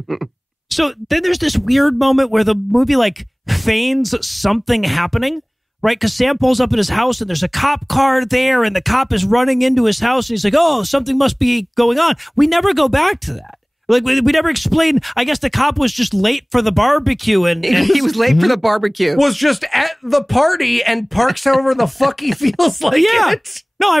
you. so then there's this weird moment where the movie like feigns something happening, right? Because Sam pulls up at his house and there's a cop car there, and the cop is running into his house, and he's like, "Oh, something must be going on." We never go back to that. Like we, we never explain. I guess the cop was just late for the barbecue, and, and he was late for the hmm? barbecue. Was just at the party and parks however the fuck he feels like Yeah. it. No, I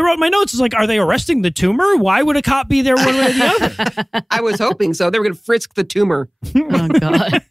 wrote my notes. It's like, are they arresting the tumor? Why would a cop be there one way or the other? I was hoping so. They were going to frisk the tumor. Oh God.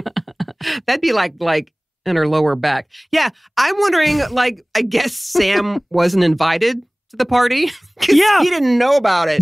That'd be like like in her lower back. Yeah, I'm wondering. Like, I guess Sam wasn't invited to the party. Yeah. he didn't know about it.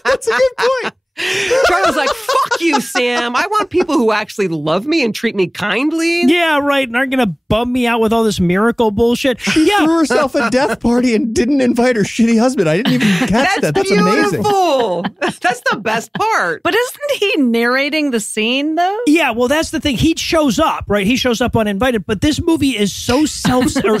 That's a good point. Charly was like, "Fuck you, Sam. I want people who actually love me and treat me kindly." yeah, right. And aren't going to bum me out with all this miracle bullshit. Yeah. Threw herself a death party and didn't invite her shitty husband. I didn't even catch That's, that. That's amazing. beautiful. That's the best part. But isn't he narrating the scene though? Yeah, well, that's the thing. He shows up, right? He shows up uninvited, but this movie is so self or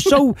so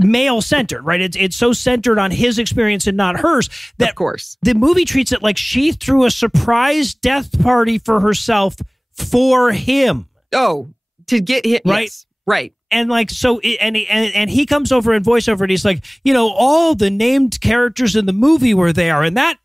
male centered, right? It's it's so centered on his experience and not hers that of course. the movie treats it like she threw a surprise death party for herself for him. Oh, to get hit. Right. Yes, right. And like so, it, and he, and and he comes over in voiceover, and he's like, you know, all the named characters in the movie were there, and that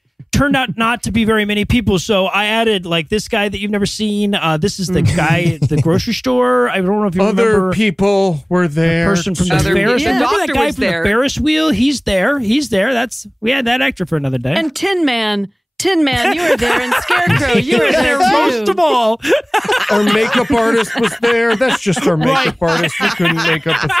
turned out not to be very many people. So I added like this guy that you've never seen. Uh, this is the guy at the grocery store. I don't know if you Other remember. people were there. person from the Other- Ferris. yeah. Remember that guy from there. the Ferris wheel? He's there. He's there. That's we had that actor for another day. And Tin Man, Tin Man, you were there, and Scarecrow, you were there most of all. Our makeup artist was there. That's just our makeup artist. We couldn't make up a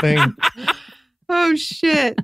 thing. Oh shit.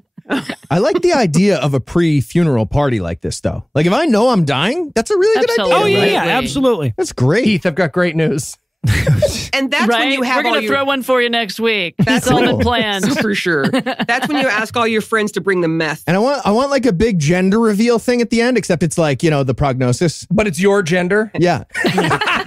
I like the idea of a pre-funeral party like this, though. Like if I know I'm dying, that's a really good Absolutely. Oh idea. yeah, right? yeah, absolutely. That's great. Heath, I've got great news. And that's right? when you have We're gonna your throw one for you next week. That's That's all the been planned. for sure. That's when you ask all your friends to bring the meth. And I want I want like a big gender reveal thing at the end, except it's like, you know, the prognosis. But it's your gender. Yeah.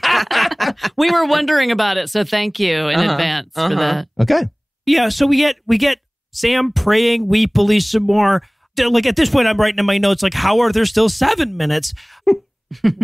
We were wondering about it, so thank you in Uh-huh. advance Uh-huh. for that. Okay. Yeah, so we get we get Sam praying, we police some more. Like at this point, I'm writing in my notes like, how are there still seven minutes?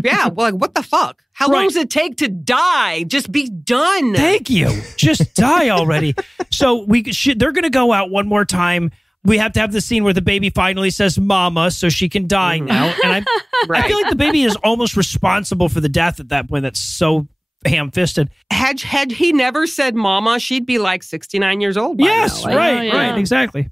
Yeah, well, like what the fuck? How long does it take to die? Just be done. Thank you. Just die already. so we should, they're going to go out one more time. We have to have the scene where the baby finally says "mama" so she can die mm-hmm. now. And I, I feel like the baby is almost responsible for the death at that point. That's so ham-fisted. had had he never said "mama," she'd be like sixty nine years old. By yes, now. Right, Oh, yeah. right, exactly.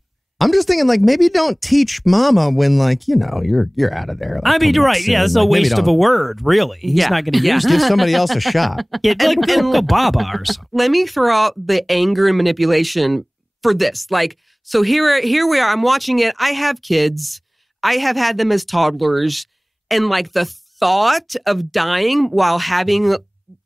I'm just thinking like maybe don't teach mama when like, you know, you're you're out of there. Like, I mean, you're up right. Yeah, soon. it's a Like, maybe waste of a word, really. He's Yeah. not going to Yeah. use Give somebody else a shot. it. Like, go, go Baba or something. Let me throw out the anger and manipulation for this. Like, so here, here we are. I'm watching it. I have kids. I have had them as toddlers, and like the thought of dying while having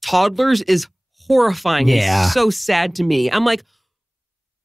toddlers is horrifying. It's Yeah. so sad to me. I'm like,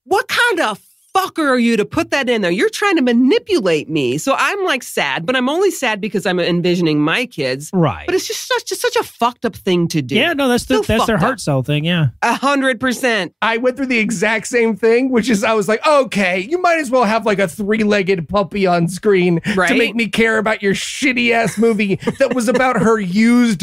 what kind of fucker are you to put that in there? You're trying to manipulate me. So I'm like sad, but I'm only sad because I'm envisioning my kids. Right. But it's just such just such a fucked up thing to do. yeah, no, that's the, So that's their heart cell thing. Yeah. A hundred percent. I went through the exact same thing, which is I was like, okay, you might as well have like a three-legged puppy on screen to make me care about your shitty ass movie that was about her used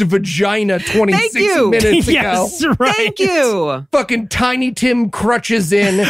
vagina 26 you. minutes ago. yes, right. Thank you. Fucking Tiny Tim crutches in.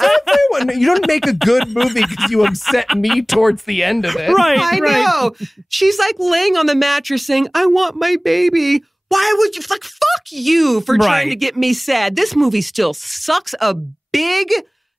Everyone- you don't make a good movie because you upset me towards the end of it. Right. I right. know. She's like laying on the mattress saying, I want my baby. Why would you like fuck you for trying to get me sad? This movie still sucks a big,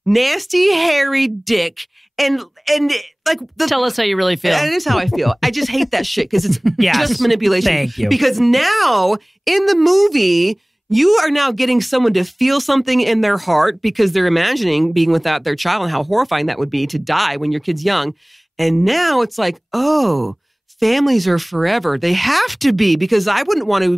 nasty, hairy dick. And and like the Tell us how you really feel. That is how I feel. I just hate that shit because it's Yes. just manipulation. Thank you. Because now in the movie, you are now getting someone to feel something in their heart because they're imagining being without their child and how horrifying that would be to die when your kid's young. And now it's like, oh, families are forever. They have to be because I wouldn't want to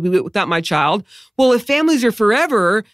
be without my child. Well, if families are forever,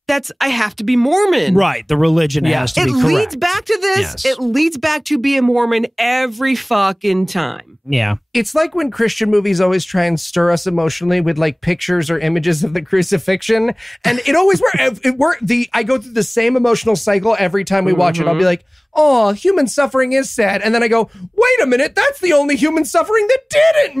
that's I have to be Mormon. Right. The religion Yeah. has to It be correct. leads back to this. Yes. It leads back to be a Mormon every fucking time. Yeah. It's like when Christian movies always try and stir us emotionally with like pictures or images of the crucifixion, and it always works. It work. The I go through the same emotional cycle every time we watch it. I'll be mm-hmm. like, "Oh, human suffering is sad," and then I go, "Wait a minute, that's the only human suffering that didn't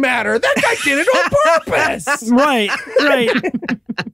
matter. That guy did it on purpose." Right. Right.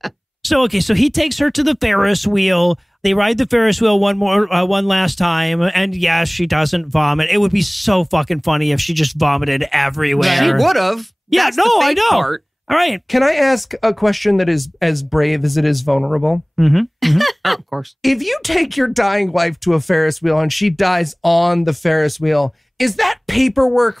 so okay, so he takes her to the Ferris wheel. They ride the Ferris wheel one more, uh, one last time, and yes, she doesn't vomit. It would be so fucking funny if she just vomited everywhere. She would have. Yeah, That's no, I fake know. Part. All right. Can I ask a question that is as brave as it is vulnerable? Mm-hmm. Oh, of course. If you take your dying wife to a Ferris wheel and she dies on the Ferris wheel, is that paperwork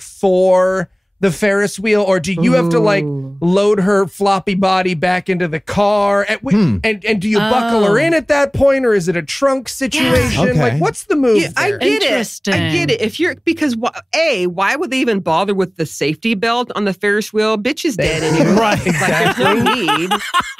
for the Ferris wheel, or do you have to like load her floppy body back into the car? And, Hmm. and, and do you buckle her Oh. in at that point, or is it a trunk situation? Okay. Like, what's the move? Yeah, I there? get it. I get it. If you're because wh- a why would they even bother with the safety belt on the Ferris wheel? Bitch is dead anyway. Right. Like, there's no need.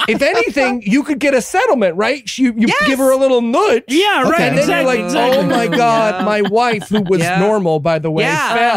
if anything, you could get a settlement, right? You, you Yes. give her a little nudge. Yeah, right. Okay. And then Exactly. you're like, oh my God, Yeah. my wife, who was Yeah. normal, by the way, Yeah. fell.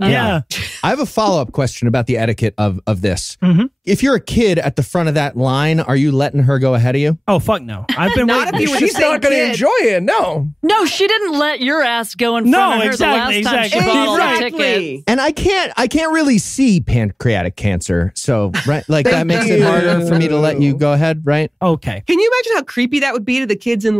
Uh-huh. yeah. I have a follow up question about the etiquette of, of this. Mhm. If you're a kid at the front of that line, are you letting her go ahead of you? Oh fuck no! I've been Not waiting. if you were She's the same not going to enjoy it. No. No, she didn't let your ass go in No, front of her exactly, the last exactly. time she bought all the tickets. Exactly. And I can't I can't really see pancreatic cancer. So right like that Thank makes it harder for me to let you go ahead, right? Okay. Can you imagine how creepy that would be to the kids in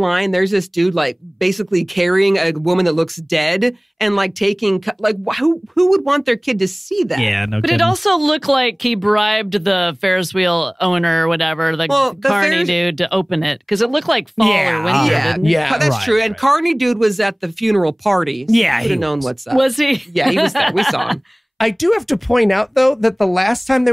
line? There's this dude like basically carrying a woman that looks dead and like taking like who who would want their kid to see that? Yeah. No. But it also looked like he bribed the Ferris wheel owner or whatever, the Well, the carny Ferris- dude, to open it because it looked like fall Yeah. or winter. Yeah, didn't it? Yeah. That's right, true. And right. Carney dude was at the funeral party. So Yeah, you he would have known was. what's up. Was he? yeah, he was there. We saw him. I do have to point out, though, that the last time they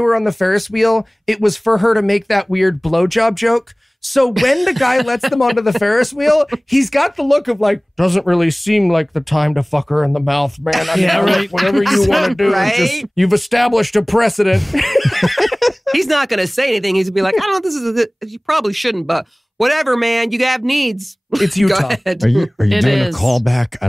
were on the Ferris wheel, it was for her to make that weird blowjob joke. So when the guy lets them onto the Ferris wheel, he's got the look of like, doesn't really seem like the time to fuck her in the mouth, man. I mean, Yeah, I like right. whatever you want to do. Right? Just, you've established a precedent. He's not going to say anything. He's going to be like, I don't know. This is a, you probably shouldn't, but whatever, man. You have needs. It's Go Utah. ahead. Are you are you doing is. a callback? I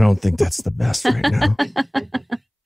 don't think that's the best right now.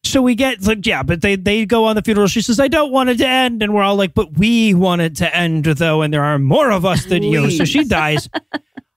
So we get like yeah, but they they go on the funeral. She says, "I don't want it to end," and we're all like, "But we want it to end though, and there are more of us than you." So she dies.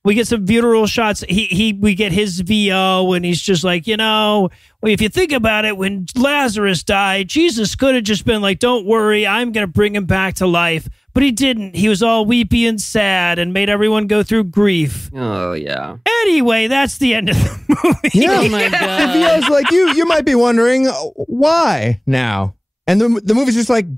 We get some funeral shots. He he. We get his VO, and he's just like, you know, well, if you think about it, when Lazarus died, Jesus could have just been like, "Don't worry, I'm gonna bring him back to life," but he didn't. He was all weepy and sad, and made everyone go through grief. Oh, yeah. Anyway, that's the end of the movie. Yeah. Oh my The god. VO's like you you might be wondering uh, why now. And the, the movie's just like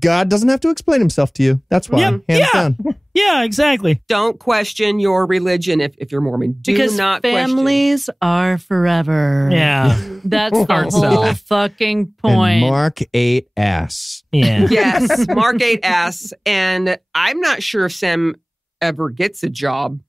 God doesn't have to explain himself to you. That's why. Yeah. Hands Yeah. down. yeah, exactly. Don't question your religion if, if you're Mormon. Do because not question. families are forever. Yeah, That's the whole so. fucking And point. Mark ate ass. yeah. Yes, Mark ate ass. And I'm not sure if Sam ever gets a job.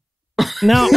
No,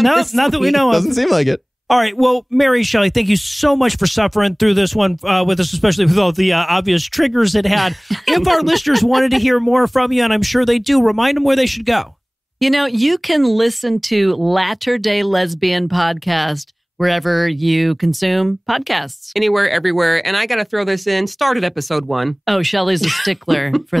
no, not that we know of. Doesn't seem like it. All right. Well, Mary Shelly, thank you so much for suffering through this one uh, with us, especially with all the uh, obvious triggers it had. if our listeners wanted to hear more from you, and I'm sure they do, remind them where they should go. You know, you can listen to Latter Day Lesbian podcast wherever you consume podcasts. Anywhere, everywhere. And I got to throw this in. Start at episode one. Oh, Shelly's a stickler for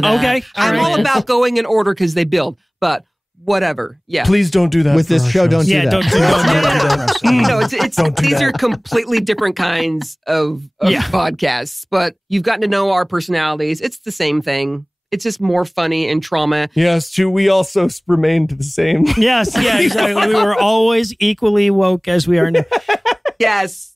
that. Okay. I'm all about going in order because they build, but whatever. Yeah. Please don't do that. With this our show, don't do that. don't do No, that. no, no, no. No, it's, it's Don't these that. are completely different kinds of, of Yeah. podcasts, but you've gotten to know our personalities. It's the same thing. It's just more funny and trauma. Yes, too. We also remained the same. Yes, yeah, exactly. We were always equally woke as we are now. Yes.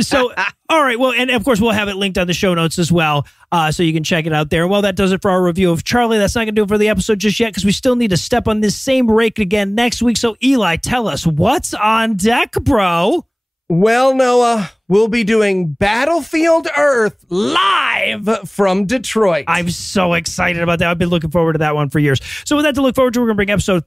So, all right. Well, and of course, we'll have it linked on the show notes as well, uh, so you can check it out there. Well, that does it for our review of Charly. That's not going to do it for the episode just yet because we still need to step on this same rake again next week. So, Eli, tell us what's on deck, bro. Well, Noah, we'll be doing Battlefield Earth live from Detroit. I'm so excited about that. I've been looking forward to that one for years. So, with that to look forward to, we're going to bring episode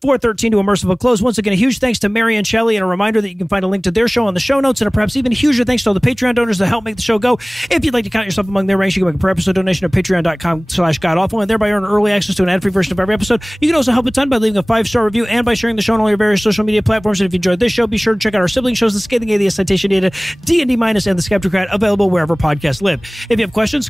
413 to a merciful close. Once again, a huge thanks to Mary and Shelly, and a reminder that you can find a link to their show on the show notes, and a perhaps even huger thanks to all the Patreon donors that help make the show go. If you'd like to count yourself among their ranks, you can make a per episode donation at patreon.com slash godawful, and thereby earn early access to an ad free version of every episode. You can also help a ton by leaving a five star review and by sharing the show on all your various social media platforms. And if you enjoyed this show, be sure to check out our sibling shows, The Scathing Atheist, Citation Needed, D&D Minus, and The Skepticrat, available wherever podcasts live. If you have questions,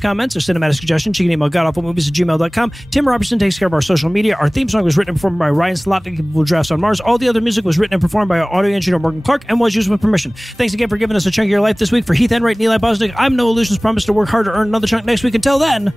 comments, or cinematic suggestions, you can email godawfulmovies at gmail.com. Tim Robertson takes care of our social media. Our theme song was written and performed by Ryan Slotnick Drafts on Mars. All the other music was written and performed by our audio engineer Morgan Clark and was used with permission. Thanks again for giving us a chunk of your life this week. For Heath Enwright and Eli Bosnick, I'm Noah Lugeons. promise to work hard to earn another chunk next week. Until then,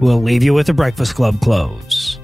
we'll leave you with the Breakfast Club close.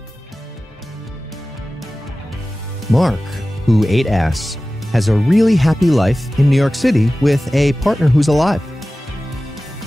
Mark, who ate ass, has a really happy life in New York City with a partner who's alive.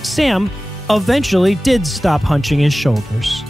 Sam eventually did stop hunching his shoulders.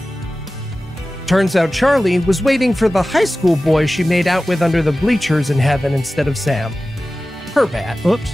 Turns out Charly was waiting for the high school boy she made out with under the bleachers in heaven instead of Sam. Her bad. Whoops.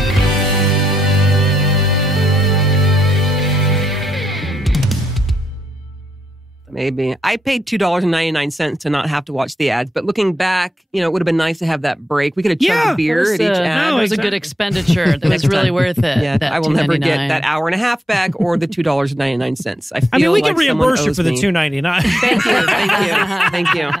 Maybe. I paid $2.99 to not have to watch the ads, but looking back, you know, it would have been nice to have that break. We could have chugged Yeah. a beer It at each uh, ad. no, it was a good expenditure. That was really worth it. yeah, that I will never get $2.99. that hour and a half back or the $2.99. I, feel I mean, we like can someone reimburse you owes for the me. two ninety nine. Thank you. Thank you. Thank you.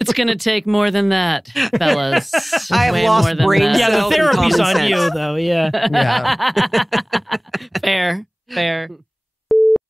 It's going to take more than that, fellas. I have Way lost more than brain yeah, the therapy's on sense. you though. Yeah. Yeah. Fair, fair.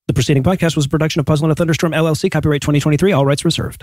The preceding podcast was a production of Puzzle in a Thunderstorm LLC, copyright 2023, all rights reserved.